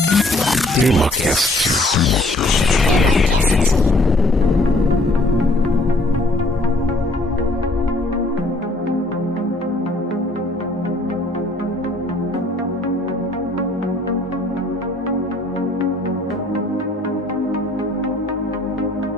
TemaCast.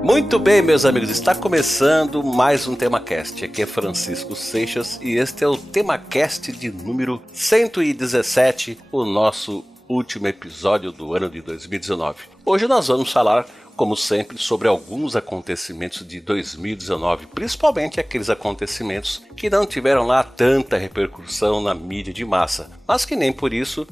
Muito bem, meus amigos, está começando mais um TemaCast. Aqui é Francisco Seixas e este é o TemaCast de número 117, o nosso último episódio do ano de 2019. Hoje nós vamos falar como sempre, sobre alguns acontecimentos de 2019, principalmente aqueles acontecimentos que não tiveram lá tanta repercussão na mídia de massa, mas que nem por isso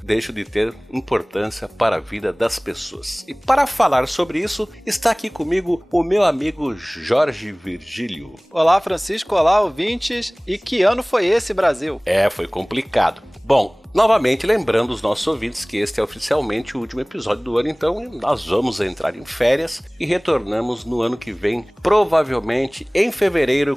deixam de ter importância para a vida das pessoas. E para falar sobre isso, está aqui comigo o meu amigo Jorge Virgílio. Olá, Francisco, olá, ouvintes. E que ano foi esse, Brasil? É, foi complicado. Bom, Novamente, lembrando os nossos ouvintes que este é oficialmente o último episódio do ano, então nós vamos entrar em férias e retornamos no ano que vem, provavelmente em fevereiro,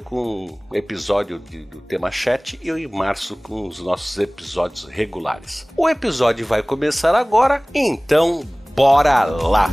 com o episódio de, do tema chat e em março com os nossos episódios regulares. O episódio vai começar agora, então bora lá!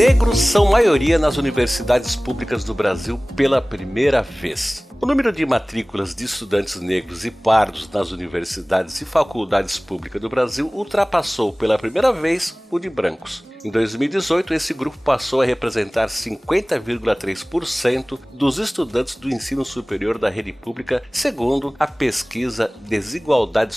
Negros são maioria nas universidades públicas do Brasil pela primeira vez. O número de matrículas de estudantes negros e pardos nas universidades e faculdades públicas do Brasil ultrapassou pela primeira vez o de brancos. Em 2018, esse grupo passou a representar 50,3% dos estudantes do ensino superior da rede pública, segundo a pesquisa Desigualdades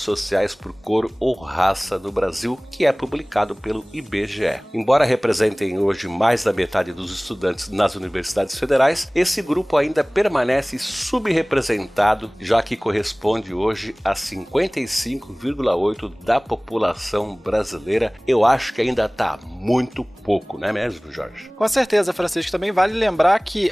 Sociais por Cor ou Raça no Brasil, que é publicado pelo IBGE. Embora representem hoje mais da metade dos estudantes nas universidades federais, esse grupo ainda permanece subrepresentado, já que corresponde hoje a 55,8% da população brasileira. Eu acho que ainda está muito muito pouco, não é mesmo, Jorge? Com certeza, Francisco. Também vale lembrar que,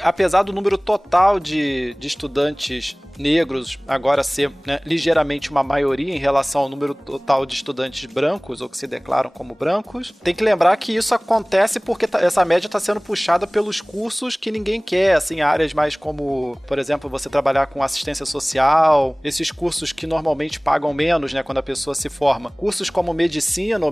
apesar do número total de, de estudantes negros agora ser né, ligeiramente uma maioria em relação ao número total de estudantes brancos ou que se declaram como brancos. Tem que lembrar que isso acontece porque tá, essa média está sendo puxada pelos cursos que ninguém quer, assim, áreas mais como, por exemplo, você trabalhar com assistência social, esses cursos que normalmente pagam menos, né, quando a pessoa se forma. Cursos como medicina ou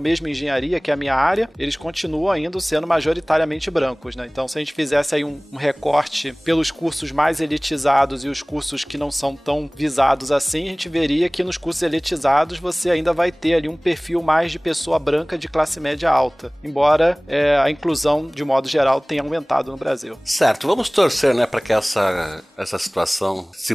mesmo engenharia, que é a minha área, eles continuam ainda sendo majoritariamente brancos, né? Então, se a gente fizesse aí um, um recorte pelos cursos mais elitizados e os cursos que não são tão visados assim, a gente veria que nos cursos elitizados você ainda vai ter ali um perfil mais de pessoa branca de classe média alta, embora é, a inclusão, de modo geral, tenha aumentado no Brasil. Certo, vamos torcer né, para que essa, essa situação se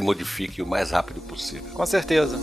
modifique o mais rápido possível. Com certeza.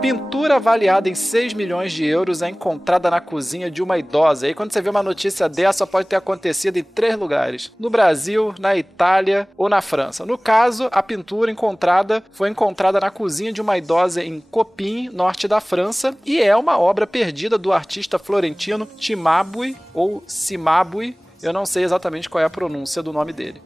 Pintura avaliada em 6 milhões de euros é encontrada na cozinha de uma idosa. E quando você vê uma notícia dessa, pode ter acontecido em três lugares: no Brasil, na Itália ou na França. No caso, a pintura encontrada foi encontrada na cozinha de uma idosa em Copim, norte da França, e é uma obra perdida do artista florentino Timabui ou Simabui eu não sei exatamente qual é a pronúncia do nome dele.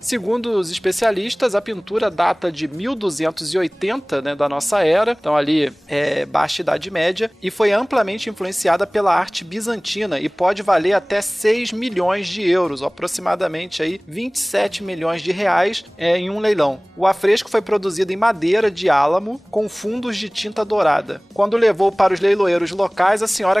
Segundo os especialistas, a pintura data de 1280 né, da nossa era, então ali é baixa idade média, e foi amplamente influenciada pela arte bizantina e pode valer até 6 milhões de euros, aproximadamente aí 27 milhões de reais é, em um leilão. O afresco foi produzido em madeira de álamo com fundos de tinta dourada. Quando levou para os leiloeiros locais, a senhora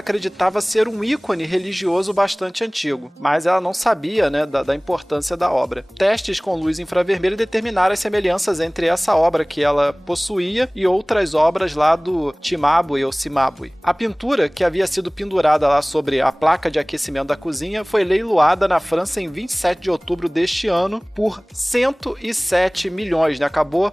acreditava ser um ícone religioso bastante antigo, mas ela não sabia sabia né, da, da, importância da obra. Testes com luz infravermelha determinaram as semelhanças entre essa obra que ela possuía e outras obras lá do Timabue ou Simabue. A pintura, que havia sido pendurada lá sobre a placa de aquecimento da cozinha, foi leiloada na França em 27 de outubro deste ano por 107 milhões, né? acabou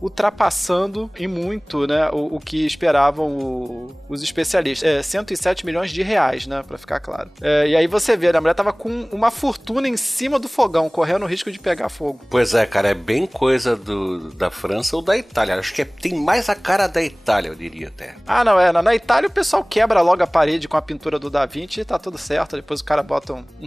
ultrapassando em muito né, o, o que esperavam o, os especialistas. É, 107 milhões de reais, né, para ficar claro. É, e aí você vê, né, a mulher tava com uma fortuna em cima do fogão, correndo o risco de pegar fogo. Pois é, cara, é bem coisa do, da França ou da Itália. Acho que é, tem mais a cara da Itália, eu diria até. Ah, não, é. Na, na, Itália o pessoal quebra logo a parede com a pintura do Da Vinci e tá tudo certo. Depois o cara bota um, um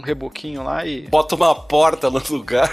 reboquinho lá e. Bota uma porta no lugar.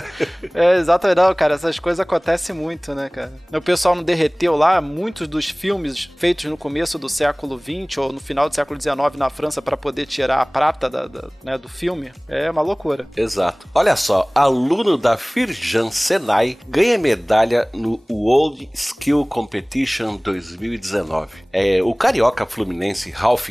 é, exatamente. Não, cara, essas coisas acontecem muito, né, cara? O pessoal não derreteu lá muitos dos filmes feitos no começo do século XX ou no final do século XIX na França para poder tirar a prata da, da, né, do filme. É uma loucura. Exato. Olha só, aluno da Firjan Senai ganha medalha no World Skill Competition 2019. É, o carioca fluminense Ralph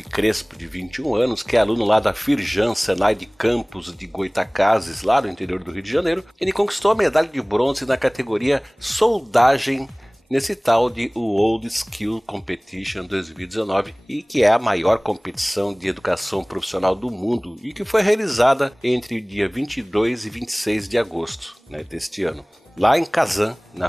Crespo, de 21 anos, que é aluno lá da Firjan Senai de Campos de Goitacazes, lá no interior do Rio de Janeiro, ele conquistou a medalha de bronze na categoria soldagem nesse tal de World Skill Competition 2019 e que é a maior competição de educação profissional do mundo e que foi realizada entre o dia 22 e 26 de agosto né, deste ano lá em Kazan, na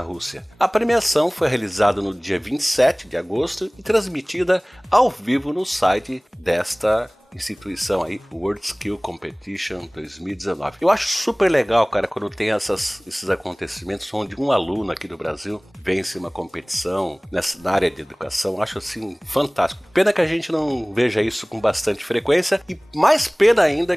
Rússia. A premiação foi realizada no dia 27 de agosto e transmitida ao vivo no site desta instituição aí, World Skill Competition 2019. Eu acho super legal, cara, quando tem essas, esses acontecimentos onde um aluno aqui do Brasil vence uma competição nessa na área de educação. Acho assim fantástico. Pena que a gente não veja isso com bastante frequência e mais pena ainda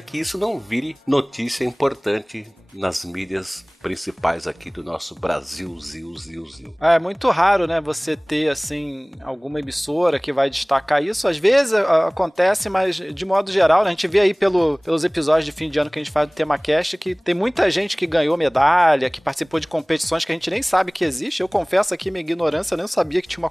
que isso não vire notícia importante nas mídias principais aqui do nosso Brasil, Zil, Zil, Zil. É muito raro, né, você ter, assim, alguma emissora que vai destacar isso. Às vezes acontece, mas de modo geral, né, a gente vê aí pelo, pelos episódios de fim de ano que a gente faz do Tema Cast que tem muita gente que ganhou medalha, que participou de competições que a gente nem sabe que existe. Eu confesso aqui minha ignorância, eu nem sabia que tinha uma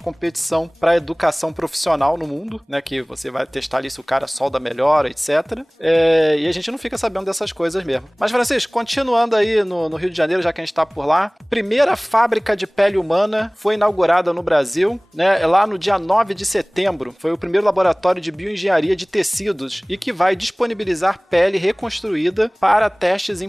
competição para educação profissional no mundo, né, que você vai testar ali se o cara solda melhor, etc. É, e a gente não fica sabendo dessas coisas mesmo. Mas, Francisco, continuando aí no, no Rio de Janeiro, já que a gente está por lá. Primeira fábrica de pele humana foi inaugurada no Brasil, né? Lá no dia 9 de setembro. Foi o primeiro laboratório de bioengenharia de tecidos e que vai disponibilizar pele reconstruída para testes em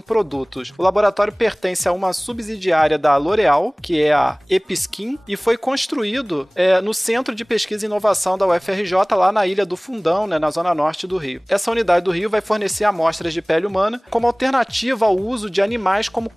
produtos. O laboratório pertence a uma subsidiária da L'Oréal, que é a Episkin, e foi construído é, no Centro de Pesquisa e Inovação da UFRJ, lá na Ilha do Fundão, né, na zona norte do Rio. Essa unidade do Rio vai fornecer amostras de pele humana como alternativa ao uso de animais como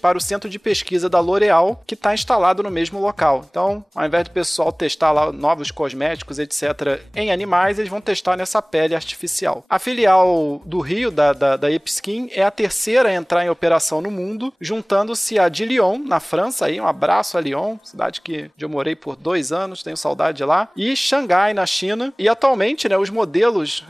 para o centro de pesquisa da L'Oréal, que está instalado no mesmo local. Então, ao invés do pessoal testar lá novos cosméticos, etc., em animais, eles vão testar nessa pele artificial. A filial do Rio, da, da, da Epskin, é a terceira a entrar em operação no mundo, juntando-se a de Lyon, na França. Aí, um abraço a Lyon, cidade que eu morei por dois anos, tenho saudade de lá, e Xangai, na China. E atualmente, né, os modelos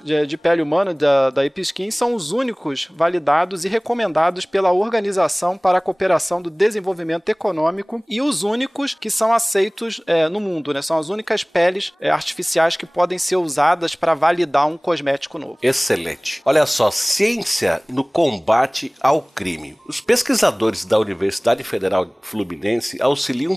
de, de pele humana da, da Epskin são os únicos validados e recomendados pela Organização para a Cooperação do Desenvolvimento Econômico e os únicos que são aceitos é, no mundo, né? São as únicas peles é, artificiais que podem ser usadas para validar um cosmético novo. Excelente. Olha só, ciência no combate ao crime. Os pesquisadores da Universidade Federal Fluminense auxiliam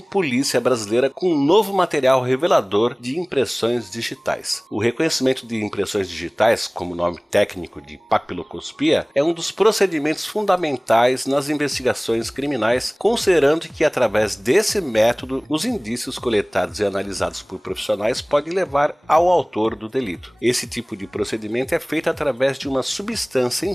polícia brasileira com um novo material revelador de impressões digitais. O reconhecimento de impressões digitais, como nome técnico de papiloscopia, é um dos procedimentos fundamentais nas investigações criminais, considerando que através desse método os indícios coletados e analisados por profissionais podem levar ao autor do delito. Esse tipo de procedimento é feito através de uma substância em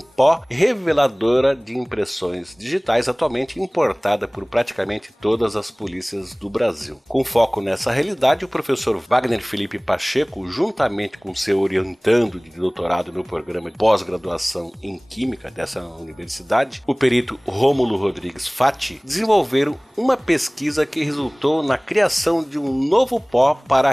pó reveladora de impressões digitais, atualmente importada por praticamente todas as polícias do Brasil. Com foco nessa realidade, o professor Wagner Felipe Pacheco, juntamente com seu orientando de doutorado no programa de pós-graduação em Química dessa universidade, o perito Rômulo Rodrigues Fati desenvolveram uma pesquisa que resultou na criação de um novo pó para a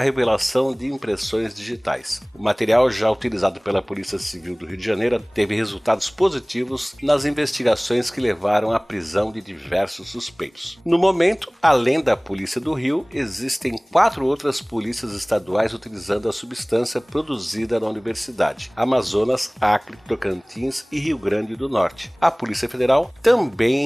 revelação de impressões digitais. O material, já utilizado pela Polícia Civil do Rio de Janeiro, teve resultados positivos nas investigações que levaram à prisão de diversos suspeitos. No momento, além da Polícia do Rio, existem quatro outras polícias estaduais utilizando a substância produzida na universidade: Amazonas, Acre, Tocantins e Rio Grande do Norte. A Polícia Federal também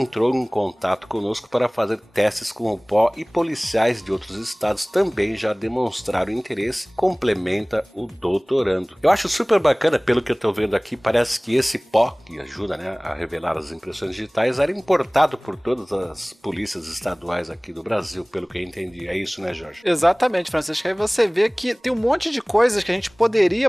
entrou em contato conosco para fazer testes com o pó e policiais de outros estados também já demonstraram interesse, complementa o doutorando. Eu acho super bacana, pelo que eu estou vendo aqui, parece que esse pó, que ajuda né, a revelar as impressões digitais, era importado por todas as polícias estaduais aqui do Brasil, pelo que eu entendi. É isso, né, Jorge? Exatamente, Francisco. Aí você vê que tem um monte de coisas que a gente poderia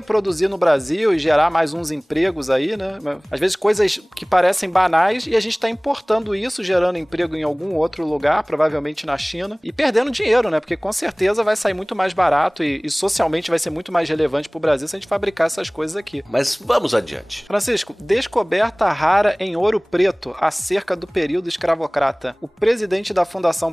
produzir no Brasil e gerar mais uns empregos aí, né? Às vezes coisas que parecem banais e a gente está importando isso, gerando emprego em algum outro lugar, provavelmente na China, e perdendo dinheiro, né? Porque com certeza vai sair muito mais barato e, e socialmente vai ser muito mais relevante para o Brasil se a gente fabricar essas coisas aqui. Mas vamos adiante. Francisco, descoberta rara em ouro preto acerca do período escravocrata. O presidente da Fundação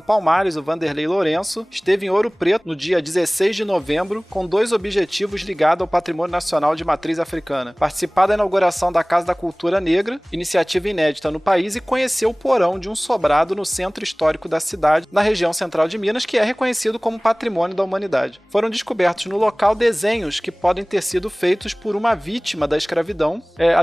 Palmares, o Vanderlei Lourenço, esteve em Ouro Preto no dia 16 de novembro com dois objetivos ligados ao patrimônio nacional de matriz africana: participar da inauguração da Casa da Cultura Negra, iniciativa inédita no país, e conhecer o porão de um sobrado no centro histórico da cidade, na região central de Minas, que é reconhecido como patrimônio da humanidade. Foram descobertos no local desenhos que podem ter sido feitos por uma vítima da escravidão. É, a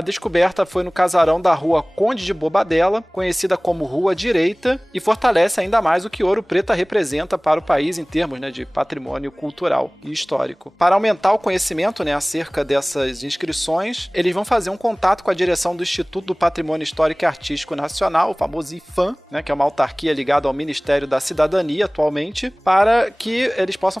descoberta foi no casarão da rua Conde de Bobadela, conhecida como Rua Direita, e fortalece ainda mais o que Ouro Preto representa para o país em termos né, de patrimônio cultural e histórico. Para aumentar o conhecimento né, acerca dessas inscrições, eles vão fazer um contato com a direção do Instituto do Patrimônio Histórico e Artístico Nacional, o famoso IFAM, né, que é uma autarquia ligada ao Ministério da Cidadania atualmente, para que eles possam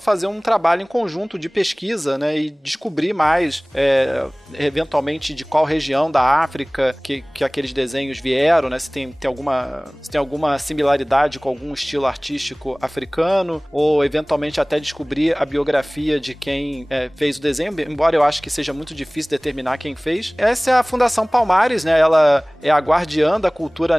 fazer um trabalho em conjunto de pesquisa né, e descobrir mais, é, eventualmente, de qual região da África que, que aqueles desenhos vieram, né, se tem, tem, alguma, se tem alguma similaridade com algum estilo artístico africano, ou eventualmente até descobrir a biografia de quem é, fez o desenho, embora eu acho que seja muito difícil determinar quem fez. Essa é a Fundação Palmares, né? Ela é a guardiã da cultura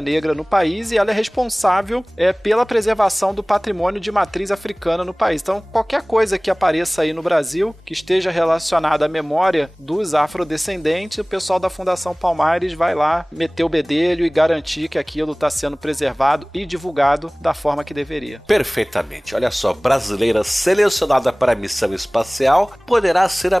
negra no país e ela é responsável é, pela preservação do patrimônio de matriz africana no país. Então, qualquer coisa que apareça aí no Brasil que esteja relacionada à memória dos afrodescendentes, o pessoal da Fundação Palmares vai lá meter o bedelho e garantir que aquilo está sendo preservado e divulgado da forma que deveria. Perfeitamente. Olha só, brasileira selecionada para a missão espacial poderá ser a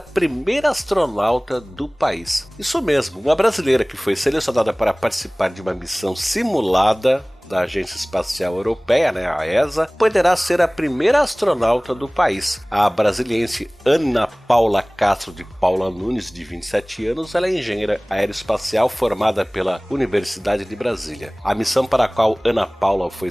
primeira astronauta do país. Isso mesmo, uma brasileira que foi selecionada para participar de uma missão simulada da Agência Espacial Europeia, né, a ESA, poderá ser a primeira astronauta do país. A brasiliense Ana Paula Castro de Paula Nunes, de 27 anos, ela é engenheira aeroespacial formada pela Universidade de Brasília. A missão para a qual Ana Paula foi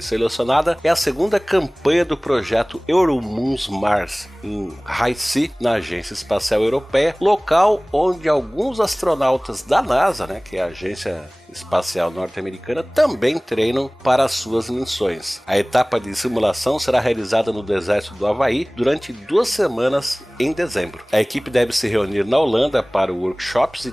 selecionada é a segunda campanha do projeto Euromoons Mars, em Haiti, na Agência Espacial Europeia, local onde alguns astronautas da NASA, né, que é a agência espacial norte-americana também treinam para suas missões. A etapa de simulação será realizada no deserto do Havaí durante duas semanas em dezembro. A equipe deve se reunir na Holanda para workshops e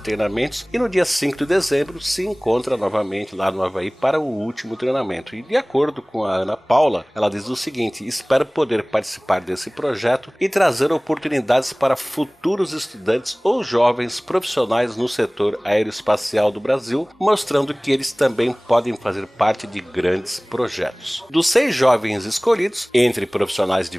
treinamentos e no dia 5 de dezembro se encontra novamente lá no Havaí para o último treinamento. E de acordo com a Ana Paula, ela diz o seguinte: espero poder participar desse projeto e trazer oportunidades para futuros estudantes ou jovens profissionais no setor aeroespacial do Brasil, mostrando que eles também podem fazer parte de grandes projetos. Dos seis jovens escolhidos, entre profissionais de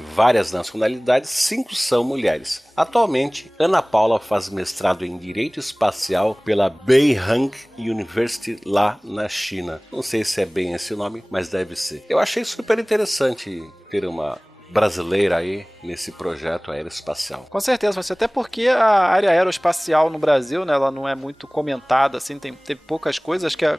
várias nacionalidades, cinco são mulheres Atualmente, Ana Paula faz mestrado em Direito Espacial pela Beihang University lá na China. Não sei se é bem esse o nome, mas deve ser. Eu achei super interessante ter uma brasileira aí nesse projeto aeroespacial. Com certeza, mas até porque a área aeroespacial no Brasil, né, ela não é muito comentada, assim, tem, tem poucas coisas. Acho que a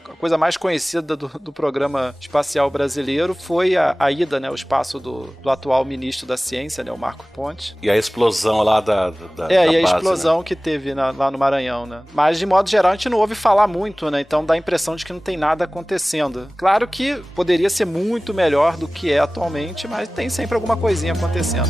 coisa mais conhecida do, do programa espacial brasileiro foi a, a ida, né, ao espaço do, do, atual ministro da Ciência, né, o Marco Ponte. E a explosão lá da, da É, da e a base, explosão né? que teve na, lá no Maranhão, né. Mas, de modo geral, a gente não ouve falar muito, né, então dá a impressão de que não tem nada acontecendo. Claro que poderia ser muito melhor do que é atualmente, mas tem sempre alguma coisinha acontecendo.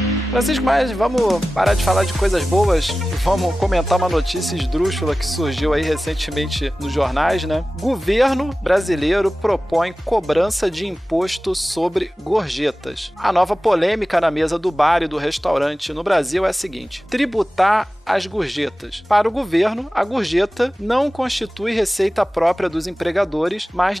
Francisco, mas vamos parar de falar de coisas boas vamos comentar uma notícia esdrúxula que surgiu aí recentemente nos jornais, né? Governo brasileiro propõe cobrança de imposto sobre gorjetas. A nova polêmica na mesa do bar e do restaurante no Brasil é a seguinte: tributar as gorjetas. Para o governo, a gorjeta não constitui receita própria dos empregadores, mas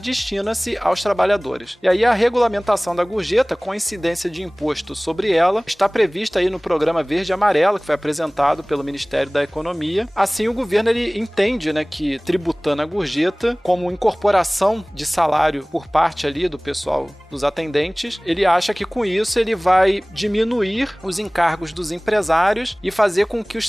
destina-se aos trabalhadores. E aí a regulamentação da gorjeta, com incidência de imposto sobre ela, está prevista aí no programa Verde e Amarelo, que foi apresentado pelo Ministério da Economia. Assim, o governo ele entende né, que tributando a gorjeta como incorporação de salário por parte ali do pessoal dos atendentes, ele acha que com isso ele vai diminuir os encargos dos empresários e fazer com que os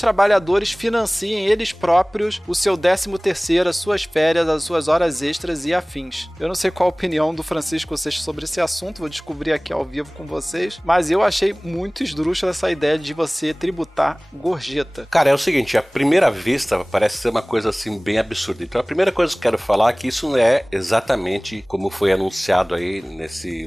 trabalhadores financiem eles próprios o seu 13 terceiro, as suas férias, as suas horas extras e afins. Eu não sei qual a opinião do Francisco Seixas sobre esse assunto, vou descobrir aqui ao vivo com vocês, mas eu achei muito esdrúxula essa ideia de você tributar gorjeta. Cara, é o seguinte, à primeira vista parece ser uma coisa assim bem absurda. Então a primeira coisa que eu quero falar é que isso não é exatamente como foi anunciado aí nesse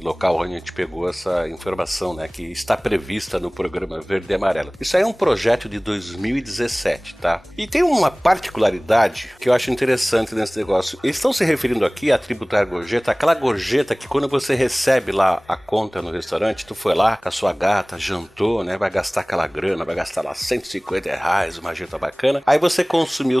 local onde a gente pegou essa informação, né, que está prevista no programa Verde e Amarelo. Isso aí é um projeto de 2017, tá? E tem uma particularidade que eu acho interessante nesse negócio. Eles estão se referindo aqui a tributar gorjeta, aquela gorjeta que quando você recebe lá a conta no restaurante, tu foi lá com a sua gata, jantou, né, vai gastar aquela grana, vai gastar lá 150 reais, uma janta bacana. Aí você consumiu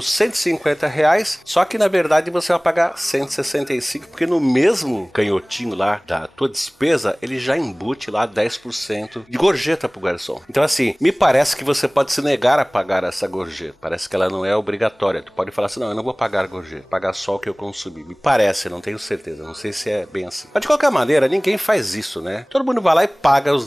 150 reais, só que na verdade você vai pagar 165, porque no mesmo canhotinho lá da tua despesa, ele já embute lá 10% de gorjeta pro garçom. Então assim, me parece que você pode se negar a pagar essa gorjeta. Parece que ela não é obrigatória. Tu pode falar assim, não, eu não vou pagar gorjeta, pagar só o que eu consumi. Me parece, não tenho certeza, não sei se é bem assim. Mas de qualquer maneira, ninguém faz isso, né? Todo mundo vai lá e paga os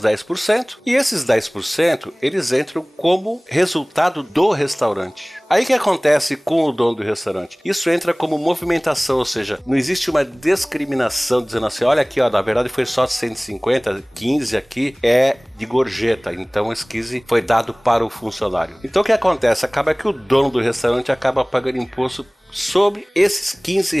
10%, e esses 10% eles entram como resultado do restaurante. Aí que acontece com o dono do restaurante? Isso entra como movimentação, ou seja, não existe uma discriminação dizendo assim, olha aqui, ó, na verdade foi só 150, 15 aqui é de gorjeta, então esse 15 foi dado para o funcionário. Então o que acontece? Acaba que o dono do restaurante acaba pagando imposto sobre esses 15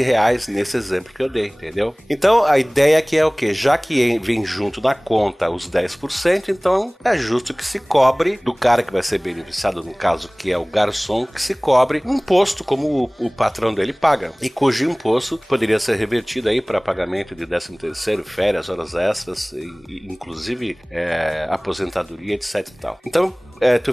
reais nesse exemplo que eu dei, entendeu? Então a ideia aqui é o que? Já que vem junto na conta os 10%, então é justo que se cobre do cara que vai ser beneficiado, no caso que é o garçom, que se cobre um imposto como o, o patrão dele paga e cujo imposto poderia ser revertido aí para pagamento de 13 terceiro, férias, horas extras, e, inclusive é, aposentadoria, etc e tal. Então é, tu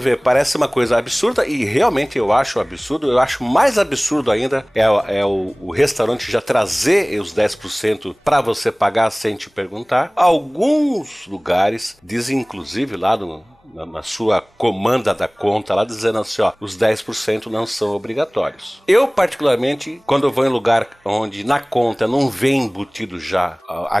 vê, parece uma coisa absurda e realmente eu acho absurdo. Eu acho mais absurdo ainda é, é o, o, restaurante já trazer os 10% para você pagar sem te perguntar. Alguns lugares dizem, inclusive lá no, na, sua comanda da conta lá dizendo assim, ó, os 10% não são obrigatórios. Eu, particularmente, quando eu vou em lugar onde na conta não vem embutido já a, a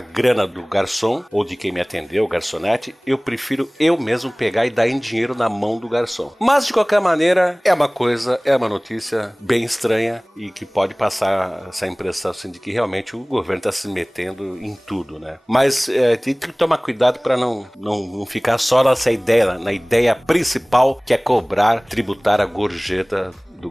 grana do garçom ou de quem me atendeu, o garçonete, eu prefiro eu mesmo pegar e dar em dinheiro na mão do garçom. Mas, de qualquer maneira, é uma coisa, é uma notícia bem estranha e que pode passar essa impressão assim, de que realmente o governo está se metendo em tudo, né? Mas é, tem que tomar cuidado para não, não, não ficar só nessa ideia, na ideia principal que é cobrar, tributar a gorjeta do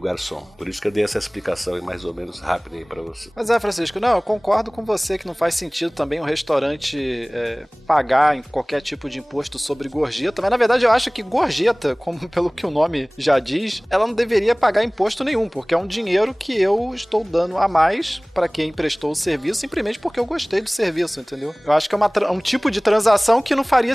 garçom. Por isso que eu dei essa explicação mais ou menos rápida aí para você. Mas é, Francisco, não, eu concordo com você que não faz sentido também um restaurante é, pagar em qualquer tipo de imposto sobre gorjeta, mas na verdade eu acho que gorjeta, como pelo que o nome já diz, ela não deveria pagar imposto nenhum, porque é um dinheiro que eu estou dando a mais para quem prestou o serviço, simplesmente porque eu gostei do serviço, entendeu? Eu acho que é uma, um tipo de transação que não faria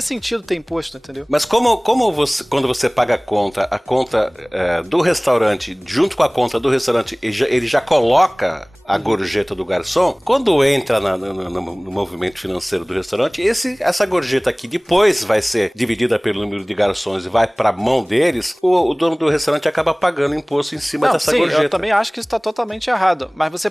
sentido ter imposto, entendeu? Mas como, como você, quando você paga a conta, a conta é, do restaurante junto com a conta do restaurante, ele já, ele já coloca a gorjeta do garçom, quando entra na, no, no, no, movimento financeiro do restaurante, esse, essa gorjeta aqui depois vai ser dividida pelo número de garçons e vai para a mão deles, o, o, dono do restaurante acaba pagando imposto em cima não, dessa sim, gorjeta. Eu também acho que isso está totalmente errado, mas você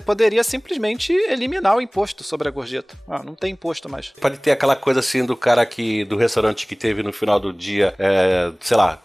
poderia simplesmente eliminar o imposto sobre a gorjeta. Ah, não tem imposto mais. Pode ter aquela coisa assim do cara que do restaurante que teve no final do dia, é, sei lá,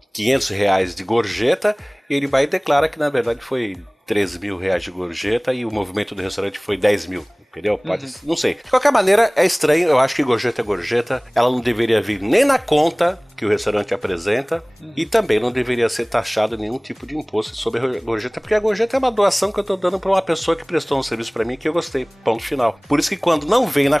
500 reais de gorjeta, ele vai e declara que na verdade foi 13 mil reais de gorjeta e o movimento do restaurante foi 10 mil. Entendeu? Pode, uhum. Não sei. De qualquer maneira, é estranho. Eu acho que gorjeta é gorjeta. Ela não deveria vir nem na conta que o restaurante apresenta uhum. e também não deveria ser taxado nenhum tipo de imposto sobre a gorjeta, porque a gorjeta é uma doação que eu estou dando para uma pessoa que prestou um serviço para mim que eu gostei. Ponto final. Por isso que quando não vem na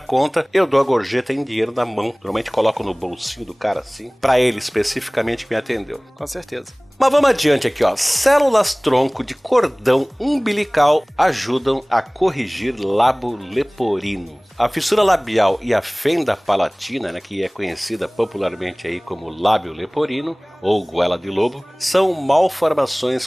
conta, eu dou a gorjeta em dinheiro na mão. Normalmente coloco no bolsinho do cara assim, para ele especificamente que me atendeu. Com certeza. Mas vamos adiante aqui, ó. Células tronco de cordão umbilical ajudam a corrigir lábio leporino. A fissura labial e a fenda palatina, né, que é conhecida popularmente aí como lábio leporino ou goela de lobo, são malformações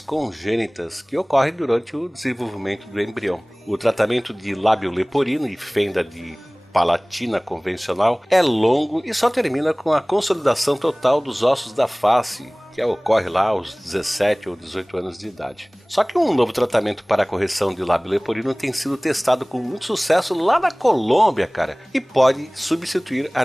congênitas que ocorrem durante o desenvolvimento do embrião. O tratamento de lábio leporino e fenda de palatina convencional é longo e só termina com a consolidação total dos ossos da face, que ocorre lá aos 17 ou 18 anos de idade. Só que um novo tratamento para a correção de lábio leporino tem sido testado com muito sucesso lá na Colômbia, cara, e pode substituir a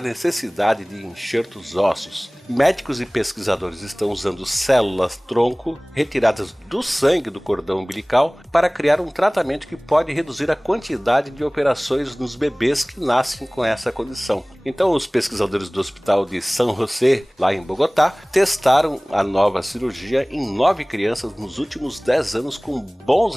necessidade de enxertos ósseos. Médicos e pesquisadores estão usando células tronco retiradas do sangue do cordão umbilical para criar um tratamento que pode reduzir a quantidade de operações nos bebês que nascem com essa condição. Então, os pesquisadores do Hospital de São José, lá em Bogotá, testaram a nova cirurgia em nove crianças nos últimos 10 anos com bons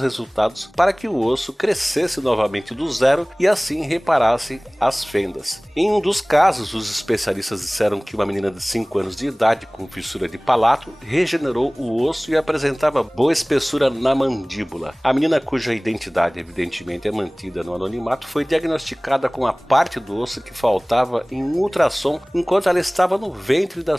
resultados para que o osso crescesse novamente do zero e assim reparasse as fendas. Em um dos casos, os especialistas disseram que uma menina de 5 anos de idade com fissura de palato regenerou o osso e apresentava boa espessura na mandíbula. A menina, cuja identidade evidentemente é mantida no anonimato, foi diagnosticada com a parte do osso que faltava em um ultrassom enquanto ela estava no ventre da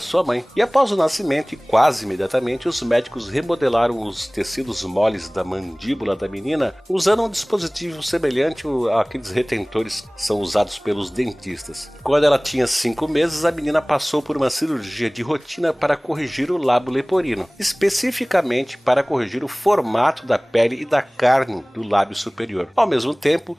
sua mãe. E após o nascimento, e quase imediatamente, os médicos remodelaram os tecidos moles da mandíbula da menina usando um dispositivo semelhante àqueles retentores que são usados pelos dentistas. Quando ela tinha 5 meses, a menina passou por uma cirurgia de rotina para corrigir o lábio leporino, especificamente para corrigir o formato da pele e da carne do lábio superior. Ao mesmo tempo,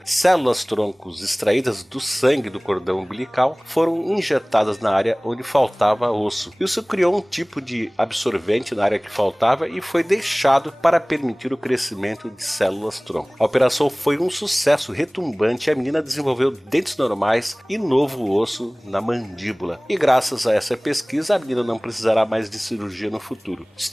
células troncos extraídas do sangue do cordão umbilical foram injetadas na área onde faltava osso. Isso criou um tipo de absorvente na área que faltava e foi deixado para permitir o crescimento de células tronco. A operação foi um sucesso retumbante e a menina desenvolveu dentes normais e novo osso na mandíbula. E graças a essa pesquisa, a menina não precisará mais de cirurgia no futuro. Isso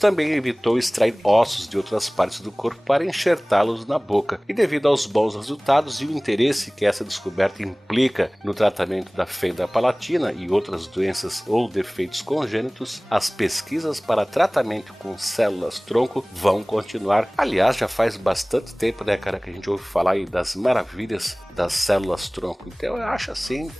também evitou extrair ossos de outras partes do corpo para enxertá-los na boca. E devido aos bons resultados e o interesse que essa descoberta implica no tratamento da fenda palatina e outras doenças ou defeitos congênitos, as pesquisas para tratamento com células tronco vão continuar. Aliás, já faz bastante tempo, né, cara, que a gente ouve falar aí das maravilhas das células tronco. Então eu acho assim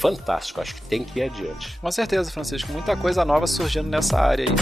fantástico, acho que tem que ir adiante. Com certeza, Francisco, muita coisa nova surgindo nessa área aí.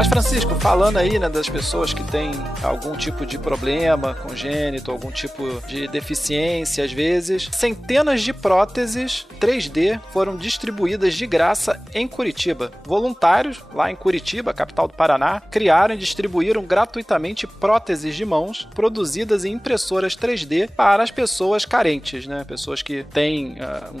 Mas Francisco, falando aí né, das pessoas que têm algum tipo de problema congênito, algum tipo de deficiência, às vezes, centenas de próteses 3D foram distribuídas de graça em Curitiba. Voluntários lá em Curitiba, capital do Paraná, criaram e distribuíram gratuitamente próteses de mãos produzidas em impressoras 3D para as pessoas carentes, né? Pessoas que têm uh, um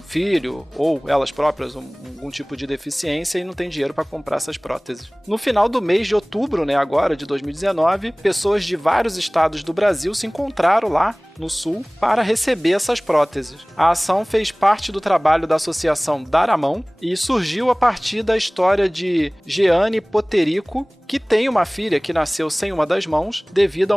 filho ou elas próprias um, algum tipo de deficiência e não têm dinheiro para comprar essas próteses. No final do mês de outubro, né, agora de 2019, pessoas de vários estados do Brasil se encontraram lá no Sul, para receber essas próteses. A ação fez parte do trabalho da Associação Daramão e surgiu a partir da história de Jeane Poterico, que tem uma filha que nasceu sem uma das mãos devido a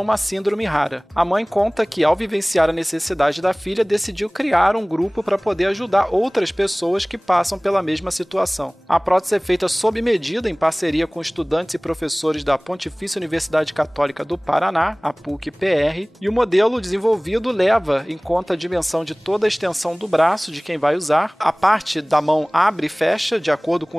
uma síndrome rara. A mãe conta que, ao vivenciar a necessidade da filha, decidiu criar um grupo para poder ajudar outras pessoas que passam pela mesma situação. A prótese é feita sob medida em parceria com estudantes e professores da Pontifícia Universidade Católica do Paraná, a PUC-PR, e o modelo desenvolvido leva em conta a dimensão de toda a extensão do braço de quem vai usar. A parte da mão abre e fecha de acordo com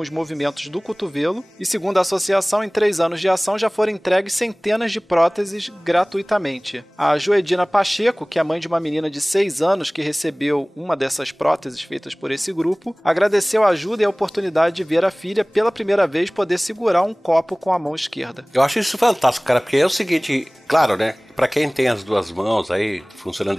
os movimentos do cotovelo. E segundo a associação, em três anos de ação já foram entregues centenas de próteses gratuitamente. A Joedina Pacheco, que é mãe de uma menina de seis anos que recebeu uma dessas próteses feitas por esse grupo, agradeceu a ajuda e a oportunidade de ver a filha pela primeira vez poder segurar um copo com a mão esquerda. Eu acho isso fantástico, cara, porque é o seguinte, claro, né? Para quem tem as duas mãos aí funcionando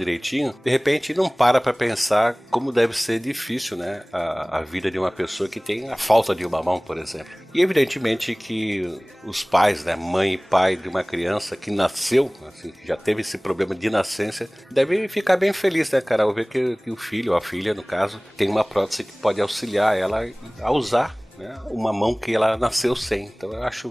direitinho, de repente não para para pensar como deve ser difícil, né, a, a, vida de uma pessoa que tem a falta de uma mão, por exemplo. E evidentemente que os pais, né, mãe e pai de uma criança que nasceu, assim, já teve esse problema de nascença, devem ficar bem felizes, né, cara, ao ver que, que o filho ou a filha, no caso, tem uma prótese que pode auxiliar ela a usar né? uma mão que ela nasceu sem. Então eu acho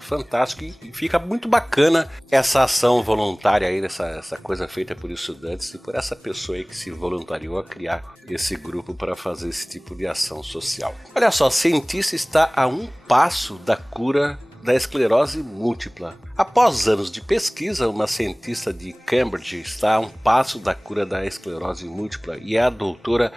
fantástico e fica muito bacana essa ação voluntária aí, essa, essa coisa feita por estudantes e por essa pessoa aí que se voluntariou a criar esse grupo para fazer esse tipo de ação social. Olha só, cientista está a um passo da cura da esclerose múltipla. Após anos de pesquisa, uma cientista de Cambridge está a um passo da cura da esclerose múltipla e é a doutora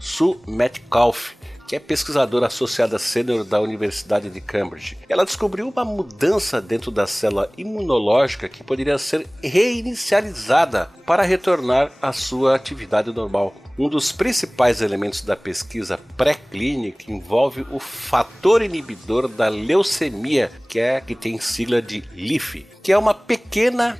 Sue Metcalfe, que é pesquisadora associada sênior da Universidade de Cambridge. Ela descobriu uma mudança dentro da célula imunológica que poderia ser reinicializada para retornar à sua atividade normal. Um dos principais elementos da pesquisa pré-clínica envolve o fator inibidor da leucemia, que é que tem sigla de LIF, que é uma pequena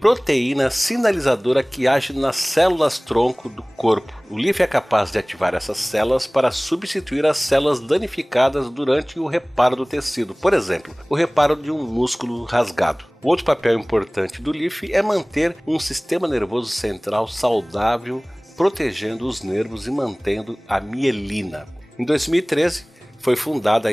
proteína sinalizadora que age nas células tronco do corpo. O LIF é capaz de ativar essas células para substituir as células danificadas durante o reparo do tecido, por exemplo, o reparo de um músculo rasgado. Outro papel importante do LIF é manter um sistema nervoso central saudável protegendo os nervos e mantendo a mielina. Em 2013, foi fundada a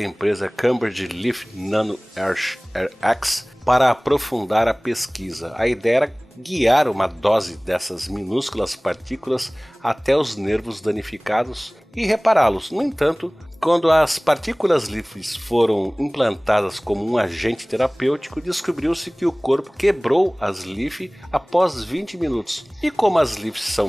empresa Cambridge Leaf Nano RX para aprofundar a pesquisa. A ideia era guiar uma dose dessas minúsculas partículas até os nervos danificados e repará-los. No entanto, quando as partículas livres foram implantadas como um agente terapêutico, descobriu-se que o corpo quebrou as LIF após 20 minutos. E como as LIFs são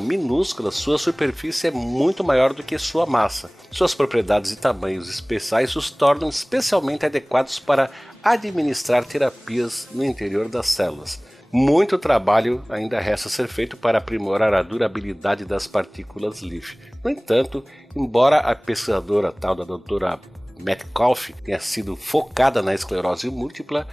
minúsculas, sua superfície é muito maior do que sua massa. Suas propriedades e tamanhos especiais os tornam especialmente adequados para administrar terapias no interior das células. Muito trabalho ainda resta ser feito para aprimorar a durabilidade das partículas LIF. No entanto, embora a pesquisadora tal da doutora Metcalfe tenha sido focada na esclerose múltipla,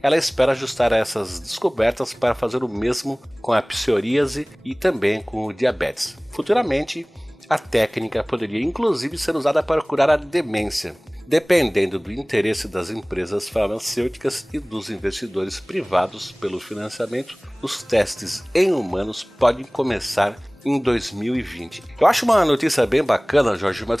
ela espera ajustar essas descobertas para fazer o mesmo com a psoríase e também com o diabetes. Futuramente, a técnica poderia inclusive ser usada para curar a demência, dependendo do interesse das empresas farmacêuticas e dos investidores privados pelo financiamento, os testes em humanos podem começar em 2020. Eu acho uma notícia bem bacana, Jorge, mas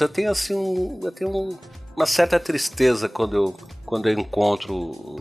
eu tenho assim um, eu tenho um, uma certa tristeza quando eu quando eu encontro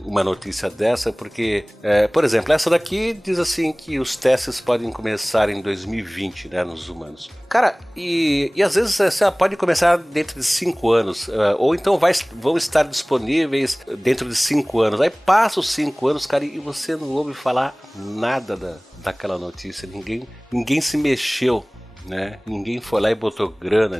uma notícia dessa, porque, é, por exemplo, essa daqui diz assim que os testes podem começar em 2020, né, nos humanos. Cara, e, e às vezes você pode começar dentro de 5 anos, uh, ou então vai, vão estar disponíveis dentro de 5 anos. Aí passa os 5 anos, cara, e você não ouve falar nada da, daquela notícia, ninguém, ninguém se mexeu né? Ninguém foi lá e botou grana,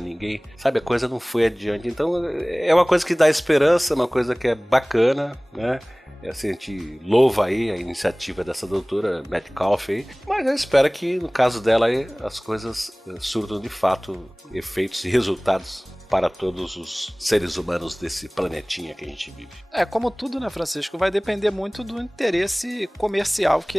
ninguém, sabe, a coisa não foi adiante. Então é uma coisa que dá esperança, uma coisa que é bacana, né? É assim, a gente louva aí a iniciativa dessa doutora Metcalf aí, mas eu espero que no caso dela aí, as coisas eh, surtam de fato efeitos e resultados para todos os seres humanos desse planetinha que a gente vive. É, como tudo, né, Francisco, vai depender muito do interesse comercial que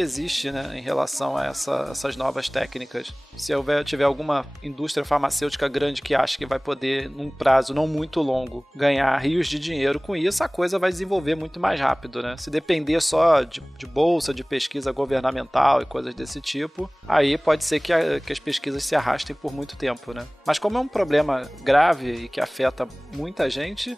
existe, né, em relação a essa, essas novas técnicas. Se houver, tiver alguma indústria farmacêutica grande que acha que vai poder, num prazo não muito longo, ganhar rios de dinheiro com isso, a coisa vai desenvolver muito mais rápido, né? Se depender só de, de bolsa, de pesquisa governamental e coisas desse tipo, aí pode ser que, a, que as pesquisas se arrastem por muito tempo, né? Mas como é um problema grave e que afeta muita gente,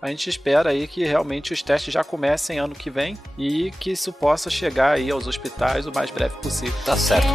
a gente espera aí que realmente os testes já comecem ano que vem e que isso possa chegar aí aos hospitais o mais breve possível. Tá certo.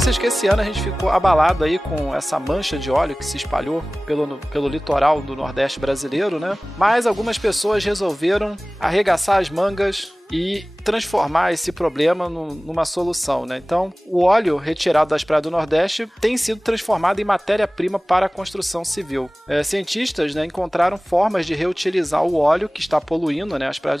Vocês que esse ano a gente ficou abalado aí com essa mancha de óleo que se espalhou pelo, pelo litoral do Nordeste brasileiro, né? Mas algumas pessoas resolveram arregaçar as mangas 一 transformar esse problema numa solução, né? Então, o óleo retirado das praias do Nordeste tem sido transformado em matéria-prima para a construção civil. É, cientistas né, encontraram formas de reutilizar o óleo que está poluindo né, as praias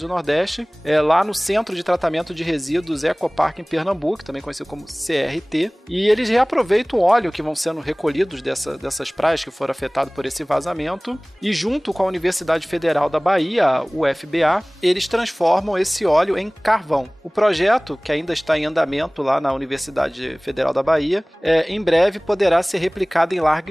do Nordeste é, lá no Centro de Tratamento de Resíduos Ecopark em Pernambuco, também conhecido como CRT, e eles reaproveitam o óleo que vão sendo recolhidos dessa, dessas praias que foram afetadas por esse vazamento e junto com a Universidade Federal da Bahia, UFBA, eles transformam esse óleo em carvão. O projeto, que ainda está em andamento lá na Universidade Federal da Bahia, é, em breve poderá ser replicado em larga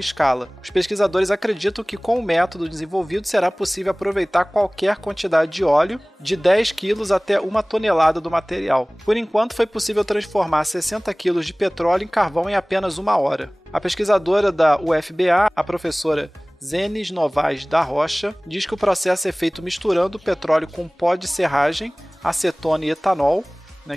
escala. Os pesquisadores acreditam que com o método desenvolvido será possível aproveitar qualquer quantidade de óleo, de 10 quilos até uma tonelada do material. Por enquanto, foi possível transformar 60 quilos de petróleo em carvão em apenas uma hora. A pesquisadora da UFBA, a professora Zenes Novaes da Rocha, diz que o processo é feito misturando o petróleo com pó de serragem, acetona e etanol, né,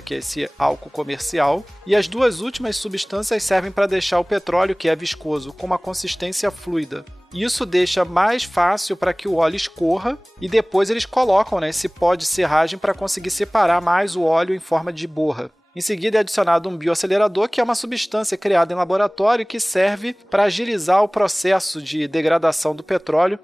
que é esse álcool comercial, e as duas últimas substâncias servem para deixar o petróleo, que é viscoso, com uma consistência fluida. Isso deixa mais fácil para que o óleo escorra e depois eles colocam né, esse pó de serragem para conseguir separar mais o óleo em forma de borra. Em seguida é adicionado um bioacelerador, que é uma substância criada em laboratório que serve para agilizar o processo de degradação do petróleo,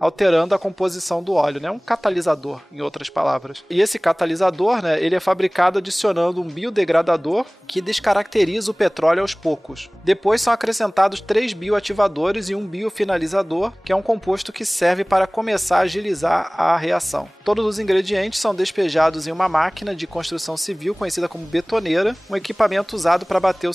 alterando a composição do óleo, né? Um catalisador, em outras palavras. E esse catalisador, né, ele é fabricado adicionando um biodegradador que descaracteriza o petróleo aos poucos. Depois são acrescentados três bioativadores e um biofinalizador, que é um composto que serve para começar a agilizar a reação. Todos os ingredientes são despejados em uma máquina de construção civil conhecida como betoneira um equipamento usado para bater o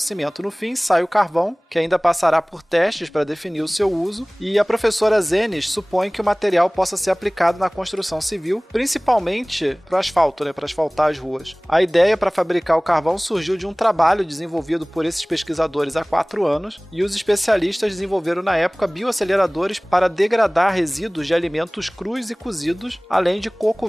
cimento. No fim, sai o carvão, que ainda passará por testes para definir o seu uso, e a professora Zenes supõe que o material possa ser aplicado na construção civil, principalmente para o asfalto, né, para asfaltar as ruas. A ideia para fabricar o carvão surgiu de um trabalho desenvolvido por esses pesquisadores há quatro anos, e os especialistas desenvolveram na época bioaceleradores para degradar resíduos de alimentos crus e cozidos, além de coco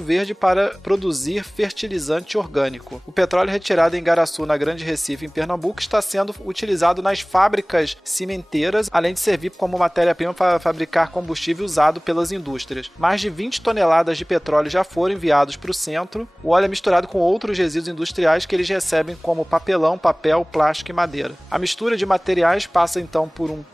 verde para produzir fertilizante orgânico. O petróleo retirado em Garaçu Na Grande Recife, em Pernambuco, está sendo utilizado nas fábricas cimenteiras, além de servir como matéria-prima para fabricar combustível usado pelas indústrias. Mais de 20 toneladas de petróleo já foram enviados para o centro. O óleo é misturado com outros resíduos industriais que eles recebem, como papelão, papel, plástico e madeira. A mistura de materiais passa então por um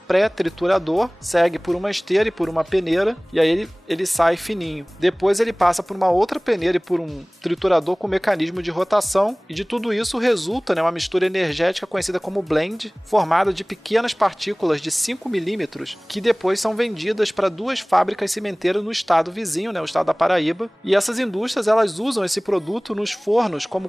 pré-triturador, segue por uma esteira e por uma peneira, e aí ele, ele sai fininho. Depois ele passa por uma outra peneira e por um triturador com mecanismo de rotação, e de tudo isso resulta né, uma mistura energética conhecida como blend, formada de pequenas partículas de 5 milímetros, que depois são vendidas para duas fábricas cimenteiras no estado vizinho, né, o estado da Paraíba, e essas indústrias elas usam esse produto nos fornos como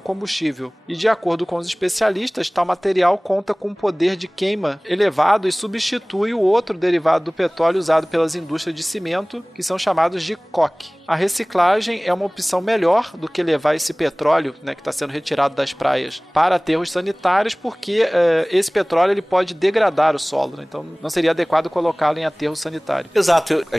combustível. E de acordo com os especialistas, tal material conta com um poder de queima elevado e substitui o outro derivado do petróleo usado pelas indústrias de cimento, que são chamados de coque. A reciclagem é uma opção melhor do que levar esse petróleo, né, que está sendo retirado das praias, para aterros sanitários, porque eh, esse petróleo ele pode degradar o solo, né? então não seria adequado colocá-lo em aterro sanitário. Exato. A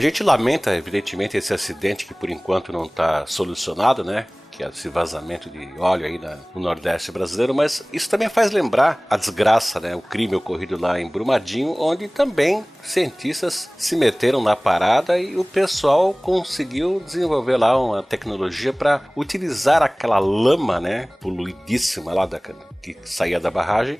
gente lamenta, evidentemente, esse acidente que por enquanto não está solucionado, né? Que é esse vazamento de óleo aí no Nordeste brasileiro, mas isso também faz lembrar a desgraça, né, o crime ocorrido lá em Brumadinho, onde também cientistas se meteram na parada e o pessoal conseguiu desenvolver lá uma tecnologia para utilizar aquela lama, né, poluidíssima lá da que saía da barragem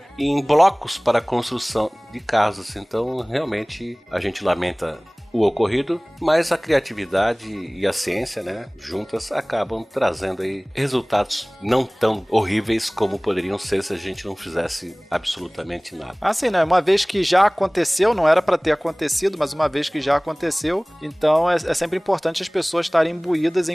em blocos para a construção de casas. Então, realmente, a gente lamenta o ocorrido, mas a criatividade e a ciência, né, juntas acabam trazendo aí resultados não tão horríveis como poderiam ser se a gente não fizesse absolutamente nada. Assim, né, uma vez que já aconteceu, não era para ter acontecido, mas uma vez que já aconteceu, então é, é sempre importante as pessoas estarem imbuídas em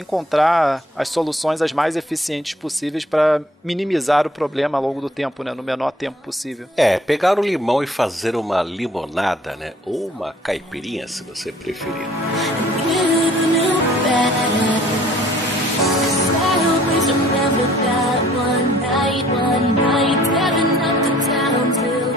encontrar as soluções as mais eficientes possíveis para minimizar o problema ao longo do tempo, né, no menor tempo possível. É, pegar o limão e fazer uma limonada, né, ou uma caipirinha, se você preferir.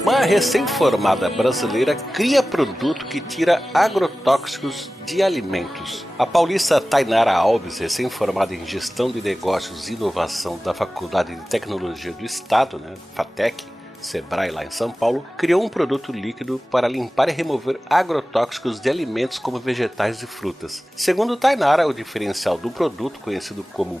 Uma recém-formada brasileira cria produto que tira agrotóxicos de alimentos. A paulista Tainara Alves, recém-formada em Gestão de Negócios e Inovação da Faculdade de Tecnologia do Estado, né, FATEC, Sebrae, lá em São Paulo, criou um produto líquido para limpar e remover agrotóxicos de alimentos como vegetais e frutas. Segundo Tainara, o diferencial do produto, conhecido como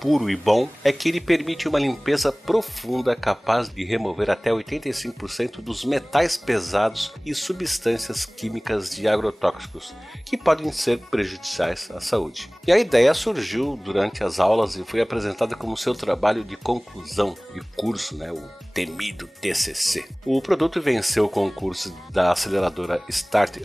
puro e bom, é que ele permite uma limpeza profunda capaz de remover até 85% dos metais pesados e substâncias químicas de agrotóxicos, que podem ser prejudiciais à saúde. E a ideia surgiu durante as aulas e foi apresentada como seu trabalho de conclusão de curso, né, o temido TCC. O produto venceu o concurso da aceleradora Start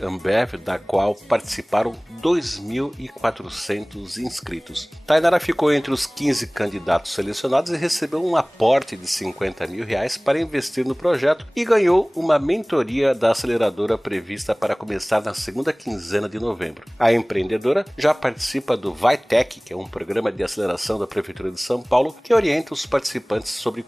Ambev, da qual participaram 2.400 inscritos. Tainara ficou entre os 15 candidatos selecionados e recebeu um aporte de 50 mil reais para investir no projeto e ganhou uma mentoria da aceleradora prevista para começar na segunda quinzena de novembro. A empreendedora já participa do VaiTech, que é um programa de aceleração da Prefeitura de São Paulo que orienta os participantes sobre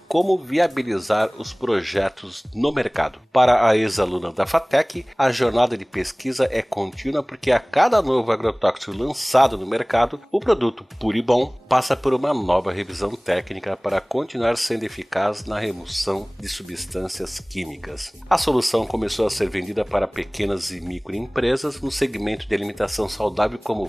como viabilizar os projetos no mercado. Para a ex-aluna da FATEC, a jornada de pesquisa é contínua porque a cada novo agrotóxico lançado no mercado, o produto puro e bom passa por uma nova revisão técnica para continuar sendo eficaz na remoção de substâncias químicas. A solução começou a ser vendida para pequenas e microempresas no segmento de alimentação saudável como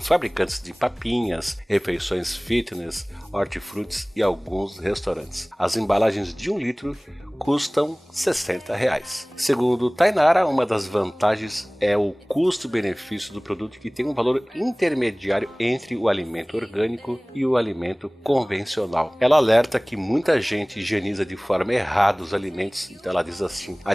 fabricantes de papinhas, refeições fitness, hortifrutis e alguns restaurantes. As embalagens de um litro custam 60 reais. Segundo Tainara, uma das vantagens é o custo-benefício do produto que tem um valor intermediário entre o alimento orgânico e o alimento convencional. Ela alerta que muita gente higieniza de forma errada os alimentos, então ela diz assim: a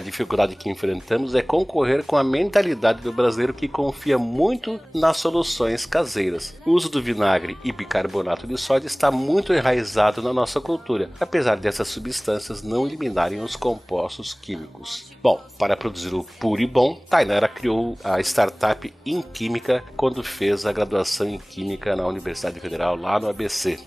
dificuldade que enfrentamos é concorrer com a mentalidade do brasileiro que confia muito nas soluções caseiras. O uso do vinagre e bicarbonato de sódio está muito enraizado na nossa cultura, apesar dessas substâncias não eliminarem os compostos químicos. Bom, para produzir o puro e bom, Tainara criou a startup em Química quando fez a graduação em Química na Universidade Federal lá no ABC.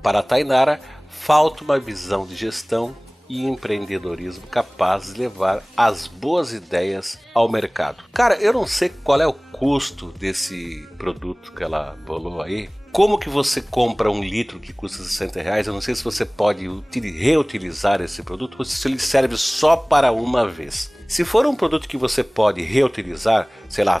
Para Tainara, falta uma visão de gestão e empreendedorismo capaz de levar as boas ideias ao mercado. Cara, eu não sei qual é o custo desse produto que ela bolou aí, como que você compra um litro que custa 60 reais? Eu não sei se você pode reutilizar esse produto ou se ele serve só para uma vez. Se for um produto que você pode reutilizar, sei lá,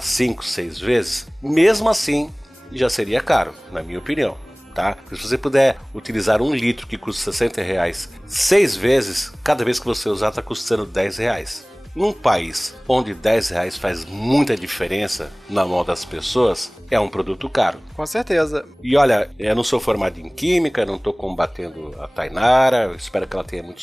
5, 6 vezes, mesmo assim já seria caro, na minha opinião. Tá? Se você puder utilizar um litro que custa 60 reais seis vezes, cada vez que você usar está custando 10 reais. Num país onde 10 reais faz muita diferença na mão das pessoas, é um produto caro. Com certeza. E olha, eu não sou formado em química, não estou combatendo a Tainara, espero que ela tenha muito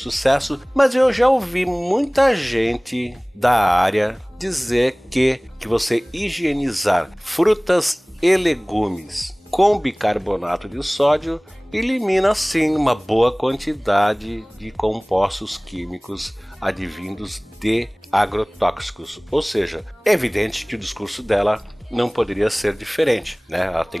sucesso, mas eu já ouvi muita gente da área dizer que, que você higienizar frutas e legumes com bicarbonato de sódio elimina sim uma boa quantidade de compostos químicos advindos de agrotóxicos. Ou seja, é evidente que o discurso dela não poderia ser diferente, né? Ela tem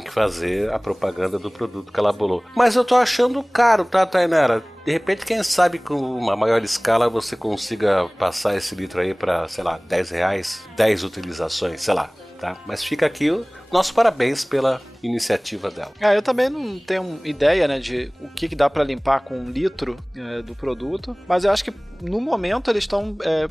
que fazer a propaganda do produto que ela bolou. Mas eu tô achando caro, tá, Tainara? De repente, quem sabe com uma maior escala você consiga passar esse litro aí para, sei lá, 10 reais, 10 utilizações, sei lá, tá? Mas fica aqui o nosso parabéns pela iniciativa dela. Ah, eu também não tenho ideia, né, de o que, que dá para limpar com um litro é, do produto, mas eu acho que no momento eles estão é,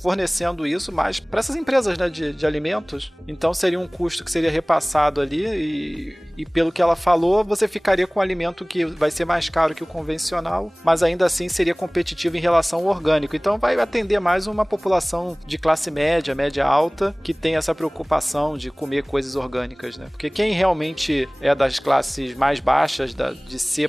fornecendo isso mais para essas empresas né, de, de, alimentos. Então seria um custo que seria repassado ali e, e pelo que ela falou, você ficaria com um alimento que vai ser mais caro que o convencional, mas ainda assim seria competitivo em relação ao orgânico. Então vai atender mais uma população de classe média, média alta, que tem essa preocupação de comer coisas orgânicas, né? Porque quem realmente é das classes mais baixas, da, de C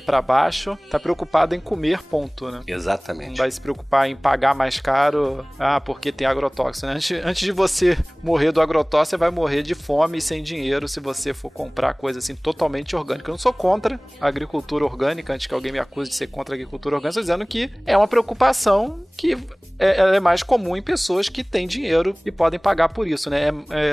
para baixo, tá preocupado em comer, ponto, né? Exatamente. Não vai se preocupar em pagar mais caro, ah, porque tem agrotóxico. Né? Antes, antes de você morrer do agrotóxico, você vai morrer de fome e sem dinheiro se você for comprar coisa assim totalmente orgânica. Eu não sou contra a agricultura orgânica, antes que alguém me acuse de ser contra a agricultura orgânica, estou dizendo que é uma preocupação que é, é, mais comum em pessoas que têm dinheiro e podem pagar por isso, né? É, é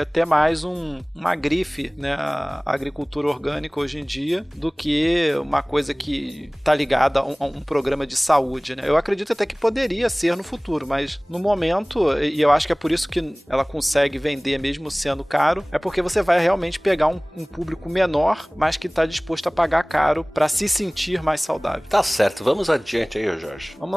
até mais um, uma grife, né? A agricultura orgânica hoje em dia do que uma coisa que está ligada a um, a um, programa de saúde. Né? Eu acredito até que poderia ser no futuro, mas no momento, e eu acho que é por isso que ela consegue vender mesmo sendo caro, é porque você vai realmente pegar um, um público menor, mas que está disposto a pagar caro para se sentir mais saudável. Tá certo, vamos adiante aí, Jorge. Vamos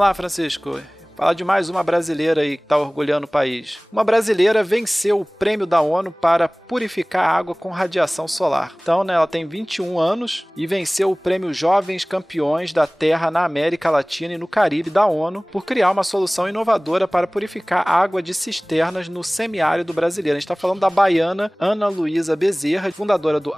lá, Francisco. Fala de mais uma brasileira aí que está orgulhando o país. Uma brasileira venceu o prêmio da ONU para purificar água com radiação solar. Então, né, ela tem 21 anos e venceu o prêmio Jovens Campeões da Terra na América Latina e no Caribe da ONU por criar uma solução inovadora para purificar água de cisternas no semiárido brasileiro. A gente está falando da baiana Ana Luísa Bezerra, fundadora do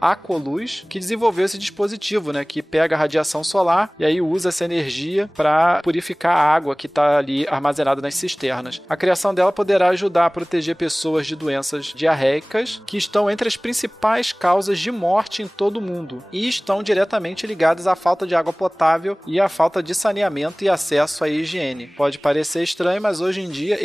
Acoluz, que desenvolveu esse dispositivo, né, que pega a radiação solar e aí usa essa energia para purificar a água que está ali armazenada nas cisternas. A criação dela poderá ajudar a proteger pessoas de doenças diarreicas, que estão entre as principais causas de morte em todo o mundo e estão diretamente ligadas à falta de água potável e à falta de saneamento e acesso à higiene. Pode parecer estranho, mas hoje em dia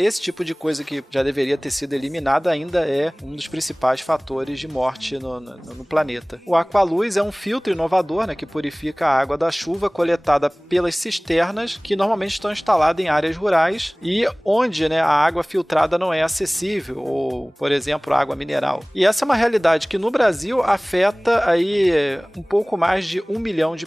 esse tipo de coisa que já deveria ter sido eliminada ainda é um dos principais fatores de morte no, no, no planeta. O Aqualuz é um filtro inovador né, que purifica a água da chuva coletada pelas cisternas que normalmente estão instaladas em áreas rurais e onde né, a água filtrada não é acessível, ou, por exemplo, água mineral. E essa é uma realidade que no Brasil afeta aí um pouco mais de um milhão de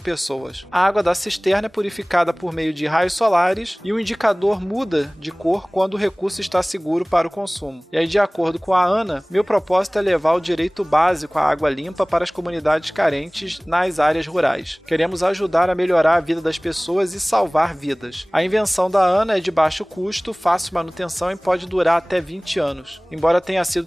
pessoas. A água da cisterna é purificada por meio de raios solares e o indicador muda de cor quando o recurso está seguro para o consumo. E aí, de acordo com a ANA, meu propósito é levar o direito básico à água limpa para as comunidades carentes nas áreas rurais. Queremos ajudar a melhorar a vida das pessoas e salvar vidas. A invenção da ANA é de baixo custo, fácil manutenção e pode durar até 20 anos. Embora tenha sido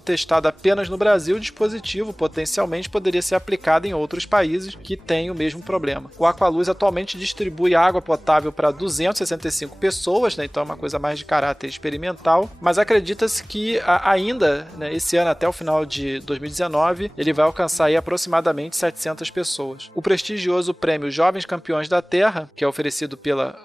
testada apenas no Brasil, o dispositivo potencialmente poderia ser aplicado em outros países que têm o mesmo problema. O Aqualuz atualmente distribui água potável para 265 pessoas, né, então é uma coisa mais de caráter experimental, mas acredita-se que ainda né, esse ano, até o final de 2019, ele vai alcançar aí, aproximadamente 700 pessoas. O prestigioso prêmio Jovens Campeões da Terra, que é oferecido pela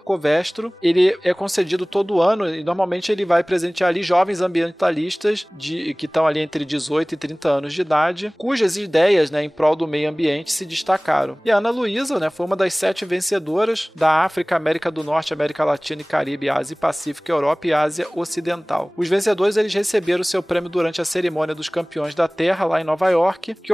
Covestro, ele é concedido todo ano e normalmente ele vai presentear ali jovens ambientalistas de, que estão ali entre 18 e 30 anos de idade, cujas ideias né, em prol do meio ambiente se destacaram. E a Ana Luísa né, foi uma das sete vencedoras da África, América do Norte, América Latina e Caribe, Ásia e Pacífico, Europa e Ásia Ocidental. Os vencedores eles receberam seu prêmio durante a cerimônia dos campeões da Terra lá em Nova York, que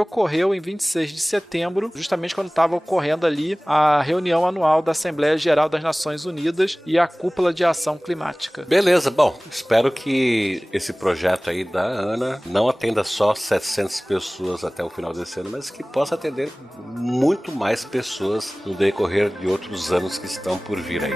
ocorreu em 26 de setembro, justamente quando estava ocorrendo ali a reunião anual da Assembleia Geral das Nações Unidas e a cúpula de ação climática. Beleza, bom, espero que esse projeto aí da Ana não atenda só 700 pessoas até o final desse ano, mas que possa atender muito mais pessoas no decorrer de outros anos que estão por vir aí.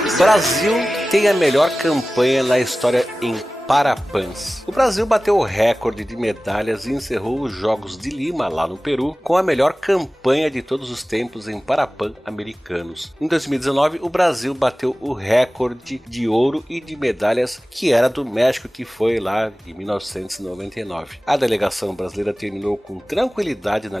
Brasil tem a melhor campanha na história em Parapans. O Brasil bateu o recorde de medalhas e encerrou os Jogos de Lima, lá no Peru, com a melhor campanha de todos os tempos em Parapan americanos. Em 2019, o Brasil bateu o recorde de ouro e de medalhas que era do México, que foi lá em 1999. A delegação brasileira terminou com tranquilidade na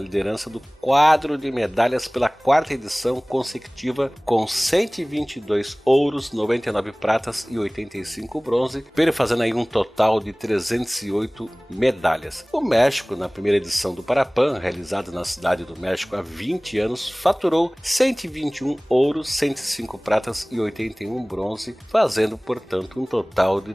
liderança do quadro de medalhas pela quarta edição consecutiva, com 122 ouros, 99 pratas e 85 bronze, fazendo aí um total de 308 medalhas. O México, na primeira edição do Parapan, realizada na cidade do México há 20 anos, faturou 121 ouros, 105 pratas e 81 bronze, fazendo, portanto, um total de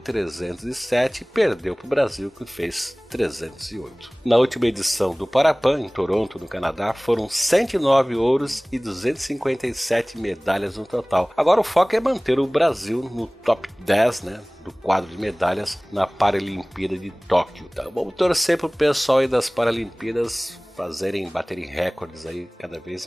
307 e perdeu para o Brasil, que fez 308. Na última edição do Parapan, em Toronto, no Canadá, foram 109 ouros e 257 medalhas no total. Agora o foco é manter o Brasil no top 10, né? Do quadro de medalhas na Paralimpíada de Tóquio. Tá? Vamos torcer para o pessoal aí das Paralimpíadas fazerem, baterem recordes aí cada vez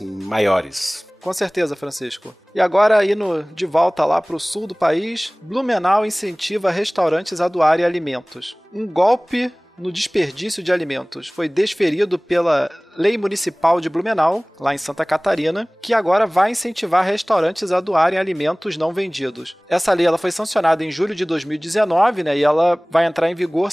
maiores. Com certeza, Francisco. E agora, indo de volta lá para o sul do país, Blumenau incentiva restaurantes a doarem alimentos. Um golpe no desperdício de alimentos foi desferido pela Lei Municipal de Blumenau, lá em Santa Catarina, que agora vai incentivar restaurantes a doarem alimentos não vendidos. Essa lei ela foi sancionada em julho de 2019, né, e ela vai entrar em vigor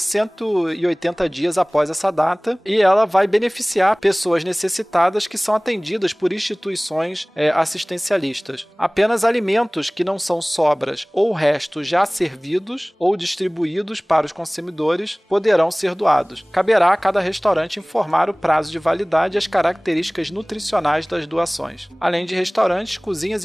180 dias após essa data, e ela vai beneficiar pessoas necessitadas que são atendidas por instituições é, assistencialistas. Apenas alimentos que não são sobras ou restos já servidos ou distribuídos para os consumidores poderão ser doados. Caberá a cada restaurante informar o prazo de validade qualidade e as características nutricionais das doações. Além de restaurantes, cozinhas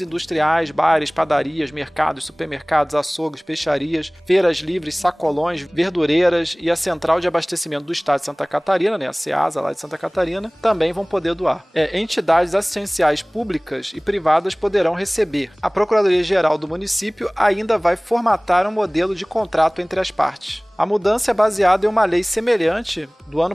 industriais, bares, padarias, mercados, supermercados, açougues, peixarias, feiras livres, sacolões, verdureiras e a central de abastecimento do estado de Santa Catarina, né, a CEASA lá de Santa Catarina, também vão poder doar. É, entidades assistenciais públicas e privadas poderão receber. A Procuradoria-Geral do município ainda vai formatar um modelo de contrato entre as partes. A mudança é baseada em uma lei semelhante do ano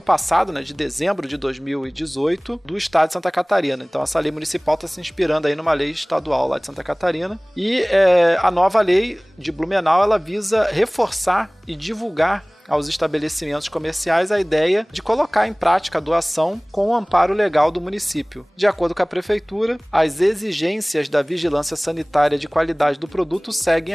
passado, né, de dezembro de 2018, do estado de Santa Catarina. Então, essa lei municipal está se inspirando aí numa lei estadual lá de Santa Catarina. E é, a nova lei de Blumenau ela visa reforçar e divulgar aos estabelecimentos comerciais a ideia de colocar em prática a doação com o amparo legal do município. De acordo com a prefeitura, as exigências da vigilância sanitária de qualidade do produto seguem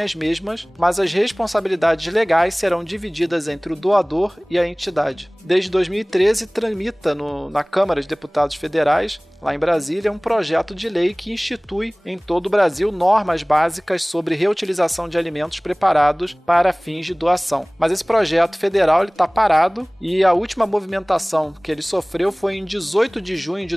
as mesmas, mas as responsabilidades legais serão divididas entre o doador e a entidade. Desde 2013, tramita no, na Câmara de Deputados Federais lá em Brasília, um projeto de lei que institui em todo o Brasil normas básicas sobre reutilização de alimentos preparados para fins de doação. Mas esse projeto federal está parado e a última movimentação que ele sofreu foi em 18 de junho de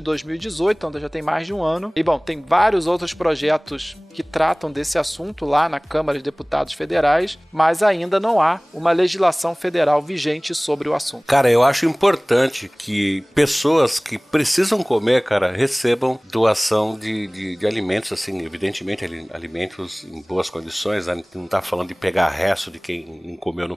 2018, então já tem mais de um ano. E bom, tem vários outros projetos que tratam desse assunto lá na Câmara de Deputados Federais, mas ainda não há uma legislação federal vigente sobre o assunto. Cara, eu acho importante que pessoas que precisam comer, cara, recebam doação de, de, de alimentos, assim, evidentemente alimentos em boas condições, né? não tá falando de pegar resto de quem não comeu no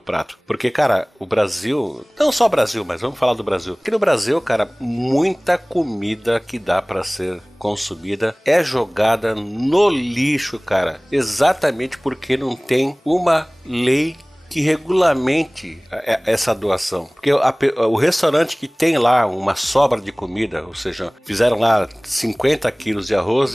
prato. Porque, cara, o Brasil, não só o Brasil, mas vamos falar do Brasil. Aqui no Brasil, cara, muita comida que dá para ser consumida é jogada no lixo, cara. Exatamente porque não tem uma lei que regulamente essa doação. Porque o restaurante que tem lá uma sobra de comida, ou seja, fizeram lá 50 quilos de arroz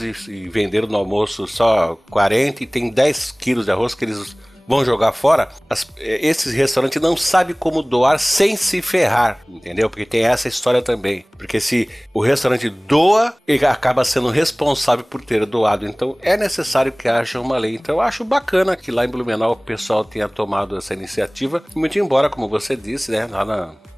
e venderam no almoço só 40 e tem 10 quilos de arroz que eles vão jogar fora, as, é, esses restaurantes não sabem como doar sem se ferrar, entendeu? Porque tem essa história também. Porque se o restaurante doa, ele acaba sendo responsável por ter doado. Então é necessário que haja uma lei. Então eu acho bacana que lá em Blumenau o pessoal tenha tomado essa iniciativa. Muito embora, como você disse, né, lá na,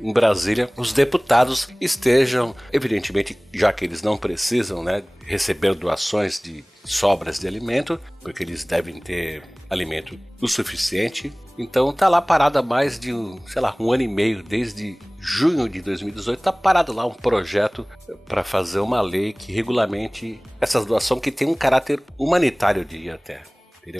em Brasília, os deputados estejam, evidentemente, já que eles não precisam né, receber doações de sobras de alimento, porque eles devem ter alimento o suficiente. Então tá lá parado há mais de, sei lá, um ano e meio, desde junho de 2018, tá parado lá um projeto para fazer uma lei que regulamente essas doações que tem um caráter humanitário, de até.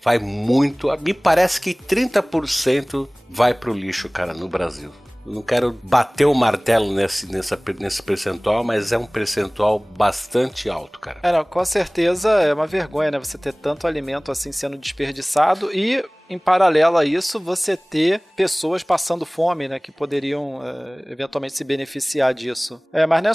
Vai muito, me parece que 30% vai pro lixo, cara, no Brasil. Não quero bater o martelo nesse, nessa, nesse percentual, mas é um percentual bastante alto, cara. É, não, com certeza é uma vergonha, né? Você ter tanto alimento assim sendo desperdiçado e em paralelo a isso, você ter pessoas passando fome, né, que poderiam é, eventualmente se beneficiar disso. É, mas não é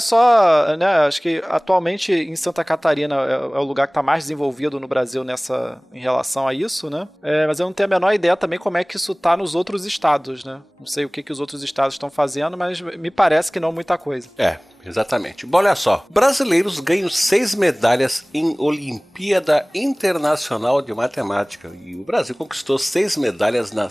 só, né, acho que atualmente em Santa Catarina é, é o lugar que está mais desenvolvido no Brasil nessa, em relação a isso, né, é, mas eu não tenho a menor ideia também como é que isso está nos outros estados, né, não sei o que, que os outros estados estão fazendo, mas me parece que não muita coisa. É, Exatamente. Bom, olha só. Brasileiros ganham seis medalhas em Olimpíada Internacional de Matemática. E o Brasil conquistou seis medalhas na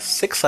60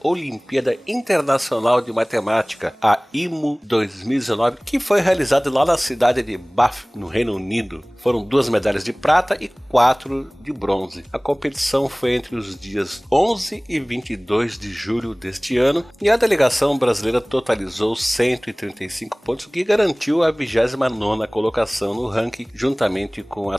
Olimpíada Internacional de Matemática, a IMO 2019, que foi realizada lá na cidade de Bath, no Reino Unido. Foram duas medalhas de prata e quatro de bronze. A competição foi entre os dias 11 e 22 de julho deste ano e a delegação brasileira totalizou 135 pontos, o que garantiu a 29ª colocação no ranking juntamente com a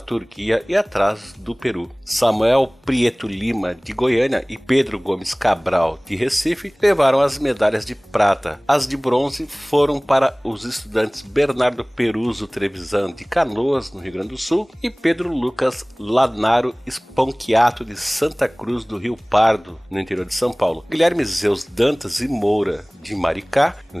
Turquia e atrás do Peru. Samuel Prieto Lima de Goiânia e Pedro Gomes Cabral de Recife levaram as medalhas de prata. As de bronze foram para os estudantes Bernardo Peruso Trevisan de Canoas, no Rio Grande do Sul, e Pedro Lucas Lanaro Esponquiato de Santa Cruz do Rio Pardo, no interior de São Paulo, Guilherme Zeus Dantas e Moura de Maricá, no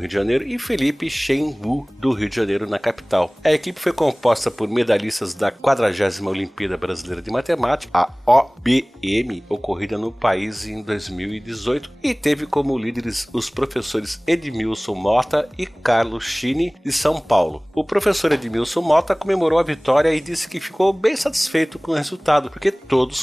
Rio de Janeiro, e Felipe Shen Wu do Rio de Janeiro, na capital. A equipe foi composta por medalhistas da 40 Olimpíada Brasileira de Matemática, a OBM, ocorrida no país em 2018, e teve como líderes os professores Edmilson Mota e Carlos Chini, de São Paulo. O professor Edmilson Mota comemorou a vitória e disse que ficou bem satisfeito com o resultado, porque todos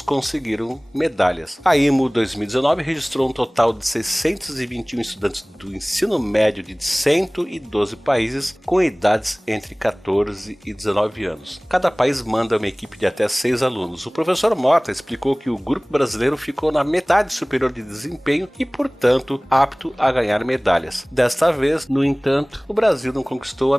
conseguiram medalhas. A IMO 2019 registrou um total de 621 estudantes do ensino médio de 112 países com idades entre 14 e 19 anos. Cada país manda uma equipe de até seis alunos. O professor Mota explicou que o grupo brasileiro ficou na metade superior de desempenho e, portanto, apto a ganhar medalhas. Desta vez, no entanto, o Brasil não conquistou a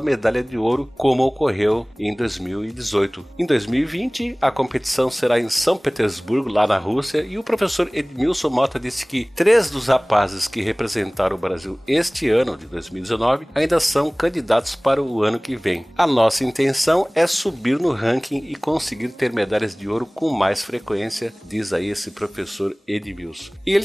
medalha de ouro como ocorreu em 2018. 2018. Em 2020, a competição será em São Petersburgo, lá na Rússia, e o professor Edmilson Mota disse que três dos rapazes que representaram o Brasil este ano de 2019 ainda são candidatos para o ano que vem. A nossa intenção é subir no ranking e conseguir ter medalhas de ouro com mais frequência, diz aí esse professor Edmilson. E ele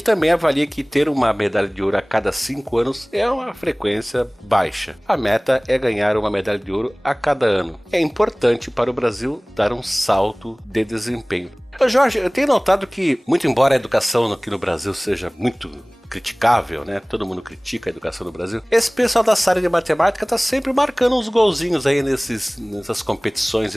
também avalia que ter uma medalha de ouro a cada cinco anos é uma frequência baixa. A meta é ganhar uma medalha de ouro a cada ano. É importante para o Brasil dar um salto de desempenho. Jorge, eu tenho notado que, muito embora a educação aqui no Brasil seja muito criticável, né? Todo mundo critica a educação no Brasil. Esse pessoal da área de matemática tá sempre marcando uns golzinhos aí nesses, nessas competições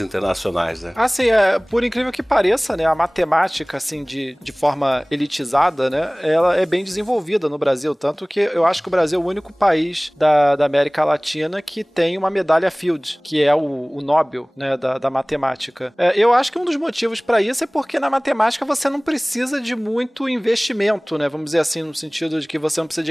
internacionais, né? Assim, é, por incrível que pareça, né? A matemática, assim, de, de forma elitizada, né? Ela é bem desenvolvida no Brasil. Tanto que eu acho que o Brasil é o único país da, da América Latina que tem uma medalha Field, que é o, o Nobel, né? Da, da matemática. É, eu acho que um dos motivos para isso é porque na matemática você não precisa de muito investimento, né? Vamos dizer assim, no sentido sentido de que você não precisa de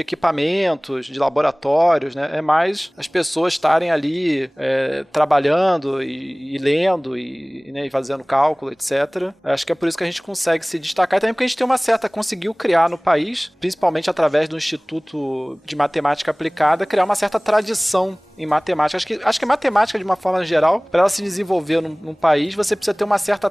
equipamentos, de laboratórios, né? É mais as pessoas estarem ali é, trabalhando e, e lendo e, né, e, fazendo cálculo, etc. Acho que é por isso que a gente consegue se destacar. E também porque a gente tem uma certa, conseguiu criar no país, principalmente através do Instituto de Matemática Aplicada, criar uma certa tradição em matemática. Acho que, acho que matemática, de uma forma geral, para ela se desenvolver num, num, país, você precisa ter uma certa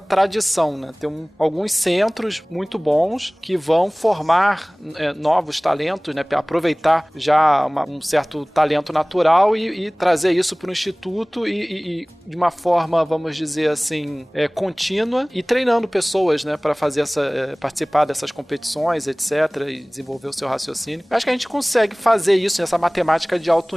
tradição, né? Ter um, alguns centros muito bons que vão formar é, novos talentos, né? Aproveitar já uma, um certo talento natural e, e trazer isso para o instituto e, e, e, de uma forma, vamos dizer assim, é, contínua e treinando pessoas, né? Para fazer essa, é, participar dessas competições, etc. E desenvolver o seu raciocínio. Acho que a gente consegue fazer isso nessa matemática de alto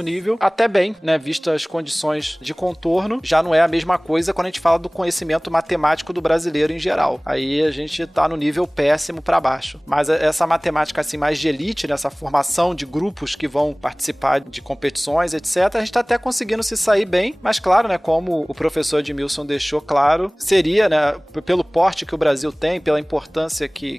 nível até bem né, as condições de contorno, já não é a mesma coisa quando a gente fala do conhecimento matemático do brasileiro em geral. Aí a gente está no nível péssimo para baixo. Mas essa matemática assim mais de elite, nessa formação de grupos que vão participar de competições, etc, a gente está até conseguindo se sair bem, mas claro, né, como o professor Edmilson deixou claro, seria, né, pelo porte que o Brasil tem, pela importância que,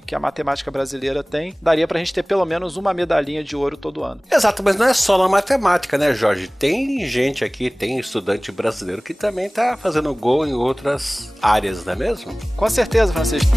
que a matemática brasileira tem, daria para a gente ter pelo menos uma medalhinha de ouro todo ano. Exato, mas não é só na matemática, né, Jorge? Tem tem gente aqui, tem estudante brasileiro que também tá fazendo gol em outras áreas, não é mesmo? Com certeza, Francisco.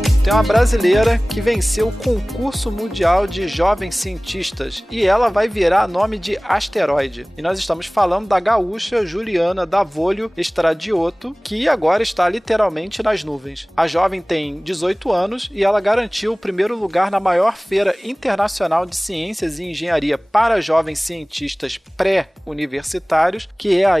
Tem uma brasileira que venceu o concurso mundial de jovens cientistas e ela vai virar nome de asteroide. E nós estamos falando da gaúcha Juliana Davolio Estradioto, que agora está literalmente nas nuvens. A jovem tem 18 anos e ela garantiu o primeiro lugar na maior feira internacional de ciências e engenharia para jovens cientistas pré-universitários, que é a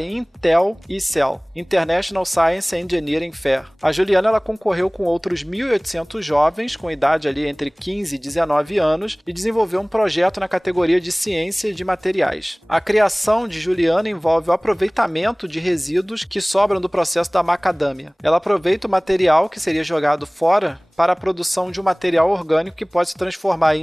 Intel ICEL, International Science Engineering Fair. A Juliana ela concorreu com outros 1.800 jovens com idade ali entre 15 e 19 anos e desenvolveu um projeto na categoria de ciência de materiais. A criação de Juliana envolve o aproveitamento de resíduos que sobram do processo da macadâmia. Ela aproveita o material que seria jogado fora para a produção de um material orgânico que pode se transformar em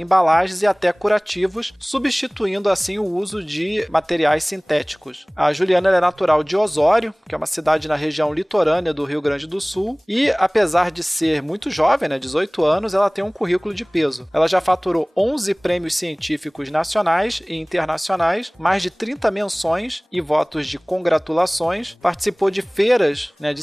embalagens e até curativos, substituindo assim o uso de materiais sintéticos. A Juliana é natural de Osório, que é uma cidade na região litorânea do Rio Grande do Sul, e apesar de ser muito jovem, né, 18 anos, ela tem um currículo de peso. Ela já faturou 11 prêmios científicos nacionais e internacionais, mais de 30 menções e votos de congratulações, participou de feiras né, de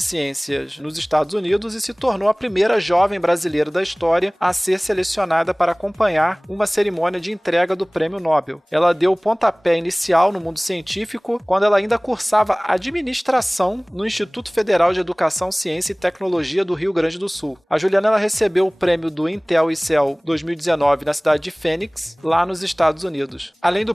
ciências nos Estados Unidos e se tornou a primeira jovem brasileira brasileira da história a ser selecionada para acompanhar uma cerimônia de entrega do Prêmio Nobel. Ela deu o pontapé inicial no mundo científico quando ela ainda cursava administração no Instituto Federal de Educação, Ciência e Tecnologia do Rio Grande do Sul. A Juliana recebeu o prêmio do Intel ICEL 2019 na cidade de Phoenix, lá nos Estados Unidos. Além do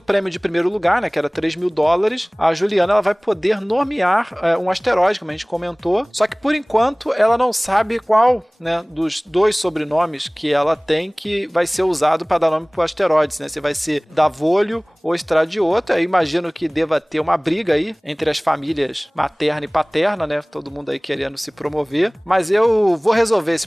prêmio de primeiro lugar, né, que era 3 mil dólares, a Juliana vai poder nomear é, um asteroide, como a gente comentou, só que por enquanto ela não sabe qual né, dos dois sobrenomes que ela tem que vai ser usado para dar nome para asteroides, né? Se vai ser Davolio ou Estradioto. Eu imagino que deva ter uma briga aí entre as famílias materna e paterna, né? Todo mundo aí querendo se promover. Mas eu vou resolver esse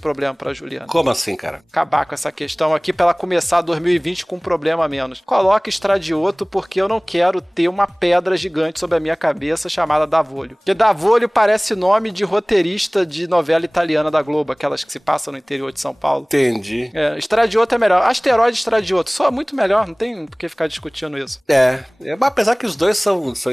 problema para Juliana. Como assim, cara? Acabar com essa questão aqui para ela começar 2020 com um problema a menos. Coloque Estradioto porque eu não quero ter uma pedra gigante sobre a minha cabeça chamada Davolio. Porque Davolio parece nome de roteirista de novela italiana da Globo, aquelas que se passam no interior interior de São Paulo. Entendi. É, Estradioto é melhor. Asteroide Estradioto, só muito melhor, não tem por que ficar discutindo isso. É, é apesar que os dois são, são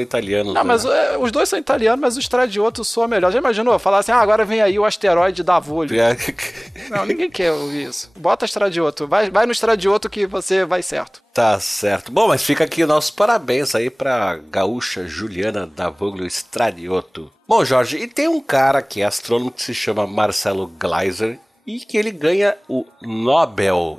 italianos. Não, né? mas é, os dois são italianos, mas o Estradioto soa melhor. Já imaginou? Falar assim, ah, agora vem aí o asteroide da. É, Não, ninguém quer ouvir isso. Bota Estradioto. Vai, vai no Estradioto que você vai certo. Tá certo. Bom, mas fica aqui nossos parabéns aí pra gaúcha Juliana Davoglio Stradioto. Bom, Jorge, e tem um cara que é astrônomo que se chama Marcelo Gleiser e que ele ganha o Nobel,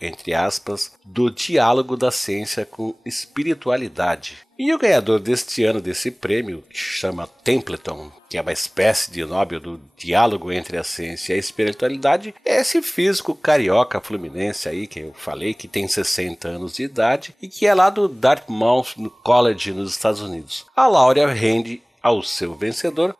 entre aspas, do diálogo da ciência com espiritualidade. E o ganhador deste ano desse prêmio, que chama Templeton, que é uma espécie de Nobel do diálogo entre a ciência e a espiritualidade, é esse físico carioca fluminense aí que eu falei, que tem 60 anos de idade e que é lá do Dartmouth College nos Estados Unidos. A Laura rende ao seu vencedor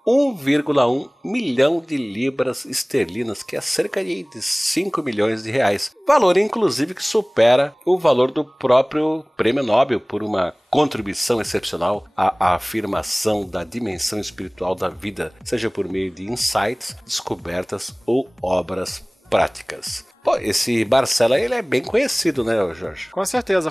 1,1 milhão de libras esterlinas, que é cerca de 5 milhões de reais. Valor, inclusive, que supera o valor do próprio prêmio Nobel por uma contribuição excepcional à afirmação da dimensão espiritual da vida, seja por meio de insights, descobertas ou obras práticas. Pô, esse Barcela, ele é bem conhecido, né, Jorge? Com certeza,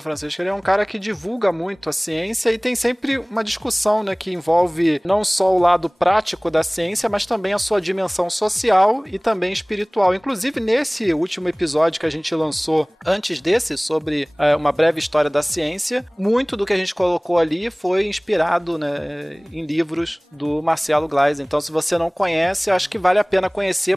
Francisco. Ele é um cara que divulga muito a ciência e tem sempre uma discussão né, que envolve não só o lado prático da ciência, mas também a sua dimensão social e também espiritual. Inclusive, nesse último episódio que a gente lançou antes desse, sobre é, uma breve história da ciência, muito do que a gente colocou ali foi inspirado né, em livros do Marcelo Gleis. Então, se você não conhece, acho que vale a pena conhecer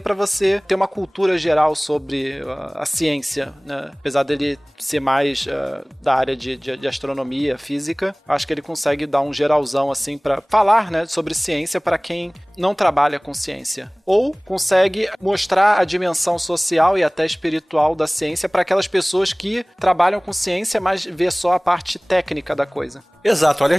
para você ter uma cultura geral sobre a, a ciência, né? apesar dele ser mais uh, da área de, de, de, astronomia, física, acho que ele consegue dar um geralzão assim para falar né, sobre ciência para quem não trabalha com ciência. Ou consegue mostrar a dimensão social e até espiritual da ciência para aquelas pessoas que trabalham com ciência, mas vê só a parte técnica da coisa. Exato, olha,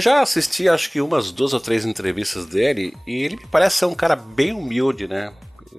já assisti acho que umas duas ou três entrevistas dele e ele me parece ser um cara bem humilde, né?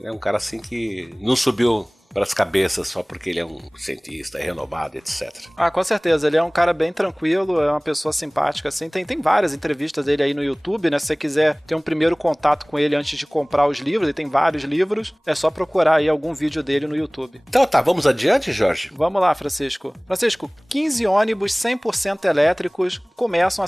É um cara assim que não subiu para as cabeças só porque ele é um cientista renomado, etc. Ah, com certeza. Ele é um cara bem tranquilo, é uma pessoa simpática, assim. Tem, tem várias entrevistas dele aí no YouTube, né? Se você quiser ter um primeiro contato com ele antes de comprar os livros, ele tem vários livros, é só procurar aí algum vídeo dele no YouTube. Então tá, vamos adiante, Jorge? Vamos lá, Francisco. Francisco, 15 ônibus 100% elétricos começam a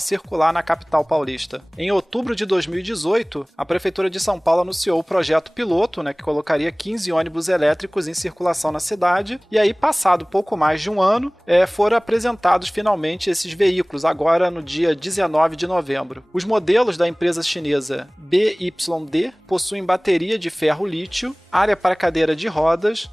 circular na capital paulista. Em outubro de 2018, a Prefeitura de São Paulo anunciou o projeto piloto, né, que colocaria 15 ônibus elétricos em circulação circulação na cidade. E aí, passado pouco mais de um ano, é, foram apresentados finalmente esses veículos, agora no dia 19 de novembro. Os modelos da empresa chinesa BYD possuem bateria de ferro lítio, área para cadeira de rodas,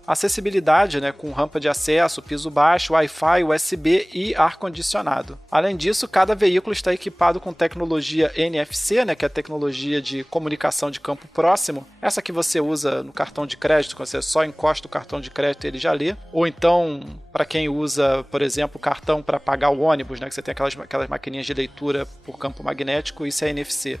acessibilidade, né, com rampa de acesso, piso baixo, Wi-Fi, USB e ar-condicionado. Além disso, cada veículo está equipado com tecnologia NFC, né, que é a tecnologia de comunicação de campo próximo, essa que você usa no cartão de crédito, quando você só encosta o cartão de crédito ele já lê. Ou então, para quem usa, por exemplo, cartão para pagar o ônibus, né, que você tem aquelas, aquelas maquininhas de leitura por campo magnético, isso é NFC.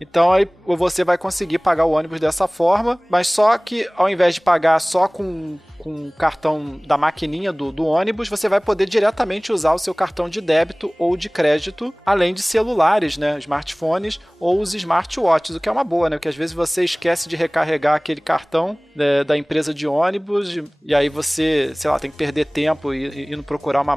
Então aí você vai conseguir pagar o ônibus dessa forma, mas só que ao invés de pagar só com com o cartão da maquininha do, do ônibus, você vai poder diretamente usar o seu cartão de débito ou de crédito, além de celulares, né, smartphones ou os smartwatches, o que é uma boa, né, porque às vezes você esquece de recarregar aquele cartão né, da empresa de ônibus e aí você, sei lá, tem que perder tempo e indo procurar uma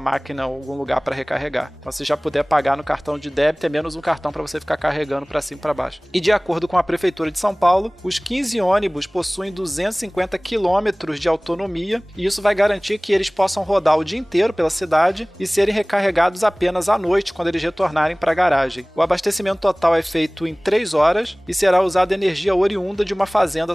máquina ou algum lugar para recarregar. Então, se já puder pagar no cartão de débito, é menos um cartão para você ficar carregando para cima e para baixo. E de acordo com a prefeitura de São Paulo, os 15 ônibus possuem 250 quilômetros de autonomia autonomia, e isso vai garantir que eles possam rodar o dia inteiro pela cidade e serem recarregados apenas à noite quando eles retornarem para a garagem. O abastecimento total é feito em 3 horas e será usada energia oriunda de uma fazenda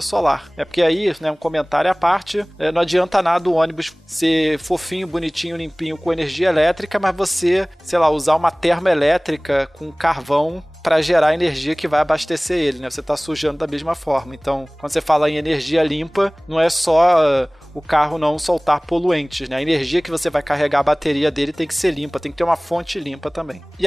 solar. É porque aí, né, um comentário à parte, é, não adianta nada o ônibus ser fofinho, bonitinho, limpinho com energia elétrica, mas você, sei lá, usar uma termoelétrica com carvão para gerar energia que vai abastecer ele, né? Você está sujando da mesma forma. Então, quando você fala em energia limpa, não é só o carro não soltar poluentes, né? A energia que você vai carregar a bateria dele tem que ser limpa, tem que ter uma fonte limpa também. E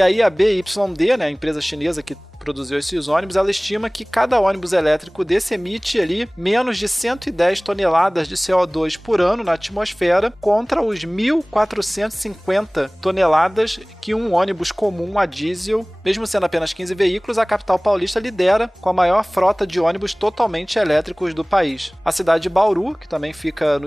aí a BYD, né, a empresa chinesa que produziu esses ônibus, ela estima que cada ônibus elétrico desse emite ali menos de 110 toneladas de CO2 por ano na atmosfera contra os 1.450 toneladas que um ônibus comum a diesel Mesmo sendo apenas 15 veículos, a capital paulista lidera com a maior frota de ônibus totalmente elétricos do país. A cidade de Bauru, que também fica no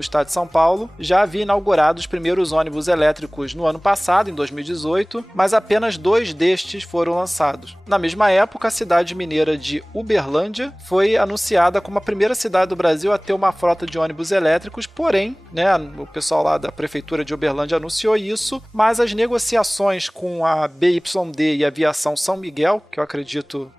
estado de São Paulo, já havia inaugurado os primeiros ônibus elétricos no ano passado, em 2018, mas apenas dois destes foram lançados. Na mesma época, a cidade mineira de Uberlândia foi anunciada como a primeira cidade do Brasil a ter uma frota de ônibus elétricos, porém, né, o pessoal lá da prefeitura de Uberlândia anunciou isso, mas as negociações com a BYD e a Aviação São Miguel, que eu acredito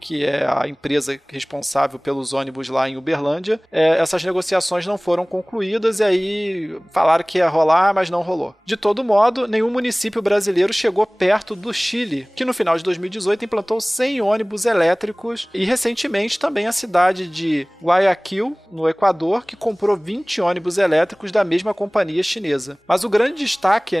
que é a empresa responsável pelos ônibus lá em Uberlândia, é, essas negociações não foram concluídas e aí falaram que ia rolar, mas não rolou. De todo modo, nenhum município brasileiro chegou perto do Chile, que no final de 2018 implantou 100 ônibus elétricos e recentemente também a cidade de Guayaquil, no Equador, que comprou 20 ônibus elétricos da mesma companhia chinesa. Mas o grande destaque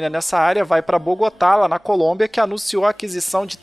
né, nessa área vai para Bogotá, lá na Colômbia, que anunciou a aquisição de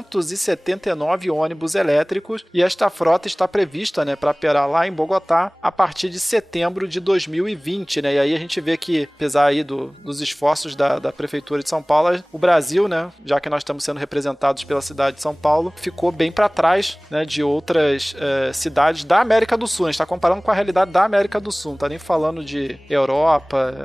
379 ônibus elétricos e esta frota está prevista né, para operar lá em Bogotá a partir de setembro de 2020. Né? E aí a gente vê que, apesar aí do, dos esforços da, da Prefeitura de São Paulo, o Brasil, né, já que nós estamos sendo representados pela cidade de São Paulo, ficou bem para trás né, de outras uh, cidades da América do Sul. A gente está comparando com a realidade da América do Sul, não está nem falando de Europa,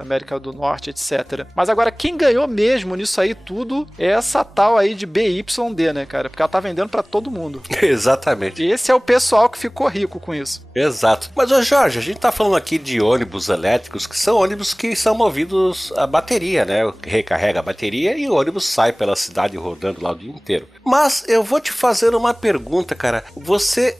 América do Norte, etc. Mas agora, quem ganhou mesmo nisso aí tudo é essa tal aí de BYD, né, cara? Porque ela tá vendendo para todo mundo. Exatamente. E esse é o pessoal que ficou rico com isso. Exato. Mas, ô Jorge, a gente tá falando aqui de ônibus elétricos que são ônibus que são movidos a bateria, né? Recarrega a bateria e o ônibus sai pela cidade rodando lá o dia inteiro. Mas eu vou te fazer uma pergunta, cara. Você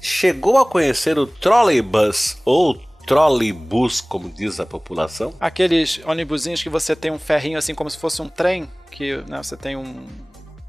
chegou a conhecer o trolleybus ou trolleybus, como diz a população? Aqueles ônibusinhos que você tem um ferrinho assim como se fosse um trem, que né, você tem um,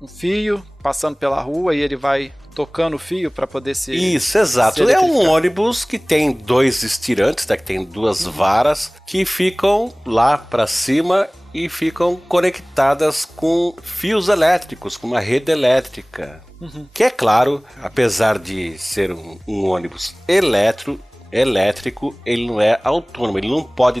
um fio passando pela rua e ele vai tocando o fio para poder se. Isso, exato. Se é um ônibus que tem dois estirantes, né, que tem duas uhum. varas que ficam lá para cima e ficam conectadas com fios elétricos, com uma rede elétrica. Uhum. Que é claro, apesar de ser um, um ônibus eletro, elétrico, ele não é autônomo, ele não pode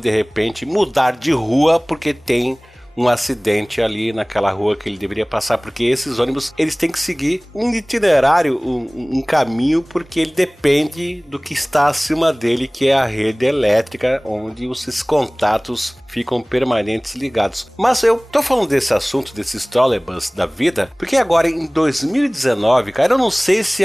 de repente mudar de rua porque tem um acidente ali naquela rua que ele deveria passar, porque esses ônibus eles têm que seguir um itinerário, um, um, caminho, porque ele depende do que está acima dele, que é a rede elétrica, onde esses contatos ficam permanentes ligados. Mas eu tô falando desse assunto, desses trolleybus da vida, porque agora em 2019, cara, eu não sei se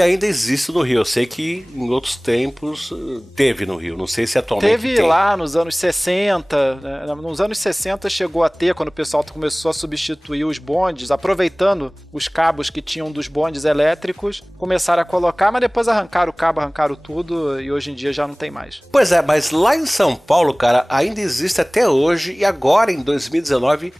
ainda existe no Rio. Eu sei que em outros tempos eh, teve no Rio. Não sei se atualmente Teve tem. lá nos anos 60, né? nos anos 60 chegou a ter, quando o pessoal começou a substituir os bondes, aproveitando os cabos que tinham dos bondes elétricos, começaram a colocar, mas depois arrancaram o cabo, arrancaram tudo e hoje em dia já não tem mais. Pois é, mas lá em São Paulo, cara, ainda existe até hoje hoje e agora em 2019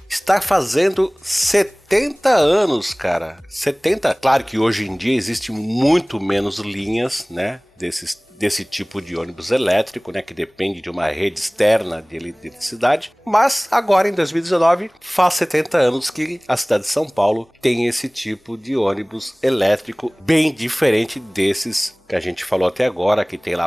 está fazendo 70 anos, cara. 70, claro que hoje em dia existe muito menos linhas, né, desses desse tipo de ônibus elétrico, né, que depende de uma rede externa de eletricidade. Mas agora em 2019 faz 70 anos que a cidade de São Paulo tem esse tipo de ônibus elétrico bem diferente desses que a gente falou até agora, que tem lá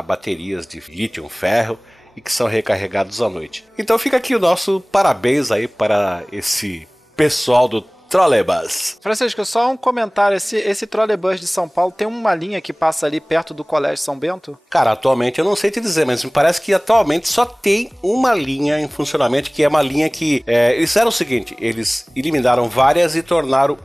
baterias de lítio ferro e que são recarregados à noite. Então fica aqui o nosso parabéns aí para esse pessoal do Trolebus. Francisco, só um comentário. Esse, esse Trolebus de São Paulo tem uma linha que passa ali perto do Colégio São Bento? Cara, atualmente eu não sei te dizer, mas me parece que atualmente só tem uma linha em funcionamento, que é uma linha que. É, eles fizeram o seguinte: eles eliminaram várias e tornaram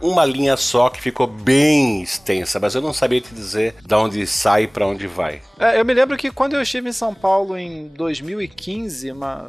uma linha só que ficou bem extensa, mas eu não sabia te dizer de onde sai e para onde vai. É, eu me lembro que quando eu estive em São Paulo em 2015, uma,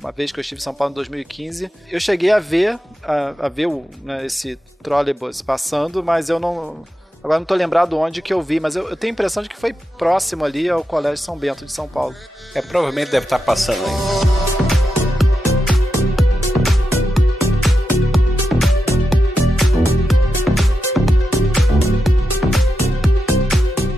uma vez que eu estive em São Paulo em 2015, eu cheguei a ver, a, a ver o, né, esse trolleybus passando, mas eu não. Agora não estou lembrado onde que eu vi, mas eu, eu, tenho a impressão de que foi próximo ali ao Colégio São Bento de São Paulo. É, provavelmente deve estar passando aí.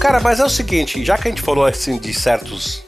Cara, mas é o seguinte, já que a gente falou assim de certos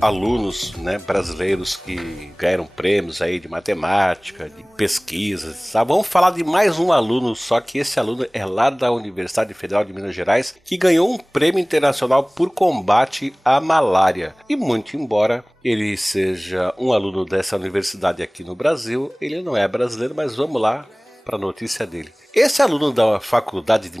alunos né, brasileiros que ganharam prêmios aí de matemática, de pesquisas. Tá? Vamos falar de mais um aluno, só que esse aluno é lá da Universidade Federal de Minas Gerais, que ganhou um prêmio internacional por combate à malária. E muito embora ele seja um aluno dessa universidade aqui no Brasil, ele não é brasileiro, mas vamos lá para a notícia dele. Esse aluno da Faculdade de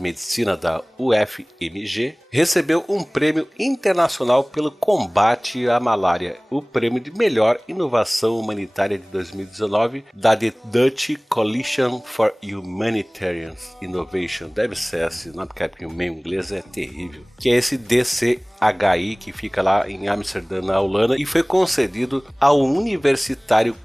Medicina da UFMG recebeu um prêmio internacional pelo combate à malária, o prêmio de melhor inovação humanitária de 2019 da The Dutch Coalition for Humanitarian Innovation. Deve ser esse nome, porque o meio inglês é terrível. Que é esse DCHI que fica lá em Amsterdã, na Holanda, e foi concedido ao universitário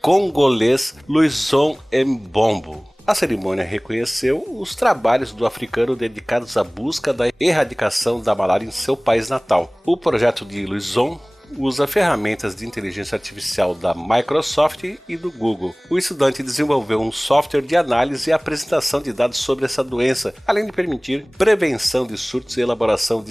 congolês Luizon Mbombo. A cerimônia reconheceu os trabalhos do africano dedicados à busca da erradicação da malária em seu país natal. O projeto de Luizon usa ferramentas de inteligência artificial da Microsoft e do Google. O estudante desenvolveu um software de análise e apresentação de dados sobre essa doença, além de permitir prevenção de surtos e elaboração de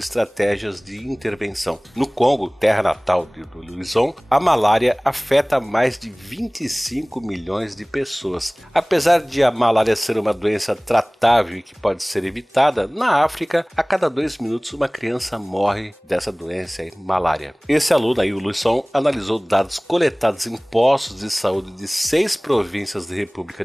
estratégias de intervenção. No Congo, terra natal do Luizon, a malária afeta mais de 25 milhões de pessoas. Apesar de a malária ser uma doença tratável e que pode ser evitada, na África, a cada dois minutos uma criança morre dessa doença, malária. Esse aluno o Luisson analisou dados coletados em postos de saúde de seis províncias da República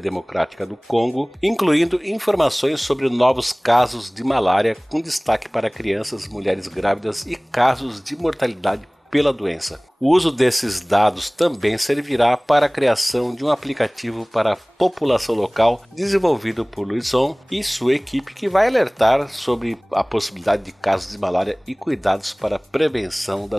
Democrática do Congo, incluindo informações sobre novos casos de malária, com destaque para crianças, mulheres grávidas e casos de mortalidade pela doença. O uso desses dados também servirá para a criação de um aplicativo para a população local desenvolvido por Luizon e sua equipe que vai alertar sobre a possibilidade de casos de malária e cuidados para a prevenção da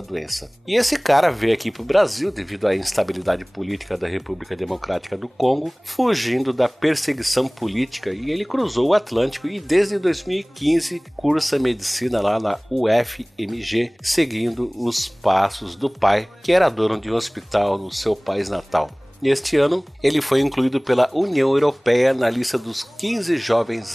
doença. E esse cara veio aqui para o Brasil devido à instabilidade política da República Democrática do Congo, fugindo da perseguição política e ele cruzou o Atlântico e desde 2015 cursa medicina lá na UFMG, seguindo os passos do pai que era dono de um hospital no seu país natal. Neste ano, ele foi incluído pela União Europeia na lista dos 15 jovens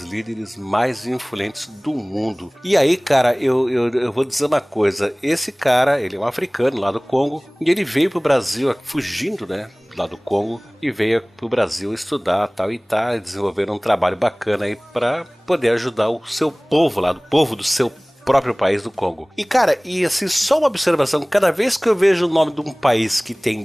líderes mais influentes do mundo. E aí, cara, eu, eu, eu, vou dizer uma coisa: esse cara, ele é um africano lá do Congo, e ele veio pro Brasil fugindo, né? Lá do Congo e veio pro Brasil estudar tal e tá desenvolvendo um trabalho bacana aí para poder ajudar o seu povo lá, do povo do seu próprio país do Congo. E cara, e assim, só uma observação: cada vez que eu vejo o nome de um país que tem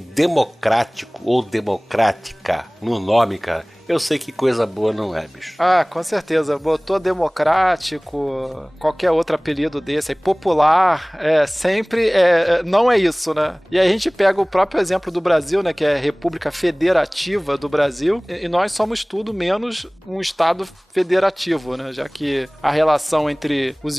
democrático ou democrática no nome, cara, eu sei que coisa boa não é, bicho. Ah, com certeza. Botou democrático, qualquer outro apelido desse aí, popular, é sempre é, é, não é isso, né? E aí a gente pega o próprio exemplo do Brasil, né, que é a República Federativa do Brasil, e, e nós somos tudo menos um estado federativo, né? Já que a relação entre os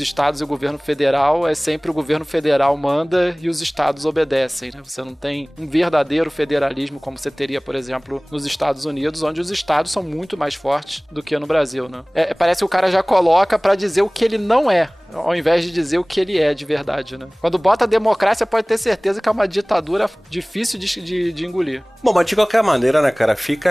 estados e o governo federal é sempre o governo federal manda e os estados obedecem, né? Você não tem um verdadeiro federalismo como você teria, por exemplo, nos Estados Unidos, onde os estados estados são muito mais fortes do que no Brasil, né? É, parece que o cara já coloca para dizer o que ele não é, ao invés de dizer o que ele é de verdade, né? Quando bota democracia, pode ter certeza que é uma ditadura difícil de, de, de engolir. Bom, mas de qualquer maneira, né, cara, fica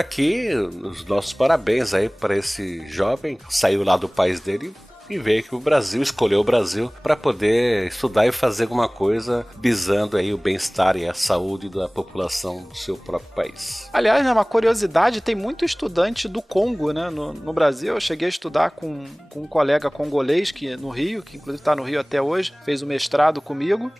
aqui os nossos parabéns aí para esse jovem, saiu lá do país dele e ver que o Brasil escolheu o Brasil para poder estudar e fazer alguma coisa visando aí o bem-estar e a saúde da população do seu próprio país. Aliás, né, uma curiosidade, tem muito estudante do Congo, né, no, no Brasil. Eu cheguei a estudar com, com um colega congolês que no Rio, que inclusive está no Rio até hoje, fez o mestrado comigo.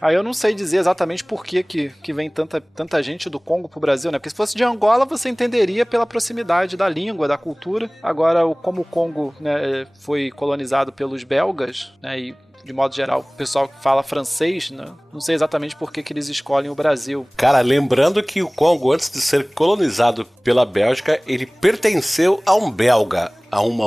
Aí eu não sei dizer exatamente por que, que, que vem tanta, tanta gente do Congo pro Brasil, né? Porque se fosse de Angola, você entenderia pela proximidade da língua, da cultura. Agora, como o Congo né, foi colonizado pelos belgas, né, e de modo geral, o pessoal que fala francês, né? Não sei exatamente por que, que eles escolhem o Brasil. Cara, lembrando que o Congo, antes de ser colonizado pela Bélgica, ele pertenceu a um belga a uma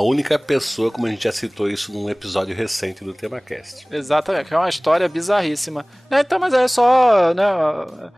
única pessoa, como a gente já citou isso num episódio recente do TemaCast. Exatamente, é uma história bizarríssima. É, então, mas é só, né,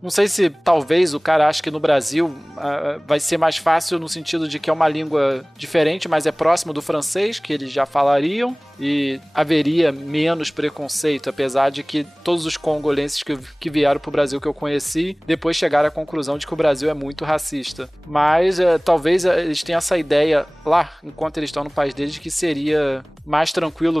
não sei se talvez o cara ache que no Brasil uh, vai ser mais fácil no sentido de que é uma língua diferente, mas é próximo do francês, que eles já falariam, e haveria menos preconceito, apesar de que todos os congolenses que, que vieram para o Brasil que eu conheci, depois chegaram à conclusão de que o Brasil é muito racista. Mas uh, talvez eles tenham essa ideia lá, enquanto eles estão no país deles, que seria mais tranquilo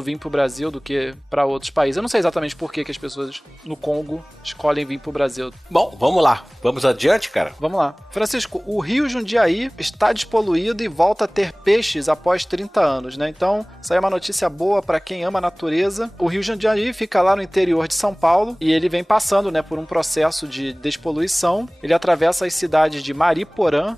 vir pro Brasil do que para outros países. Eu não sei exatamente por que, que as pessoas no Congo escolhem vir pro Brasil. Bom, vamos lá. Vamos adiante, cara? Vamos lá. Francisco, o rio Jundiaí está despoluído e volta a ter peixes após 30 anos, né? Então, é uma notícia boa para quem ama a natureza. O rio Jundiaí fica lá no interior de São Paulo e ele vem passando, né, por um processo de despoluição. Ele atravessa as cidades de Mariporã,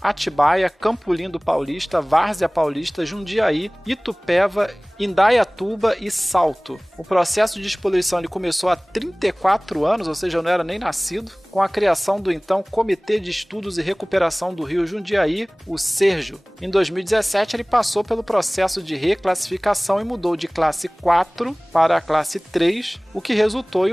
Atibaia, Campo Lindo Paulista, Várzea Paulista, Jundiaí, Itupeva Indaiatuba e Salto. O processo de expoluição ele começou há 34 anos, ou seja, eu não era nem nascido, com a criação do então Comitê de Estudos e Recuperação do Rio Jundiaí, o SERJO. Em 2017, ele passou pelo processo de reclassificação e mudou de classe 4 para a classe 3, o que resultou em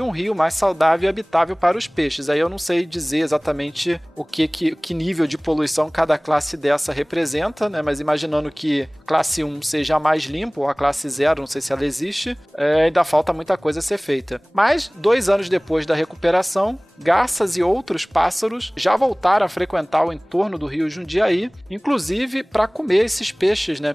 um rio mais saudável e habitável para os peixes. Aí eu não sei dizer exatamente o que, que, que nível de poluição cada classe dessa representa, né? mas imaginando que classe 1 seja mais limpo, ou a classe classe zero, não sei se ela existe, é, ainda falta muita coisa a ser feita. Mas, dois anos depois da recuperação, garças e outros pássaros já voltaram a frequentar o entorno do rio Jundiaí, inclusive para comer esses peixes né,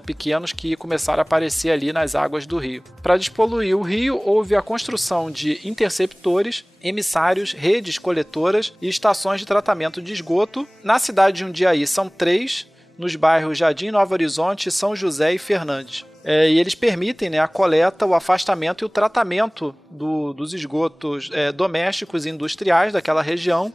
pequenos que começaram a aparecer ali nas águas do rio. Para despoluir o rio, houve a construção de interceptores emissários, redes coletoras e estações de tratamento de esgoto. Na cidade de Jundiaí são três, nos bairros Jardim Novo Horizonte, São José e Fernandes. É, e eles permitem né, a coleta, o afastamento e o tratamento do, dos esgotos é, domésticos e industriais daquela região,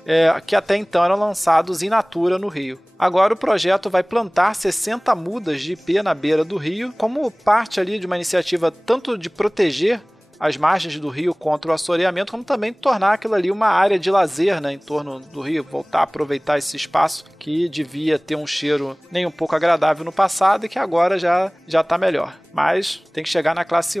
é, que até então eram lançados in natura no rio. Agora o projeto vai plantar 60 mudas de IP na beira do rio, como parte ali de uma iniciativa tanto de proteger as margens do rio contra o assoreamento, como também tornar aquilo ali uma área de lazer né, em torno do rio, voltar a aproveitar esse espaço que devia ter um cheiro nem um pouco agradável no passado e que agora já já está melhor. Mas tem que chegar na classe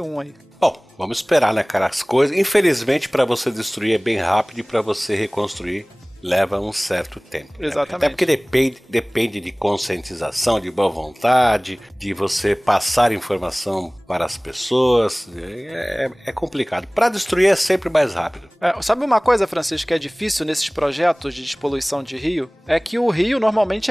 1 aí. Bom, vamos esperar, né, cara? As coisas, infelizmente, para você destruir é bem rápido e para você reconstruir leva um certo tempo. Né? Exatamente. Até porque depende, depende de conscientização, de boa vontade, de você passar informação para as pessoas. É, é, é complicado. Para destruir é sempre mais rápido. É, sabe uma coisa, Francisco, que é difícil nesses projetos de despoluição de rio? É que o rio normalmente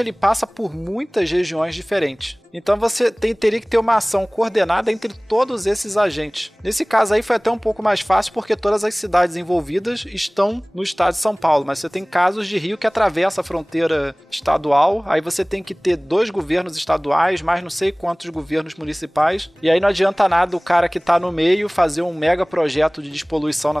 ele passa por muitas regiões diferentes. Então você tem, teria que ter uma ação coordenada entre todos esses agentes. Nesse caso aí foi até um pouco mais fácil porque todas as cidades envolvidas estão no estado de São Paulo, mas você tem casos de rio que atravessa a fronteira estadual, aí você tem que ter dois governos estaduais, mais não sei quantos governos municipais, e aí não adianta nada o cara que está no meio fazer um mega projeto de despoluição na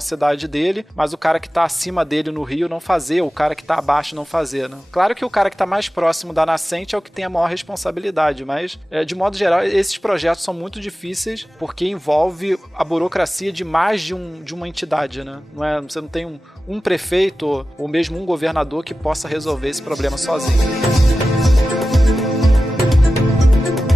cidade dele, mas o cara que está acima dele no rio não fazer, o cara que está abaixo não fazer. Né? Claro que o cara que está mais próximo da nascente é o que tem a maior responsabilidade, mas mas é, de modo geral esses projetos são muito difíceis porque envolve a burocracia de mais de, um, de uma entidade, né? Não é, você não tem um, um prefeito ou mesmo um governador que possa resolver esse problema sozinho.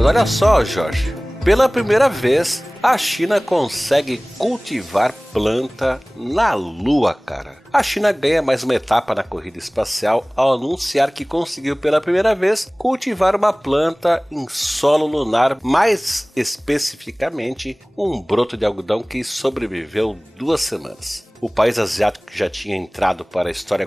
Mas olha só, Jorge, pela primeira vez a China consegue cultivar planta na Lua, cara. A China ganha mais uma etapa na corrida espacial ao anunciar que conseguiu pela primeira vez cultivar uma planta em solo lunar, mais especificamente um broto de algodão que sobreviveu duas semanas. O país asiático já tinha entrado para a história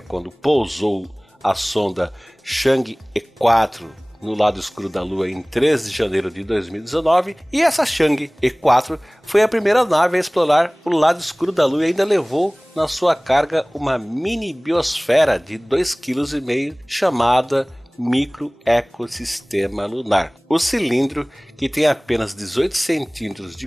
quando pousou a sonda Chang'e 4 no lado escuro da Lua em 13 de janeiro de 2019, e essa Chang'e E4 foi a primeira nave a explorar o lado escuro da Lua e ainda levou na sua carga uma mini biosfera de 2,5 kg chamada microecossistema lunar. O cilindro, que tem apenas 18 centímetros de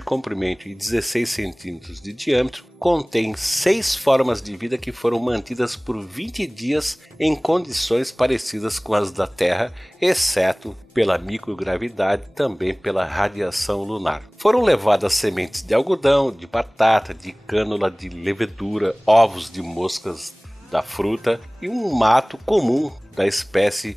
comprimento e 16 centímetros de diâmetro, contém seis formas de vida que foram mantidas por 20 dias em condições parecidas com as da Terra, exceto pela microgravidade e também pela radiação lunar. Foram levadas sementes de algodão, de batata, de cânula de levedura, ovos de moscas da fruta e um mato comum da espécie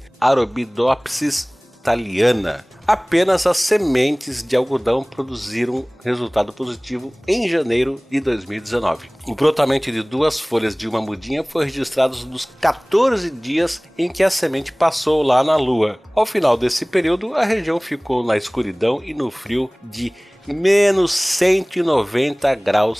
Arabidopsis thaliana. Apenas as sementes de algodão produziram resultado positivo em janeiro de 2019. O brotamento de duas folhas de uma mudinha foi registrado nos 14 dias em que a semente passou lá na Lua. Ao final desse período, a região ficou na escuridão e no frio de menos 190 graus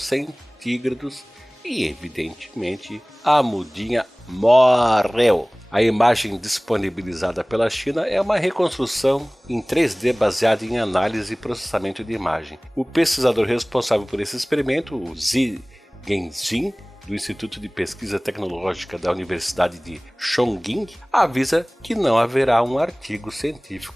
centígrados e, evidentemente, a mudinha morreu. A imagem disponibilizada pela China é uma reconstrução em 3D baseada em análise e processamento de imagem. O pesquisador responsável por esse experimento, o Zi Genjin, do Instituto de Pesquisa Tecnológica da Universidade de Chongqing, avisa que não haverá um artigo científico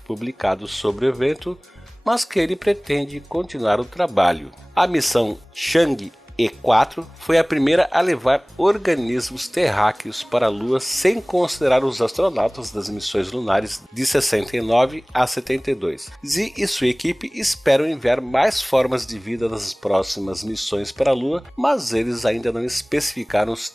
publicado sobre o evento, mas que ele pretende continuar o trabalho. A missão Chang'e E4 foi a primeira a levar organismos terráqueos para a Lua sem considerar os astronautas das missões lunares de 69 a 72. Zi e sua equipe esperam enviar mais formas de vida nas próximas missões para a Lua, mas eles ainda não especificaram os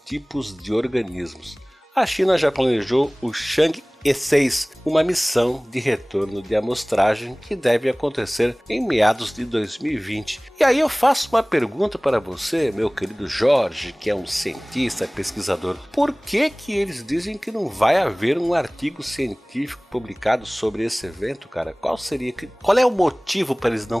tipos de organismos. A China já planejou o Chang e6, uma missão de retorno de amostragem que deve acontecer em meados de 2020. E aí eu faço uma pergunta para você, meu querido Jorge, que é um cientista, pesquisador. Por que que eles dizem que não vai haver um artigo científico publicado sobre esse evento, cara? Qual seria qual é o motivo para eles não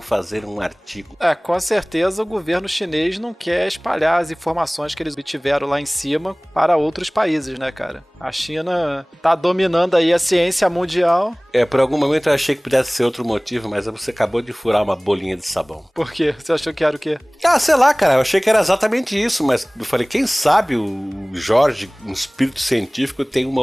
fazerem um artigo? É, com certeza o governo chinês não quer espalhar as informações que eles obtiveram lá em cima para outros países, né, cara? A China tá dominando aí a ciência mundial. É, por algum momento eu achei que pudesse ser outro motivo, mas você acabou de furar uma bolinha de sabão. Por quê? Você achou que era o quê? Ah, sei lá, cara, eu achei que era exatamente isso, mas eu falei, quem sabe o Jorge, um espírito científico, tem uma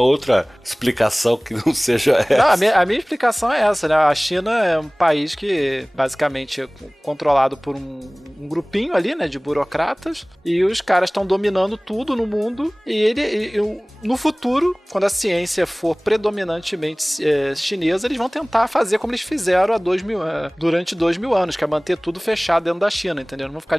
outra explicação que não seja essa. Não, a, minha, a minha explicação é essa, né? A China é um país que basicamente é controlado por um, um grupinho ali, né, de burocratas, e os caras estão dominando tudo no mundo, e ele, e, no futuro, quando a ciência for predominantemente é, chinesa, eles vão tentar fazer como eles fizeram há dois mil, é, durante dois mil anos, que é manter tudo fechado dentro da China, entendeu? Não vão ficar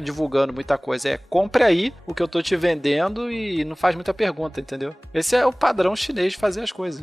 divulgando muita coisa. É compre aí o que eu tô te vendendo e não faz muita pergunta, entendeu? Esse é o padrão chinês de fazer as coisas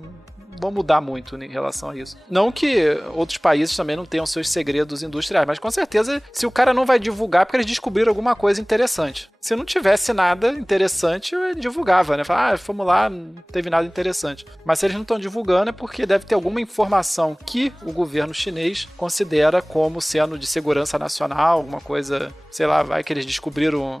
vão mudar muito em relação a isso. Não que outros países também não tenham seus segredos industriais, mas com certeza, se o cara não vai divulgar, é porque eles descobriram alguma coisa interessante. Se não tivesse nada interessante, divulgava, né? Ah, fomos lá, não teve nada interessante. Mas se eles não estão divulgando, é porque deve ter alguma informação que o governo chinês considera como sendo de segurança nacional, alguma coisa, sei lá, vai que eles descobriram.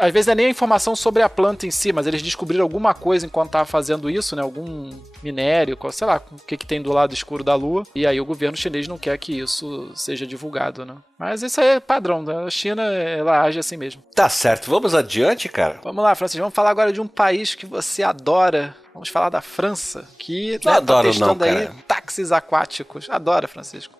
Às vezes é nem a informação sobre a planta em si, mas eles descobriram alguma coisa enquanto estavam fazendo isso, né? Algum minério, sei lá, o que, que tem do lado escuro da Lua. E aí o governo chinês não quer que isso seja divulgado, né? Mas isso aí é padrão, né? a China ela age assim mesmo. Tá certo, vamos adiante, cara. Vamos lá, Francis, vamos falar agora de um país que você adora. Vamos falar da França, que né, adoro, tá testando não, aí táxis aquáticos. Adora, Francisco.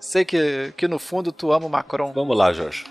Sei que, que no fundo tu ama o Macron. Vamos lá, Jorge.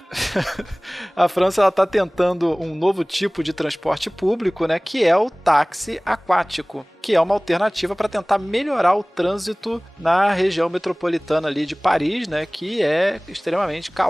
a França ela tá tentando um novo tipo de transporte público, né, que é o táxi aquático, que é uma alternativa para tentar melhorar o trânsito na região metropolitana ali de Paris, né, que é extremamente caótico.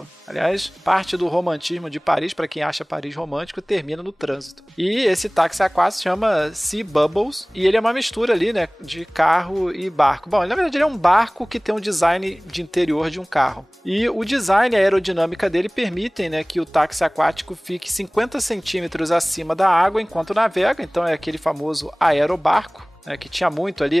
Aliás, parte do romantismo de Paris, para quem acha Paris romântico, termina no trânsito. E esse táxi aquático se chama Sea Bubbles e ele é uma mistura ali, né, de carro e barco. Bom, na verdade ele é um barco que tem um design de interior de um carro. E o design e a aerodinâmica dele permitem né, que o táxi aquático fique 50 centímetros acima da água enquanto navega, então é aquele famoso aerobarco né, que tinha muito ali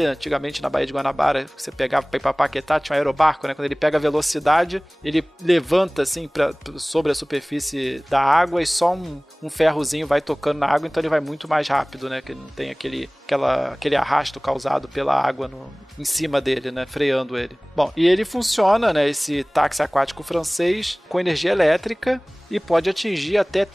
antigamente na Baía de Guanabara, você pegava para ir para Paquetá, tinha um aerobarco, né, quando ele pega velocidade, ele levanta assim pra, sobre a superfície da água e só um, um, ferrozinho vai tocando na água, então ele vai muito mais rápido, né, que não tem aquele, aquela, aquele arrasto causado pela água no, em cima dele, né, freando ele. Bom, e ele funciona, né, esse táxi aquático francês, com energia elétrica e pode atingir até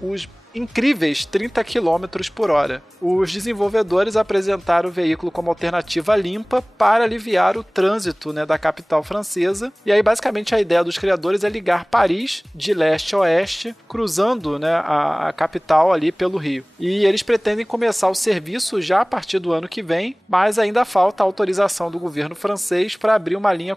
os incríveis 30 km por hora. Os desenvolvedores apresentaram o veículo como alternativa limpa para aliviar o trânsito né, da capital francesa. E aí, basicamente, a ideia dos criadores é ligar Paris de leste a oeste, cruzando né, a, a capital ali pelo Rio. E eles pretendem começar o serviço já a partir do ano que vem, mas ainda falta a autorização do governo francês para abrir uma linha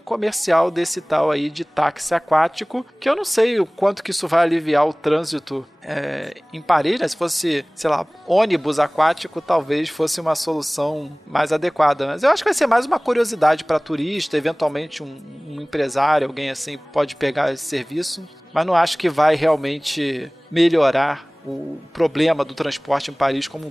comercial desse tal aí de táxi aquático, que eu não sei o quanto que isso vai aliviar o trânsito é, em Paris, né? Se fosse, sei lá, ônibus aquático, talvez fosse uma solução mais adequada. Mas eu acho que vai ser mais uma curiosidade para turista, eventualmente um, um empresário, alguém assim, pode pegar esse serviço. Mas não acho que vai realmente melhorar o problema do transporte em Paris como um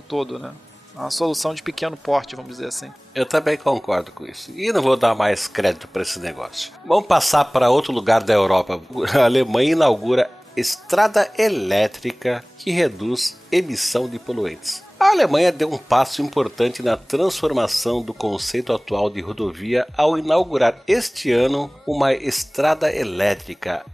todo, né? É uma solução de pequeno porte, vamos dizer assim. Eu também concordo com isso. E não vou dar mais crédito para esse negócio. Vamos passar para outro lugar da Europa. A Alemanha inaugura estrada elétrica que reduz emissão de poluentes. A Alemanha deu um passo importante na transformação do conceito atual de rodovia ao inaugurar este ano uma estrada elétrica,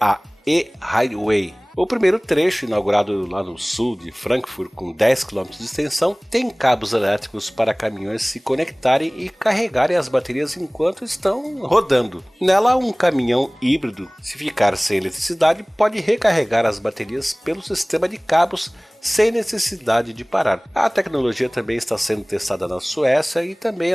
a e-Highway, O primeiro trecho, inaugurado lá no sul de Frankfurt, com 10 km de extensão, tem cabos elétricos para caminhões se conectarem e carregarem as baterias enquanto estão rodando. Nela, um caminhão híbrido, se ficar sem eletricidade, pode recarregar as baterias pelo sistema de cabos sem necessidade de parar. A tecnologia também está sendo testada na Suécia e também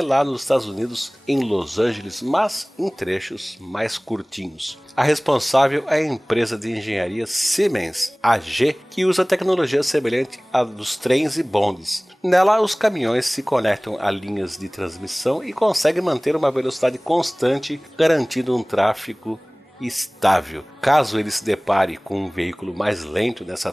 lá nos Estados Unidos, em Los Angeles, mas em trechos mais curtinhos. A responsável é a empresa de engenharia Siemens AG, que usa tecnologia semelhante à dos trens e bondes. Nela, os caminhões se conectam a linhas de transmissão e conseguem manter uma velocidade constante, garantindo um tráfego estável. Caso ele se depare com um veículo mais lento nessa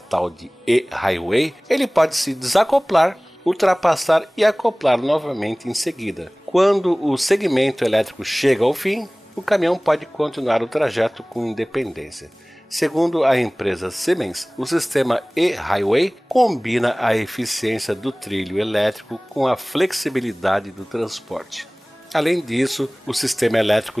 tal de e-highway, ele pode se desacoplar, ultrapassar e acoplar novamente em seguida. Quando o segmento elétrico chega ao fim, o caminhão pode continuar o trajeto com independência. Segundo a empresa Siemens, o sistema e-highway combina a eficiência do trilho elétrico com a flexibilidade do transporte. Além disso, o sistema elétrico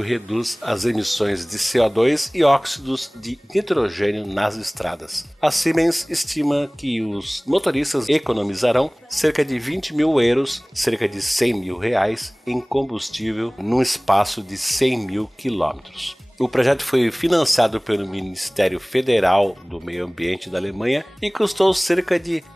reduz as emissões de CO2 e óxidos de nitrogênio nas estradas. A Siemens estima que os motoristas economizarão cerca de 20 mil euros, cerca de 100 mil reais, em combustível num espaço de 100 mil quilômetros. O projeto foi financiado pelo Ministério Federal do Meio Ambiente da Alemanha e custou cerca de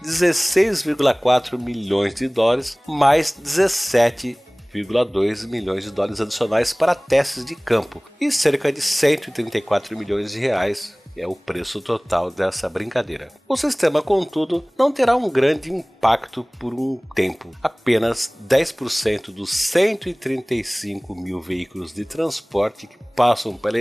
16,4 milhões de dólares, mais 17 1,2 milhões de dólares adicionais para testes de campo e cerca de 134 milhões de reais é o preço total dessa brincadeira. O sistema, contudo, não terá um grande impacto por um tempo. Apenas 10% dos 135 mil veículos de transporte que passam pela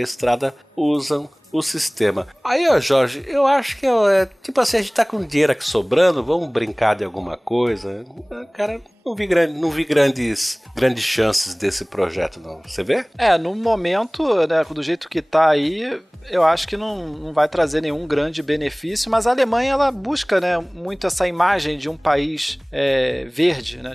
estrada usam o sistema. Aí, ó, Jorge, eu acho que é tipo assim, a gente tá com dinheiro aqui sobrando, vamos brincar de alguma coisa. Ah, cara, não vi, grande, não vi grandes, grandes chances desse projeto, não. Você vê? É, no momento, né, do jeito que tá aí, eu acho que não, não vai trazer nenhum grande benefício, mas a Alemanha ela busca né, muito essa imagem de um país é, verde, né,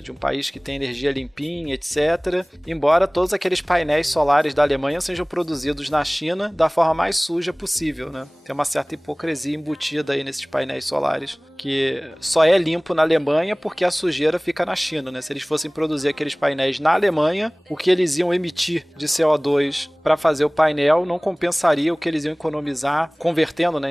de um país que tem energia limpinha, etc. Embora todos aqueles painéis solares da Alemanha sejam produzidos na China da forma mais suja possível. Né? Tem uma certa hipocrisia embutida aí nesses painéis solares que só é limpo na Alemanha porque a sujeira fica na China, né? Se eles fossem produzir aqueles painéis na Alemanha, o que eles iam emitir de CO2 para fazer o painel não compensaria o que eles iam economizar convertendo na né,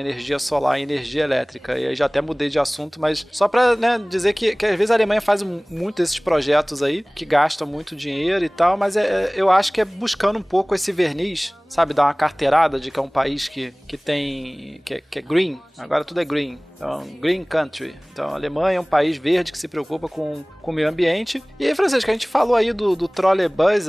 energia solar em energia elétrica. E aí já até mudei de assunto, mas só para né, dizer que, que às vezes a Alemanha faz muito desses projetos aí, que gastam muito dinheiro e tal, mas é, é, eu acho que é buscando um pouco esse verniz sabe, dar uma carteirada de que é um país que, que tem. Que é, que é green, agora tudo é green. Então, green country. Então, a Alemanha é um país verde que se preocupa com, com o meio ambiente. E aí, Francisco, a gente falou aí do, do trolleybus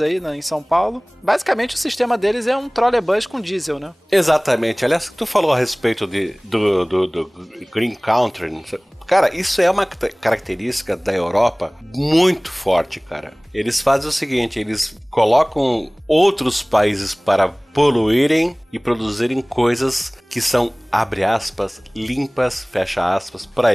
aí né, em São Paulo. Basicamente, o sistema deles é um trolleybus com diesel, né? Exatamente. Aliás, tu falou a respeito de, do, do, do Green Country. Cara, isso é uma característica da Europa muito forte, cara. Eles fazem o seguinte: eles colocam outros países para poluírem e produzirem coisas que são, abre aspas, limpas, fecha aspas, para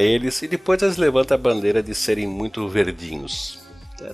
eles, e depois eles levantam a bandeira de serem muito verdinhos.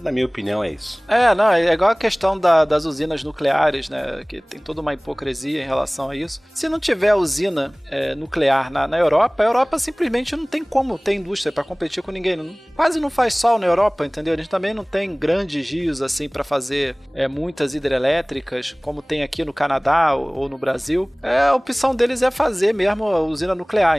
Na minha opinião, é isso. É, não, é igual a questão da, das usinas nucleares, né? Que tem toda uma hipocrisia em relação a isso. Se não tiver usina é, nuclear na, na Europa, a Europa simplesmente não tem como ter indústria para competir com ninguém. Não, quase não faz sol na Europa, entendeu? A gente também não tem grandes rios assim para fazer é, muitas hidrelétricas, como tem aqui no Canadá ou, ou no Brasil. É, a opção deles é fazer mesmo a usina nuclear,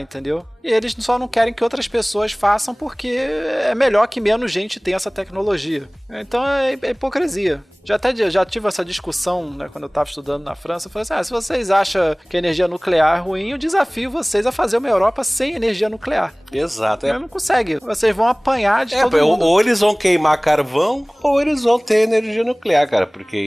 entendeu? E eles só não querem que outras pessoas façam porque é melhor que menos gente tenha essa tecnologia. Então é, é hipocrisia. Já até já tive essa discussão, né, quando eu estava estudando na França. Eu falei assim: ah, se vocês acham que a energia nuclear é ruim, eu desafio vocês a fazer uma Europa sem energia nuclear. Exato. É. Não consegue. Vocês vão apanhar de é, todo mundo. Ou eles vão queimar carvão, ou eles vão ter energia nuclear, cara. Porque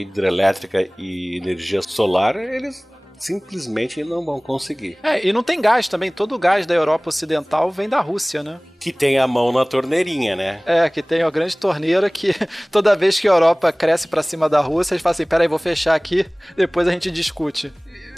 hidrelétrica e energia solar, eles simplesmente não vão conseguir. É, e não tem gás também. Todo o gás da Europa Ocidental vem da Rússia, né? Que tem a mão na torneirinha, né? É, que tem a grande torneira que toda vez que a Europa cresce para cima da Rússia, eles falam assim: peraí, vou fechar aqui, depois a gente discute.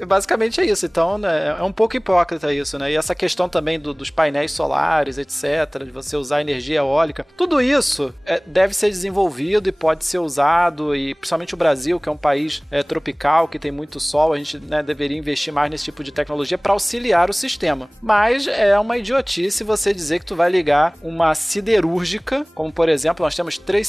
Basicamente é isso. Então, né, é um pouco hipócrita isso, né? E essa questão também do, dos painéis solares, etc., de você usar energia eólica, tudo isso é, deve ser desenvolvido e pode ser usado, e principalmente o Brasil, que é um país é, tropical, que tem muito sol, a gente né, deveria investir mais nesse tipo de tecnologia para auxiliar o sistema. Mas é uma idiotice você dizer que tu vai ligar uma siderúrgica, como por exemplo, nós temos três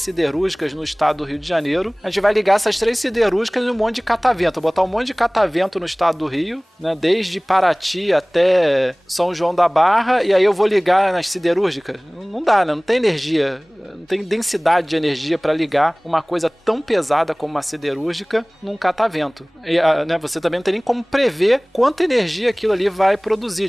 siderúrgicas no estado do Rio de Janeiro, a gente vai ligar essas três siderúrgicas em um monte de catavento, botar um monte de catavento no estado do Rio, né, desde Paraty até São João da Barra, e aí eu vou ligar nas siderúrgicas. Não dá, né? Não tem energia, não tem densidade de energia para ligar uma coisa tão pesada como uma siderúrgica num catavento. E, ah, né, você também não tem nem como prever quanta energia aquilo ali vai produzir,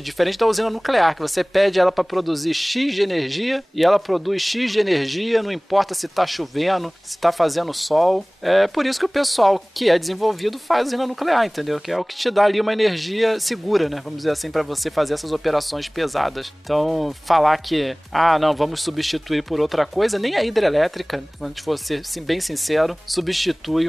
diferente da usina nuclear, que você pede ela para produzir X de energia e ela produz X de energia, não importa se está chovendo, se está fazendo sol. É por isso que o pessoal que é desenvolvido faz usina nuclear, entendeu? Que é o que te dá ali uma energia segura, né? Vamos dizer assim, para você fazer essas operações pesadas. Então, falar que, ah, não, vamos substituir por outra coisa, nem a hidrelétrica, se for ser bem sincero, substitui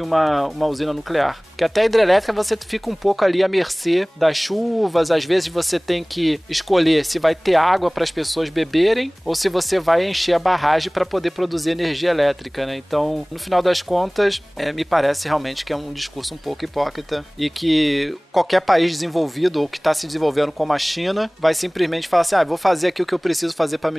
uma, uma usina nuclear. Porque até a hidrelétrica você fica um pouco ali à mercê das chuvas, às vezes você tem que escolher se vai ter água para as pessoas beberem ou se você vai encher a barragem para poder produzir energia elétrica, né? Então, no final das contas, é, me parece realmente que é um discurso um pouco hipócrita e que qualquer país desenvolvido ou que está se desenvolvendo como a China vai simplesmente falar assim: ah, vou fazer aqui o que eu preciso fazer para me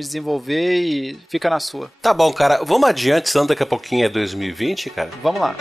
desenvolver e fica na sua. Tá bom, cara. Vamos adiante, senão daqui a pouquinho é 2020, cara? Vamos lá.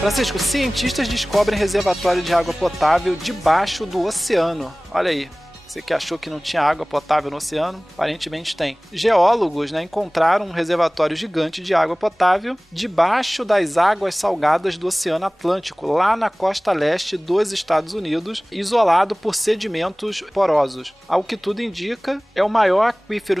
Francisco, cientistas descobrem reservatório de água potável debaixo do oceano. Olha aí. Você que achou que não tinha água potável no oceano, aparentemente tem. Geólogos né, encontraram um reservatório gigante de água potável debaixo das águas salgadas do Oceano Atlântico, lá na costa leste dos Estados Unidos, isolado por sedimentos porosos. Ao que tudo indica, é o maior aquífero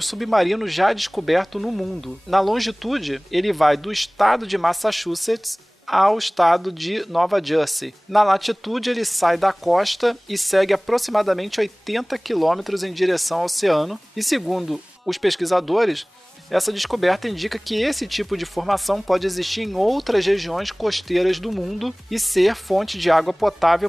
submarino já descoberto no mundo. Na longitude, ele vai do estado de Massachusetts ao estado de Nova Jersey. Na latitude, ele sai da costa e segue aproximadamente 80 quilômetros em direção ao oceano, e segundo os pesquisadores, essa descoberta indica que esse tipo de formação pode existir em outras regiões costeiras do mundo e ser fonte de água potável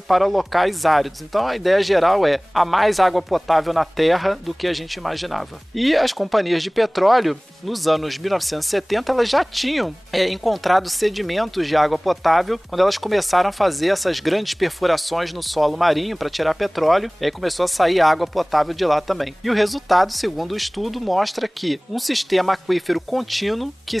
para locais áridos. Então a ideia geral é há mais água potável na Terra do que a gente imaginava. E as companhias de petróleo, nos anos 1970, elas já tinham é, encontrado sedimentos de água potável quando elas começaram a fazer essas grandes perfurações no solo marinho para tirar petróleo, e aí começou a sair água potável de lá também. E o resultado, segundo o estudo, mostra que um sistema aquífero contínuo que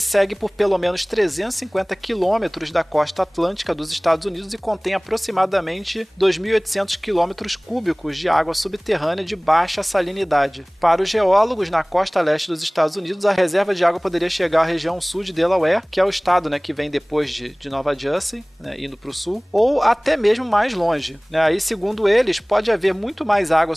segue por pelo menos 350 quilômetros da costa atlântica dos Estados Unidos e contém aproximadamente 2.800 quilômetros cúbicos de água subterrânea de baixa salinidade. Para os geólogos na costa leste dos Estados Unidos, a reserva de água poderia chegar à região sul de Delaware, que é o estado né, que vem depois de, de Nova Jersey, né, indo para o sul, ou até mesmo mais longe. Né? Aí, segundo eles, pode haver muito mais água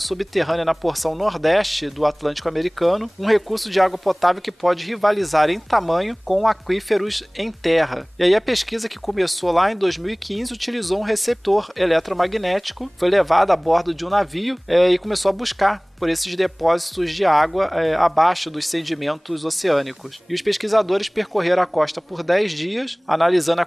subterrânea na porção nordeste do Atlântico americano, um recurso de água potável que pode pode rivalizar em tamanho com aquíferos em terra. E aí a pesquisa que começou lá em 2015 utilizou um receptor eletromagnético, foi levado a bordo de um navio é, e começou a buscar por esses depósitos de água é, abaixo dos sedimentos oceânicos. E os pesquisadores percorreram a costa por 10 dias, analisando a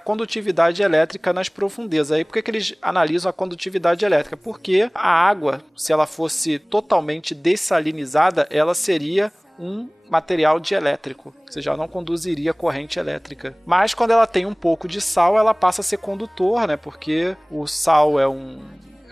condutividade elétrica nas profundezas. Aí por que, que eles analisam a condutividade elétrica? Porque a água, se ela fosse totalmente dessalinizada, ela seria um material dielétrico, você já não conduziria corrente elétrica. Mas quando ela tem um pouco de sal, ela passa a ser condutor, né? Porque o sal é um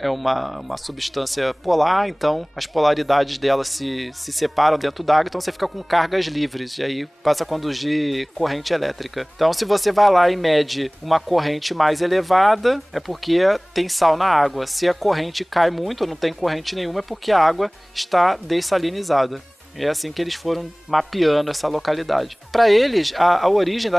é uma, uma substância polar, então as polaridades dela se, se separam dentro da água, então você fica com cargas livres, e aí passa a conduzir corrente elétrica. Então, se você vai lá e mede uma corrente mais elevada, é porque tem sal na água. Se a corrente cai muito, ou não tem corrente nenhuma, é porque a água está dessalinizada. É assim que eles foram mapeando essa localidade. Para eles, a, a, origem da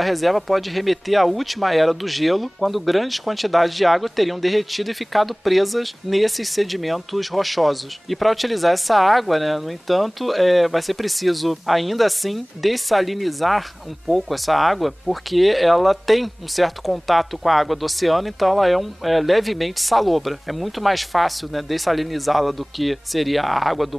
reserva pode remeter à última era do gelo, quando grandes quantidades de água teriam derretido e ficado presas nesses sedimentos rochosos. E para utilizar essa água, né, no entanto, é, vai ser preciso ainda assim dessalinizar um pouco essa água, porque ela tem um certo contato com a água do oceano, então ela é, um, é levemente salobra. É muito mais fácil né, dessalinizá-la do que seria a água do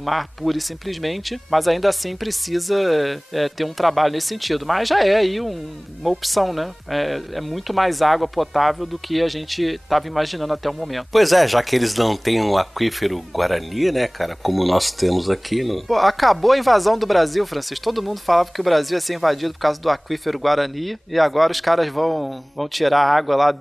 mar pura e simplesmente, mas ainda assim precisa é, ter um trabalho nesse sentido. Mas já é aí um, uma opção, né? É, é, muito mais água potável do que a gente estava imaginando até o momento. Pois é, já que eles não têm um aquífero Guarani, né, cara, como nós temos aqui no. Pô, acabou a invasão do Brasil, Francisco. Todo mundo falava que o Brasil ia ser invadido por causa do aquífero Guarani e agora os caras vão, vão tirar a água lá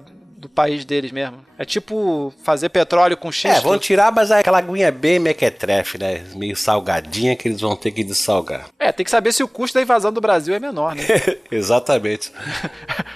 do país deles mesmo. É tipo fazer petróleo com xisto. É, vão tirar, mas é aquela aguinha bem mequetrefe, né? Meio salgadinha que eles vão ter que dessalgar. É, tem que saber se o custo da invasão do Brasil é menor, né? Exatamente.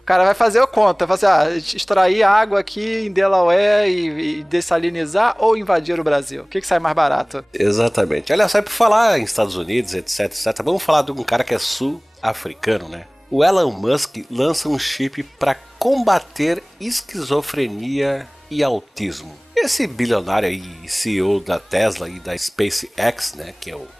o cara vai fazer a conta, vai fazer, ah, extrair água aqui em Delaware e, e dessalinizar ou invadir o Brasil? O que, que sai mais barato? Exatamente. Olha só, por falar em Estados Unidos, etc, etc, vamos falar de um cara que é sul-africano, né? O Elon Musk lança um chip para combater esquizofrenia e autismo. Esse bilionário e CEO da Tesla e da SpaceX, né, que é o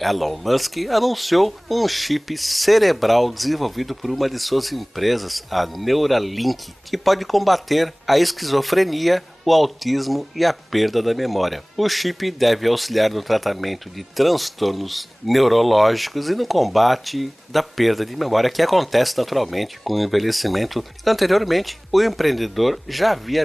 Elon Musk, anunciou um chip cerebral desenvolvido por uma de suas empresas, a Neuralink, que pode combater a esquizofrenia o autismo e a perda da memória. O chip deve auxiliar no tratamento de transtornos neurológicos e no combate da perda de memória que acontece naturalmente com o envelhecimento. Anteriormente, o empreendedor já havia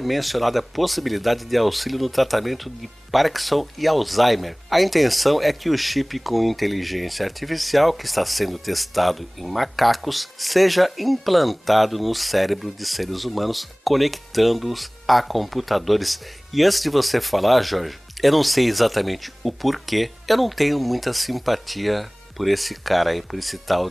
mencionado a possibilidade de auxílio no tratamento de Parkinson e Alzheimer. A intenção é que o chip com inteligência artificial que está sendo testado em macacos seja implantado no cérebro de seres humanos, conectando-os a computadores. E antes de você falar, Jorge, eu não sei exatamente o porquê, eu não tenho muita simpatia por esse cara aí, por esse tal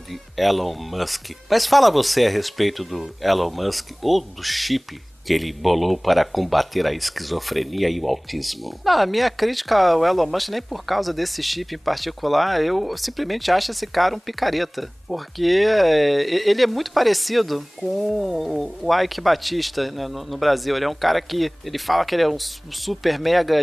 de Elon Musk. Mas fala você a respeito do Elon Musk ou do chip que ele bolou para combater a esquizofrenia e o autismo. Não, a minha crítica ao Elon Musk nem por causa desse chip em particular, eu simplesmente acho esse cara um picareta, porque é, ele é muito parecido com o Ike Batista né, no, no, Brasil. Ele é um cara que ele fala que ele é um super mega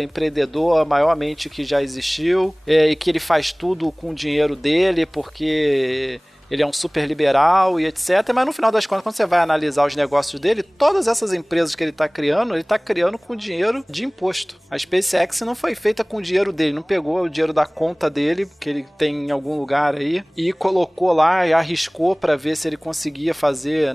empreendedor, a maior mente que já existiu, é, e que ele faz tudo com o dinheiro dele, porque ele é um super liberal e etc. Mas no final das contas, quando você vai analisar os negócios dele, todas essas empresas que ele está criando, ele está criando com dinheiro de imposto. A SpaceX não foi feita com o dinheiro dele, não pegou o dinheiro da conta dele, que ele tem em algum lugar aí, e colocou lá e arriscou para ver se ele conseguia fazer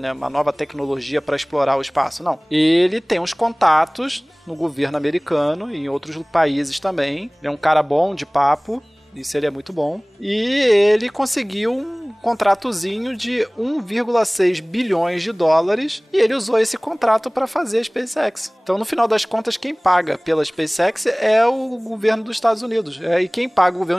né, uma nova tecnologia para explorar o espaço. Não. Ele tem uns contatos no governo americano e em outros países também. Ele é um cara bom de papo, isso ele é muito bom. E ele conseguiu um contratozinho de 1,6 bilhões de dólares e ele usou esse contrato para fazer a SpaceX. Então, no final das contas, quem paga pela SpaceX é o governo dos Estados Unidos. É, e quem paga o governo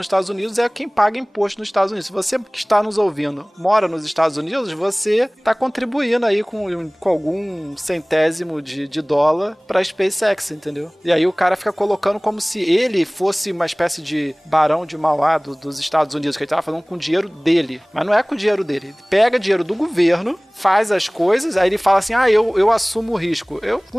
dos Estados Unidos é quem paga imposto nos Estados Unidos. Se você que está nos ouvindo mora nos Estados Unidos, você está contribuindo aí com, com algum centésimo de, de dólar para a SpaceX, entendeu? E aí o cara fica colocando como se ele fosse uma espécie de barão de Mauá do, dos Estados Unidos, que ele estava falando com o dinheiro dele. Mas não é com o dinheiro dele. Ele pega dinheiro do governo, faz as coisas, aí ele fala assim: ah, eu, eu assumo o risco. Eu, com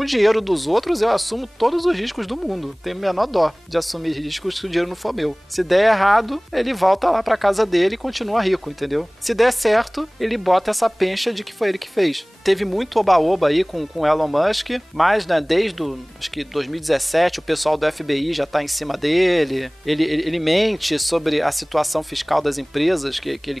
o dinheiro do dos outros, eu assumo todos os riscos do mundo. O menor dó de assumir riscos se o dinheiro não for meu. Se der errado, ele volta lá para casa dele e continua rico, entendeu? Se der certo, ele bota essa pencha de que foi ele que fez teve muito oba-oba aí com, com Elon Musk, mas né, desde do, acho que 2017 o pessoal do FBI já está em cima dele. Ele, ele, ele, mente sobre a situação fiscal das empresas que, que ele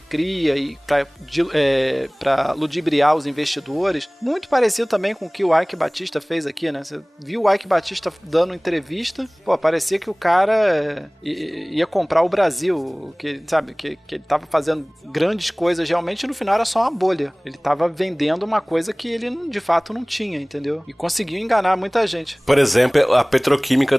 cria e para é, ludibriar os investidores. Muito parecido também com o que o Ike Batista fez aqui, né? Você viu o Ike Batista dando entrevista, pô, parecia que o cara ia comprar o Brasil, que sabe, que, que ele estava fazendo grandes coisas realmente e no final era só uma bolha. Ele estava vendendo uma coisa coisa que ele de fato não tinha, entendeu? E conseguiu enganar muita gente. Por exemplo, a petroquímica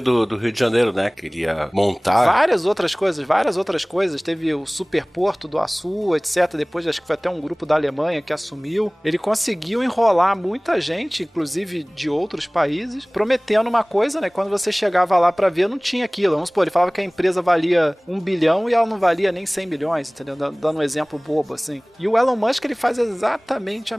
do, do Rio de Janeiro, né? Queria montar. Várias outras coisas, várias outras coisas. Teve o superporto do Açu, etc. Depois acho que foi até um grupo da Alemanha que assumiu. Ele conseguiu enrolar muita gente, inclusive de outros países, prometendo uma coisa, né? Quando você chegava lá para ver, não tinha aquilo. Vamos supor, ele falava que a empresa valia um bilhão e ela não valia nem 100 milhões, entendeu? Dando um exemplo bobo, assim. E o Elon Musk, ele faz exatamente a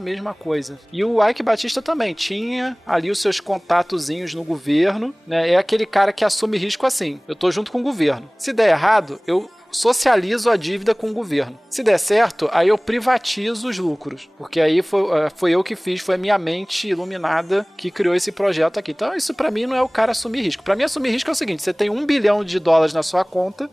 mesma coisa coisa. E o Ike Batista também tinha ali os seus contatozinhos no governo, né? É aquele cara que assume risco assim. Eu tô junto com o governo. Se der errado, eu socializo a dívida com o governo. Se der certo, aí eu privatizo os lucros. Porque aí foi, uh, foi eu que fiz, foi a minha mente iluminada que criou esse projeto aqui. Então, isso para mim não é o cara assumir risco. Para mim, assumir risco é o seguinte: você tem um bilhão de dólares na sua conta,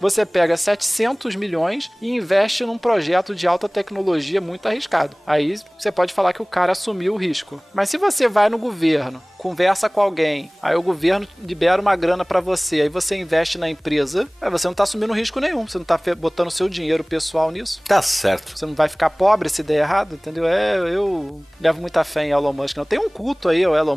você pega 700 milhões e investe num projeto de alta tecnologia muito arriscado. Aí você pode falar que o cara assumiu o risco. Mas se você vai no governo conversa com alguém, aí o governo libera uma grana para você, aí você investe na empresa, aí você não tá assumindo risco nenhum, você não tá botando seu dinheiro pessoal nisso. Tá certo. Você não vai ficar pobre se der errado, entendeu? É, eu levo muita fé em Elon Musk. Não tem um culto aí, o Elon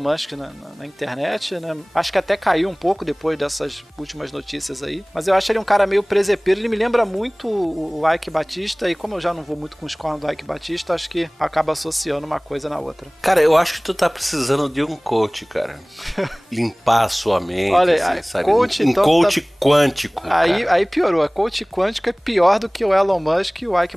Musk na, na, na, internet, né? Acho que até caiu um pouco depois dessas últimas notícias aí, mas eu acho ele um cara meio presepeiro, ele me lembra muito o, o Ike Batista e como eu já não vou muito com os cornos do Ike Batista, acho que acaba associando uma coisa na outra. Cara, eu acho que tu tá precisando de um coach cara. Limpar a sua mente, Olha, assim, sabe? Coach, um, então, coach tá... quântico. Aí, aí piorou. A coach quântico é pior do que o Elon Musk e o Ike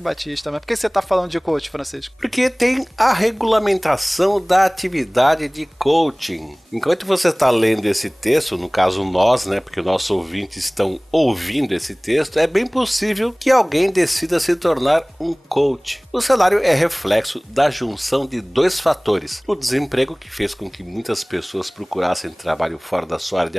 Batista. Mas por que você tá falando de coach, Francisco? Porque tem a regulamentação da atividade de coaching. Enquanto você está lendo esse texto, no caso nós, né, porque nossos ouvintes estão ouvindo esse texto, é bem possível que alguém decida se tornar um coach. O salário é reflexo da junção de dois fatores: o desemprego que fez com que muitas pessoas procurassem trabalho fora da sua área de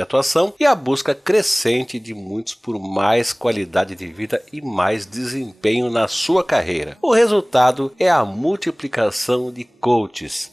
atuação e a busca crescente de muitos por mais qualidade de vida e mais desempenho na sua carreira. O resultado é a multiplicação de coaches,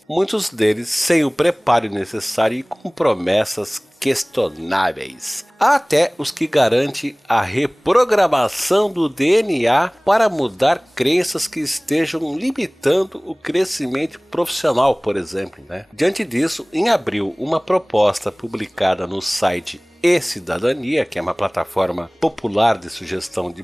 muitos deles sem o preparo necessário e com promessas questionáveis. Há até os que garantem a reprogramação do DNA para mudar crenças que estejam limitando o crescimento profissional, por exemplo. Né? Diante disso, em abril, uma proposta publicada no site e Cidadania, que é uma plataforma popular de sugestão de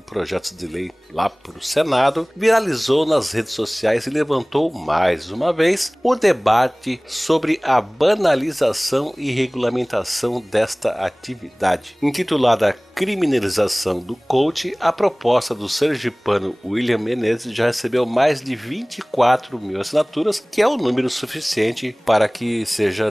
projetos de lei lá para o Senado, viralizou nas redes sociais e levantou mais uma vez o debate sobre a banalização e regulamentação desta atividade. Intitulada Criminalização do Coach, a proposta do sergipano William Menezes já recebeu mais de 24 mil assinaturas, que é o um número suficiente para que seja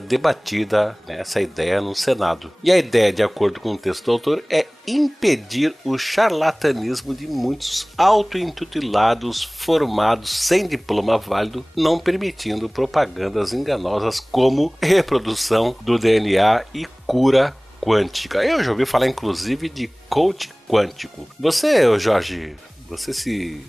debatida né, essa ideia no Senado. E a ideia, de acordo com o texto do autor, é impedir o charlatanismo de muitos auto-intitulados formados sem diploma válido, não permitindo propagandas enganosas como reprodução do DNA e cura quântica. Eu já ouvi falar inclusive de coach quântico. Você, Jorge, você se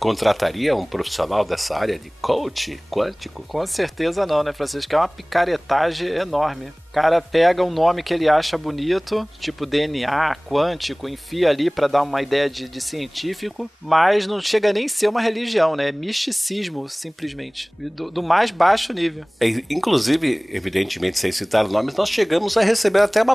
contrataria um profissional dessa área de coach quântico? Com certeza não, né, Francisco? É uma picaretagem enorme cara pega um nome que ele acha bonito, tipo DNA, quântico, enfia ali para dar uma ideia de, de, científico, mas não chega nem a ser uma religião, né? É misticismo, simplesmente. Do, do mais baixo nível. É, inclusive, evidentemente, sem citar nomes, nós chegamos a receber até uma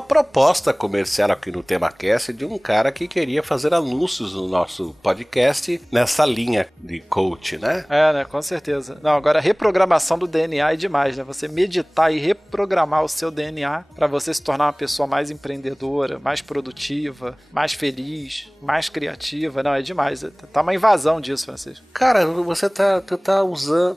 proposta comercial aqui no TemaCast de um cara que queria fazer anúncios no nosso podcast nessa linha de coach, né? É, né? Com certeza. Não, agora reprogramação do DNA é demais, né? Você meditar e reprogramar o seu DNA DNA para você se tornar uma pessoa mais empreendedora, mais produtiva, mais feliz, mais criativa. Não, é demais. Tá uma invasão disso, Francisco. Cara, você tá, tu tá usando,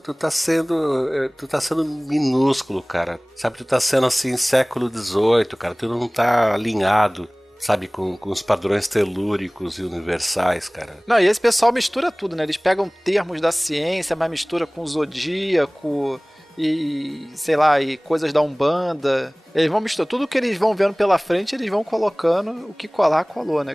tu tá sendo, é, tu tá sendo minúsculo, cara. Sabe, tu tá sendo assim século XVIII, cara. Tu não tá alinhado sabe, com, com os padrões telúricos e universais, cara. Não, e esse pessoal mistura tudo, né? Eles pegam termos da ciência, mas mistura com zodíaco, e sei lá, e coisas da Umbanda. Eles vão misturar tudo que eles vão vendo pela frente, eles vão colocando o que colar, colou, né,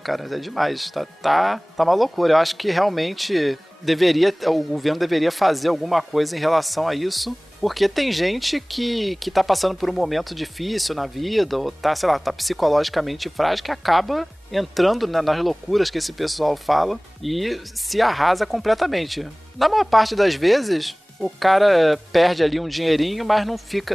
cara? É demais. Tá, tá, tá uma loucura. Eu acho que realmente deveria, o governo deveria fazer alguma coisa em relação a isso. Porque tem gente que, que tá passando por um momento difícil na vida, ou tá, sei lá, tá psicologicamente frágil, que acaba entrando nas loucuras que esse pessoal fala e se arrasa completamente. Na maior parte das vezes, o cara perde ali um dinheirinho, mas não fica,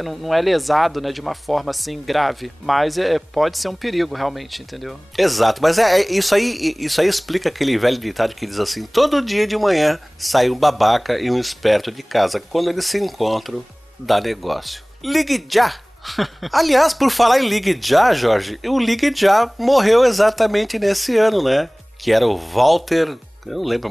não, não é lesado, né, de uma forma assim grave. Mas é, pode ser um perigo realmente, entendeu? Exato, mas é, é, isso aí, isso aí explica aquele velho ditado que diz assim: todo dia de manhã sai um babaca e um esperto de casa. Quando eles se encontram, dá negócio. Ligue já! Aliás, por falar em Ligue Já, Jorge, o Ligue Já morreu exatamente nesse ano, né? Que era o Walter eu não lembro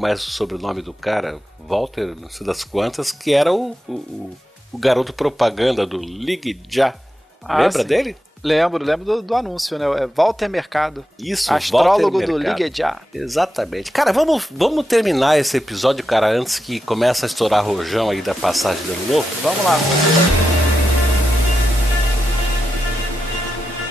mais o sobrenome do cara, Walter, não sei das quantas, que era o, o, o garoto propaganda do Ligue Já. Ah, Lembra sim. dele? Lembro, lembro do, do anúncio, né? É Walter Mercado. Isso, Astrólogo Walter do Mercado. Ligue Já. Exatamente. Cara, vamos, vamos terminar esse episódio, cara, antes que comece a estourar rojão aí da passagem do ano novo. Vamos lá.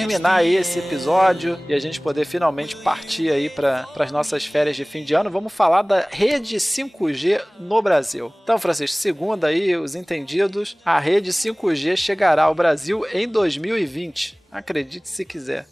Terminar aí esse episódio e a gente poder finalmente partir aí para as nossas férias de fim de ano, vamos falar da rede 5G no Brasil. Então, Francisco, segundo aí os entendidos, a rede 5G chegará ao Brasil em 2020. Acredite se quiser.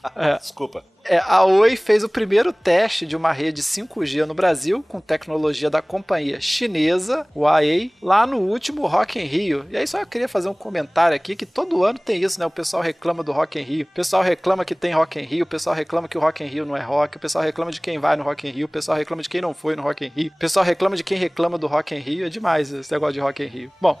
É. Desculpa. É, a Oi fez o primeiro teste de uma rede 5G no Brasil com tecnologia da companhia chinesa Huawei lá no último Rock in Rio. E aí só eu queria fazer um comentário aqui que todo ano tem isso, né? O pessoal reclama do Rock in Rio, o pessoal reclama que tem Rock in Rio, o pessoal reclama que o Rock in Rio não é rock, o pessoal reclama de quem vai no Rock in Rio, o pessoal reclama de quem não foi no Rock in Rio, o pessoal reclama de quem reclama do Rock in Rio. É demais esse negócio de Rock in Rio. Bom,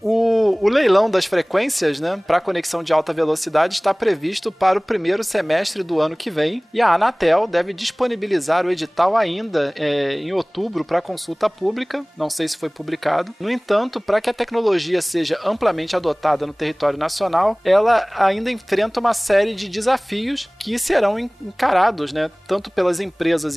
o, o leilão das frequências, né, para conexão de alta velocidade está previsto para o primeiro semestre do ano que vem e a Anatel deve disponibilizar o edital ainda é, em outubro para consulta pública. Não sei se foi publicado. No entanto, para que a tecnologia seja amplamente adotada no território nacional, ela ainda enfrenta uma série de desafios que serão encarados, né, tanto pelas empresas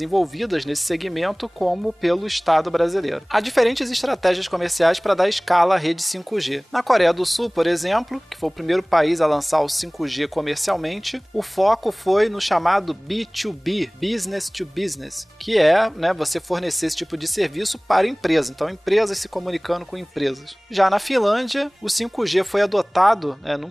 envolvidas nesse segmento como pelo Estado brasileiro. Há diferentes estratégias comerciais para dar escala à rede 5G. Na Coreia do Sul, por exemplo, que foi o primeiro país a lançar o 5G comercialmente, o foco foi no chamado B2B, Business to Business, que é né, você fornecer esse tipo de serviço para empresas. Então, empresas se comunicando com empresas. Já na Finlândia, o 5G foi adotado, né, num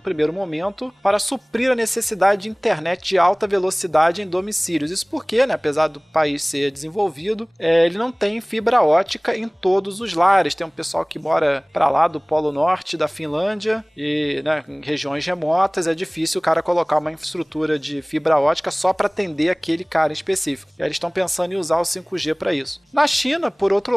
primeiro momento, para suprir a necessidade de internet de alta velocidade em domicílios. Isso porque, né, apesar do país ser desenvolvido, é, ele não tem fibra ótica em todos os lares. Tem um pessoal que mora para lá do Polo Norte da Finlândia e né, em regiões remotas é difícil o cara colocar uma infraestrutura de fibra ótica só para atender aquele cara específico. E aí eles estão pensando em usar o 5G para isso. Na China, por outro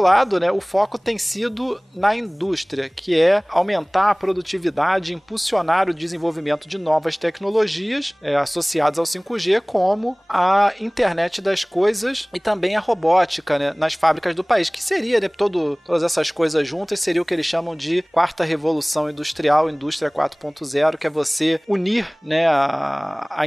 lado, né, o foco tem sido na indústria, que é aumentar a produtividade, impulsionar o desenvolvimento de novas tecnologias é, associadas ao 5G, como a internet das coisas e também a robótica né, nas fábricas do país, que seria né, todo, todas essas coisas juntas, seria o que eles chamam de quarta revolução industrial, indústria 4.0, que é você unir né, a,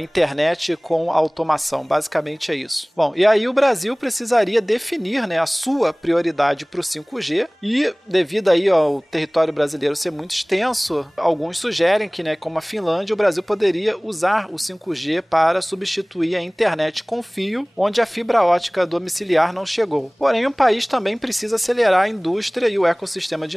internet com automação. Basicamente é isso. Bom, e aí o Brasil precisaria definir né, a sua prioridade para o 5G e devido aí ao território brasileiro ser muito extenso, alguns sugerem que, né, como a Finlândia, o Brasil poderia usar o 5G para substituir a internet com fio, onde a fibra ótica domiciliar não chegou. Porém, o país também precisa acelerar a indústria e o ecossistema de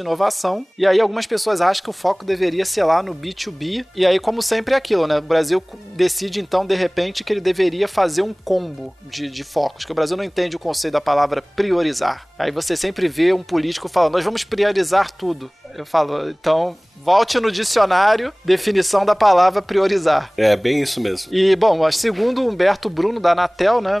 inovação. E aí algumas pessoas acham que o foco deveria ser lá no B2B. E aí, como sempre, é aquilo, né? O Brasil decide então de repente que ele deveria fazer um combo de, de focos, que o Brasil não entende o conceito da palavra priorizar. Aí você sempre vê um político falando, nós vamos priorizar tudo. Eu falo, então volte no dicionário, definição da palavra priorizar. É, bem isso mesmo. E, bom, segundo Humberto Bruno da Anatel, né,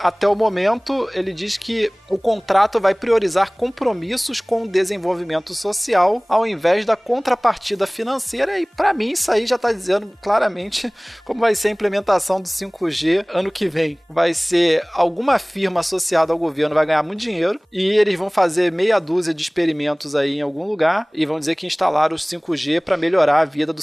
até o momento ele diz que o contrato vai priorizar compromissos com o desenvolvimento social ao invés da contrapartida financeira. E, para mim, isso aí já está dizendo claramente como vai ser a implementação do 5G ano que vem. Vai ser alguma firma associada ao governo vai ganhar muito dinheiro e eles vão fazer meia dúzia de experimentos aí em algum lugar e vão dizer que instalaram o 5G para melhorar a vida do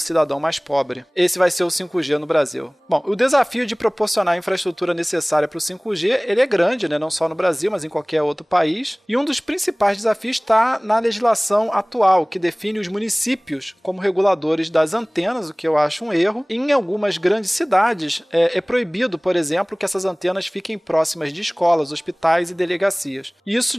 cidadão mais pobre. Esse vai ser o 5G no Brasil. Bom, o desafio de proporcionar a infraestrutura necessária para o 5G ele é grande, né? não só no Brasil, mas em qualquer outro país. E um dos principais desafios está na legislação atual, que define os municípios como reguladores das antenas, o que eu acho um erro. Em algumas grandes cidades é, é proibido, por exemplo, que essas antenas fiquem próximas de escolas, hospitais e delegacias. Isso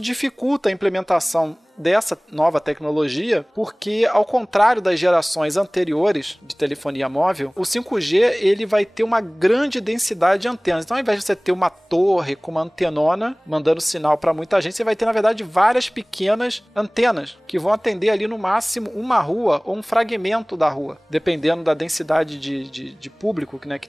dificulta a implementação dessa nova tecnologia, porque ao contrário das gerações anteriores de telefonia móvel, o 5G ele vai ter uma grande densidade de antenas. Então, ao invés de você ter uma torre com uma antenona mandando sinal para muita gente, você vai ter na verdade várias pequenas antenas que vão atender ali no máximo uma rua ou um fragmento da rua, dependendo da densidade de, de, de público né, que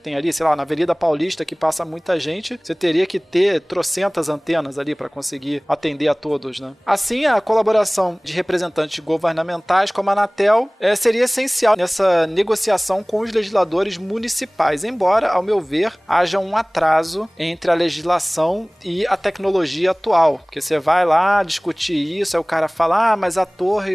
tem ali. Sei lá, na Avenida Paulista que passa muita gente, você teria que ter trocentas antenas ali para conseguir atender a todos. Né? Assim, a colaboração colaboração de representantes governamentais como a Anatel é, seria essencial nessa negociação com os legisladores municipais, embora, ao meu ver, haja um atraso entre a legislação e a tecnologia atual. Porque você vai lá discutir isso, aí o cara fala, ah, mas a torre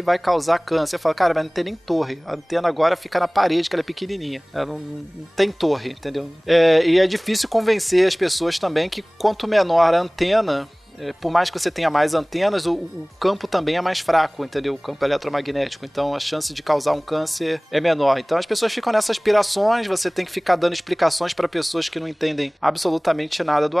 vai causar câncer. Você fala, cara, mas não tem nem torre. A antena agora fica na parede, que ela é pequenininha. Ela não, não tem torre, entendeu? É, e é difícil convencer as pessoas também que quanto menor a antena, é, por mais que você tenha mais antenas, o, o, campo também é mais fraco, entendeu? O campo eletromagnético. Então a chance de causar um câncer é menor. Então as pessoas ficam nessas aspirações, você tem que ficar dando explicações para pessoas que não entendem absolutamente nada do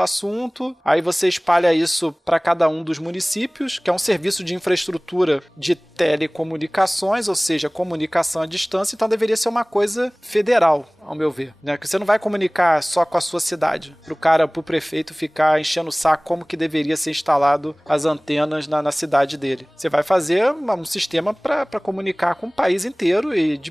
assunto. Aí você espalha isso para cada um dos municípios, que é um serviço de infraestrutura de telecomunicações, ou seja, comunicação à distância, então deveria ser uma coisa federal ao meu ver. Né? Que você não vai comunicar só com a sua cidade. Pro cara, pro prefeito ficar enchendo o saco como que deveria ser instalado as antenas na, na cidade dele. Você vai fazer um sistema para comunicar com o país inteiro e de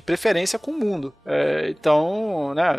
preferência com o mundo. É, então, né?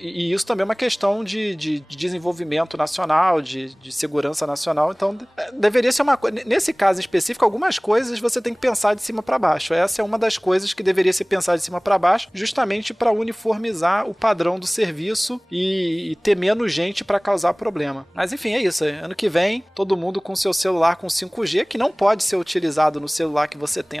E, e, isso também é uma questão de, de, de desenvolvimento nacional, de, de, segurança nacional. Então, deveria ser uma coisa. Nesse caso específico, algumas coisas você tem que pensar de cima para baixo. Essa é uma das coisas que deveria ser pensada de cima para baixo, justamente para uniformizar o padrão do serviço e, e ter menos gente para causar problema. Mas enfim, é isso. Ano que vem, todo mundo com seu celular com 5G, que não pode ser utilizado no celular que você tem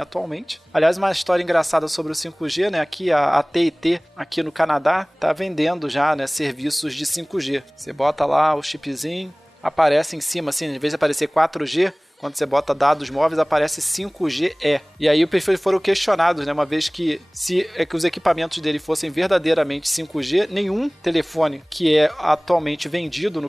atualmente. Aliás, uma história engraçada sobre o 5G, né? Aqui a, a TIT, aqui no Canadá, tá vendendo já, né, serviços de 5G. Você bota lá o chipzinho, aparece em cima, assim, em vez de aparecer 4G, quando você bota dados móveis, aparece 5GE. E aí os perfis foram questionados, né? Uma vez que se é que os equipamentos dele fossem verdadeiramente 5G, nenhum telefone que é atualmente vendido no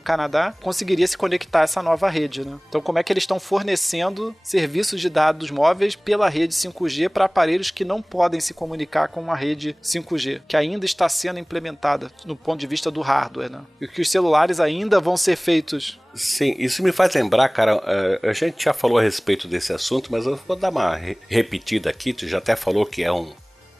Canadá conseguiria se conectar a essa nova rede, né? Então como é que eles estão fornecendo serviços de dados móveis pela rede 5G para aparelhos que não podem se comunicar com uma rede 5G, que ainda está sendo implementada no ponto de vista do hardware, né? E que os celulares ainda vão ser feitos Sim, isso me faz lembrar, cara. Uh, a gente já falou a respeito desse assunto, mas eu vou dar uma re repetida aqui. Tu já até falou que é um,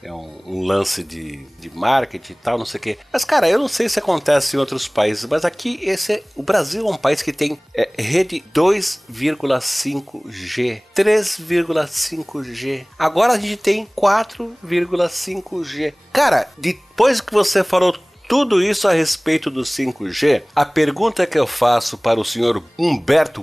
é um, um, lance de, de marketing e tal, não sei o quê. Mas, cara, eu não sei se acontece em outros países, mas aqui esse é, o Brasil é um país que tem é, rede 2,5G, 3,5G. Agora a gente tem 4,5G. Cara, depois que você falou tudo isso a respeito do 5G, a pergunta que eu faço para o senhor Humberto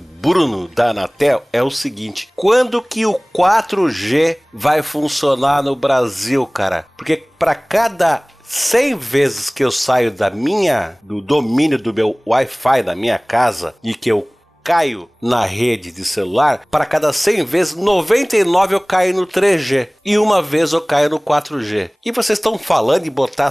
Bruno da Anatel é o seguinte: quando que o 4G vai funcionar no Brasil, cara? Porque para cada 100 vezes que eu saio da minha do domínio do meu Wi-Fi da minha casa e que eu caio na rede de celular, para cada 100 vezes, 99 eu caio no 3G e uma vez eu caio no 4G. E vocês estão falando em botar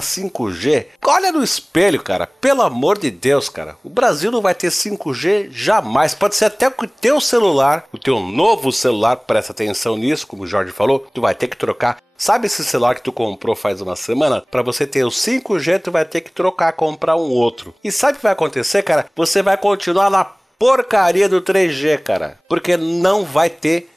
5G? Olha no espelho, cara. Pelo amor de Deus, cara. O Brasil não vai ter 5G jamais. Pode ser até que o teu celular, o teu novo celular, presta atenção nisso, como o Jorge falou, tu vai ter que trocar Sabe esse celular que tu comprou faz uma semana? Para você ter o 5G, tu vai ter que trocar, comprar um outro. E sabe o que vai acontecer, cara? Você vai continuar na porcaria do 3G, cara. Porque não vai ter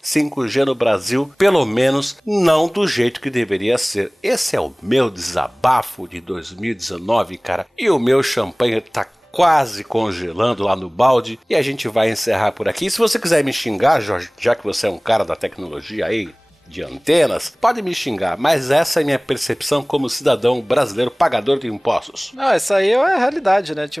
5G no Brasil, pelo menos não do jeito que deveria ser. Esse é o meu desabafo de 2019, cara. E o meu champanhe tá quase congelando lá no balde. E a gente vai encerrar por aqui. Se você quiser me xingar, Jorge, já que você é um cara da tecnologia aí, de antenas, pode me xingar, mas essa é minha percepção como cidadão brasileiro pagador de impostos. Não, essa aí é a realidade, né? A gente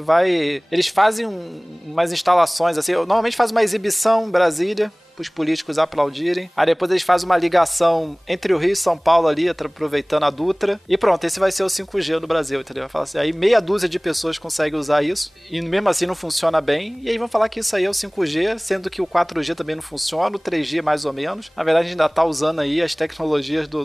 vai. Eles fazem um, umas instalações assim, normalmente faz uma exibição em Brasília os políticos aplaudirem. Aí depois eles fazem uma ligação entre o Rio e São Paulo ali, aproveitando a Dutra. E pronto, esse vai ser o 5G no Brasil, entendeu? Assim, aí meia dúzia de pessoas consegue usar isso. E mesmo assim não funciona bem. E aí vão falar que isso aí é o 5G, sendo que o 4G também não funciona, o 3G mais ou menos. Na verdade, a gente ainda tá usando aí as tecnologias do,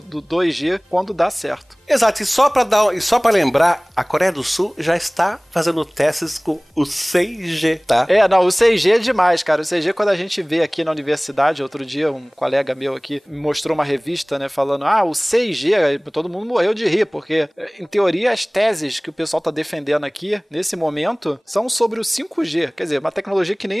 do 2G quando dá certo. Exato, e só para dar, e só para lembrar, a Coreia do Sul já está fazendo testes com o 6G, tá? É, não, o 6G é demais, cara. O 6G quando a gente vê aqui na universidade, outro dia um colega meu aqui me mostrou uma revista, né, falando: "Ah, o 6G, todo mundo morreu de rir, porque em teoria as teses que o pessoal tá defendendo aqui nesse momento são sobre o 5G, quer dizer, uma tecnologia que nem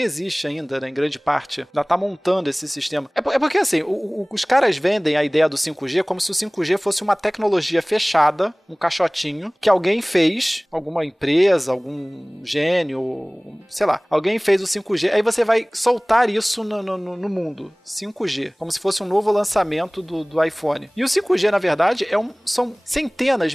existe ainda, né, em grande parte. Ainda tá montando esse sistema. É, é porque assim, o, o, os caras vendem a ideia do 5G como se o 5G fosse uma tecnologia fechada fechada, um caixotinho, que alguém fez, alguma empresa, algum gênio, sei lá, alguém fez o 5G, aí você vai soltar isso no, no, no no mundo, 5G, como se fosse um novo lançamento do, do iPhone. E o 5G, na verdade, é um, são centenas,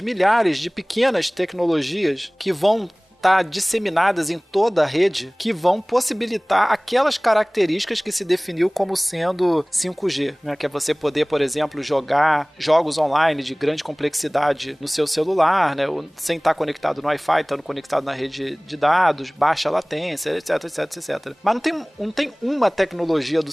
milhares de pequenas tecnologias que vão estar tá disseminadas em toda a rede que vão possibilitar aquelas características que se definiu como sendo 5G, né? que é você poder, por exemplo, jogar jogos online de grande complexidade no seu celular, né? sem estar conectado no Wi-Fi, estando conectado na rede de dados, baixa latência, etc, etc, etc. Mas não tem, não tem uma tecnologia do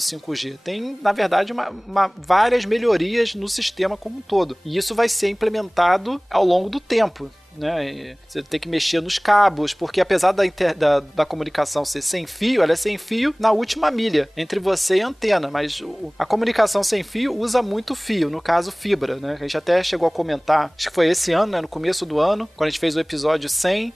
5G, tem, na verdade, uma, uma, várias melhorias no sistema como um todo. E isso vai ser implementado ao longo do tempo né? Você tem que mexer nos cabos, porque apesar da, inter, da, da, comunicação ser sem fio, ela é sem fio na última milha entre você e a antena, mas o, a comunicação sem fio usa muito fio, no caso fibra, né? A gente até chegou a comentar, acho que foi esse ano, né, no começo do ano, quando a gente fez o episódio 100,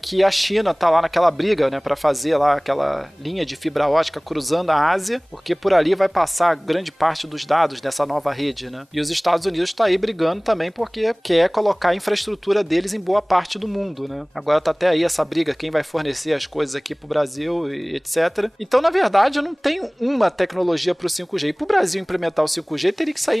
que a China tá lá naquela briga, né, para fazer lá aquela linha de fibra ótica cruzando a Ásia, porque por ali vai passar grande parte dos dados dessa nova rede, né? E os Estados Unidos está aí brigando também porque quer colocar a infraestrutura deles em boa parte parte do mundo, né? Agora tá até aí essa briga, quem vai fornecer as coisas aqui pro Brasil e etc. Então, na verdade, eu não tenho uma tecnologia pro 5G. E pro Brasil implementar o 5G, teria que sair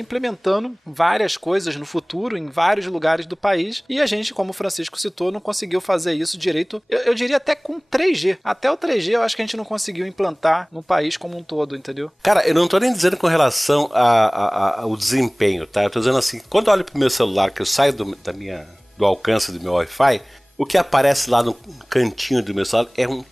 implementando várias coisas no futuro, em vários lugares do país. E a gente, como o Francisco citou, não conseguiu fazer isso direito. Eu, eu diria até com 3G. Até o 3G eu acho que a gente não conseguiu implantar no país como um todo, entendeu? Cara, eu não tô nem dizendo com relação ao desempenho, tá? Eu tô dizendo assim, quando eu olho pro meu celular, que eu saio do, da minha do alcance do meu Wi-Fi, o que aparece lá no cantinho do meu celular é um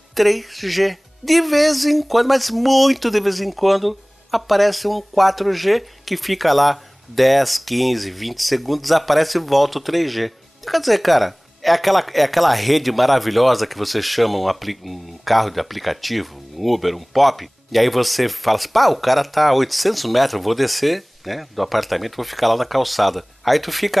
3G. De vez em quando, mas muito de vez em quando, aparece um 4G que fica lá 10, 15, 20 segundos, desaparece e volta o 3G. Quer dizer, cara, é aquela, é aquela rede maravilhosa que você chama um, um carro de aplicativo, um Uber, um Pop, e aí você fala assim, pá, o cara tá a 800 metros, vou descer né, do apartamento, vou ficar lá na calçada. Aí tu fica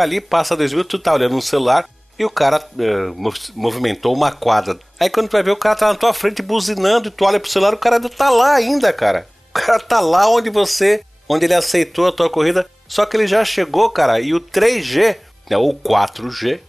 ali, passa dois minutos, tu tá olhando no celular e o cara uh, movimentou uma quadra. Aí quando tu vai ver, o cara tá na tua frente buzinando e tu olha pro celular, o cara tá lá ainda, cara. O cara tá lá onde você, onde ele aceitou a tua corrida, só que ele já chegou, cara, e o 3G, né, ou 4G,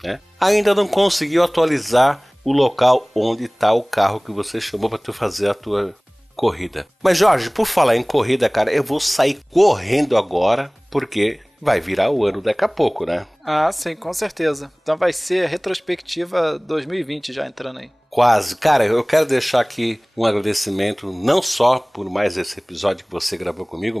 né, ainda não conseguiu atualizar o local onde está o carro que você chamou para tu fazer a tua corrida. Mas Jorge, por falar em corrida, cara, eu vou sair correndo agora, porque vai virar o ano daqui a pouco, né? Ah, sim, com certeza. Então vai ser retrospectiva 2020 já entrando aí. Quase. Cara, eu quero deixar aqui um agradecimento não só por mais esse episódio que você gravou comigo,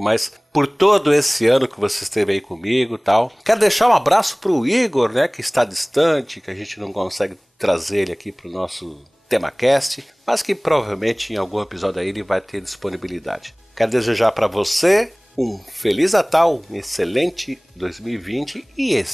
mas por todo esse ano que você esteve aí comigo e tal. Quero deixar um abraço pro Igor, né, que está distante, que a gente não consegue trazer ele aqui pro nosso TemaCast, mas que provavelmente em algum episódio aí ele vai ter disponibilidade. Quero desejar para você um feliz Natal, um excelente 2020 e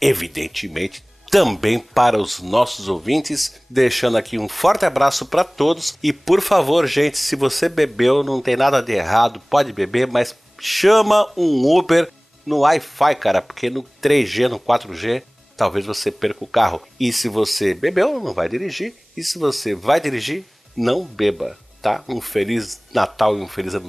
evidentemente também para os nossos ouvintes, deixando aqui um forte abraço para todos e por favor, gente, se você bebeu, não tem nada de errado, pode beber, mas chama um Uber no Wi-Fi, cara, porque no 3G, no 4G talvez você perca o carro. E se você bebeu, não vai dirigir. E se você vai dirigir, não beba, tá? Um feliz Natal e um feliz Ano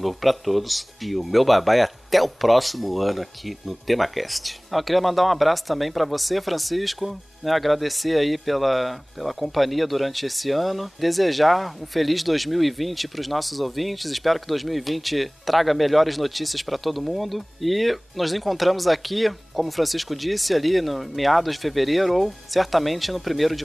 Novo para todos. E o meu bye bye até o próximo ano aqui no TemaCast. Eu queria mandar um abraço também para você, Francisco. Né, agradecer aí pela, pela companhia durante esse ano. Desejar um feliz 2020 para os nossos ouvintes. Espero que 2020 traga melhores notícias para todo mundo. E nos encontramos aqui, como o Francisco disse, ali no meados de fevereiro ou certamente no primeiro de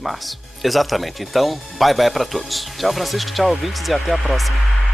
março. Exatamente. Então, bye bye para todos. Tchau, Francisco. Tchau, ouvintes, e até a próxima.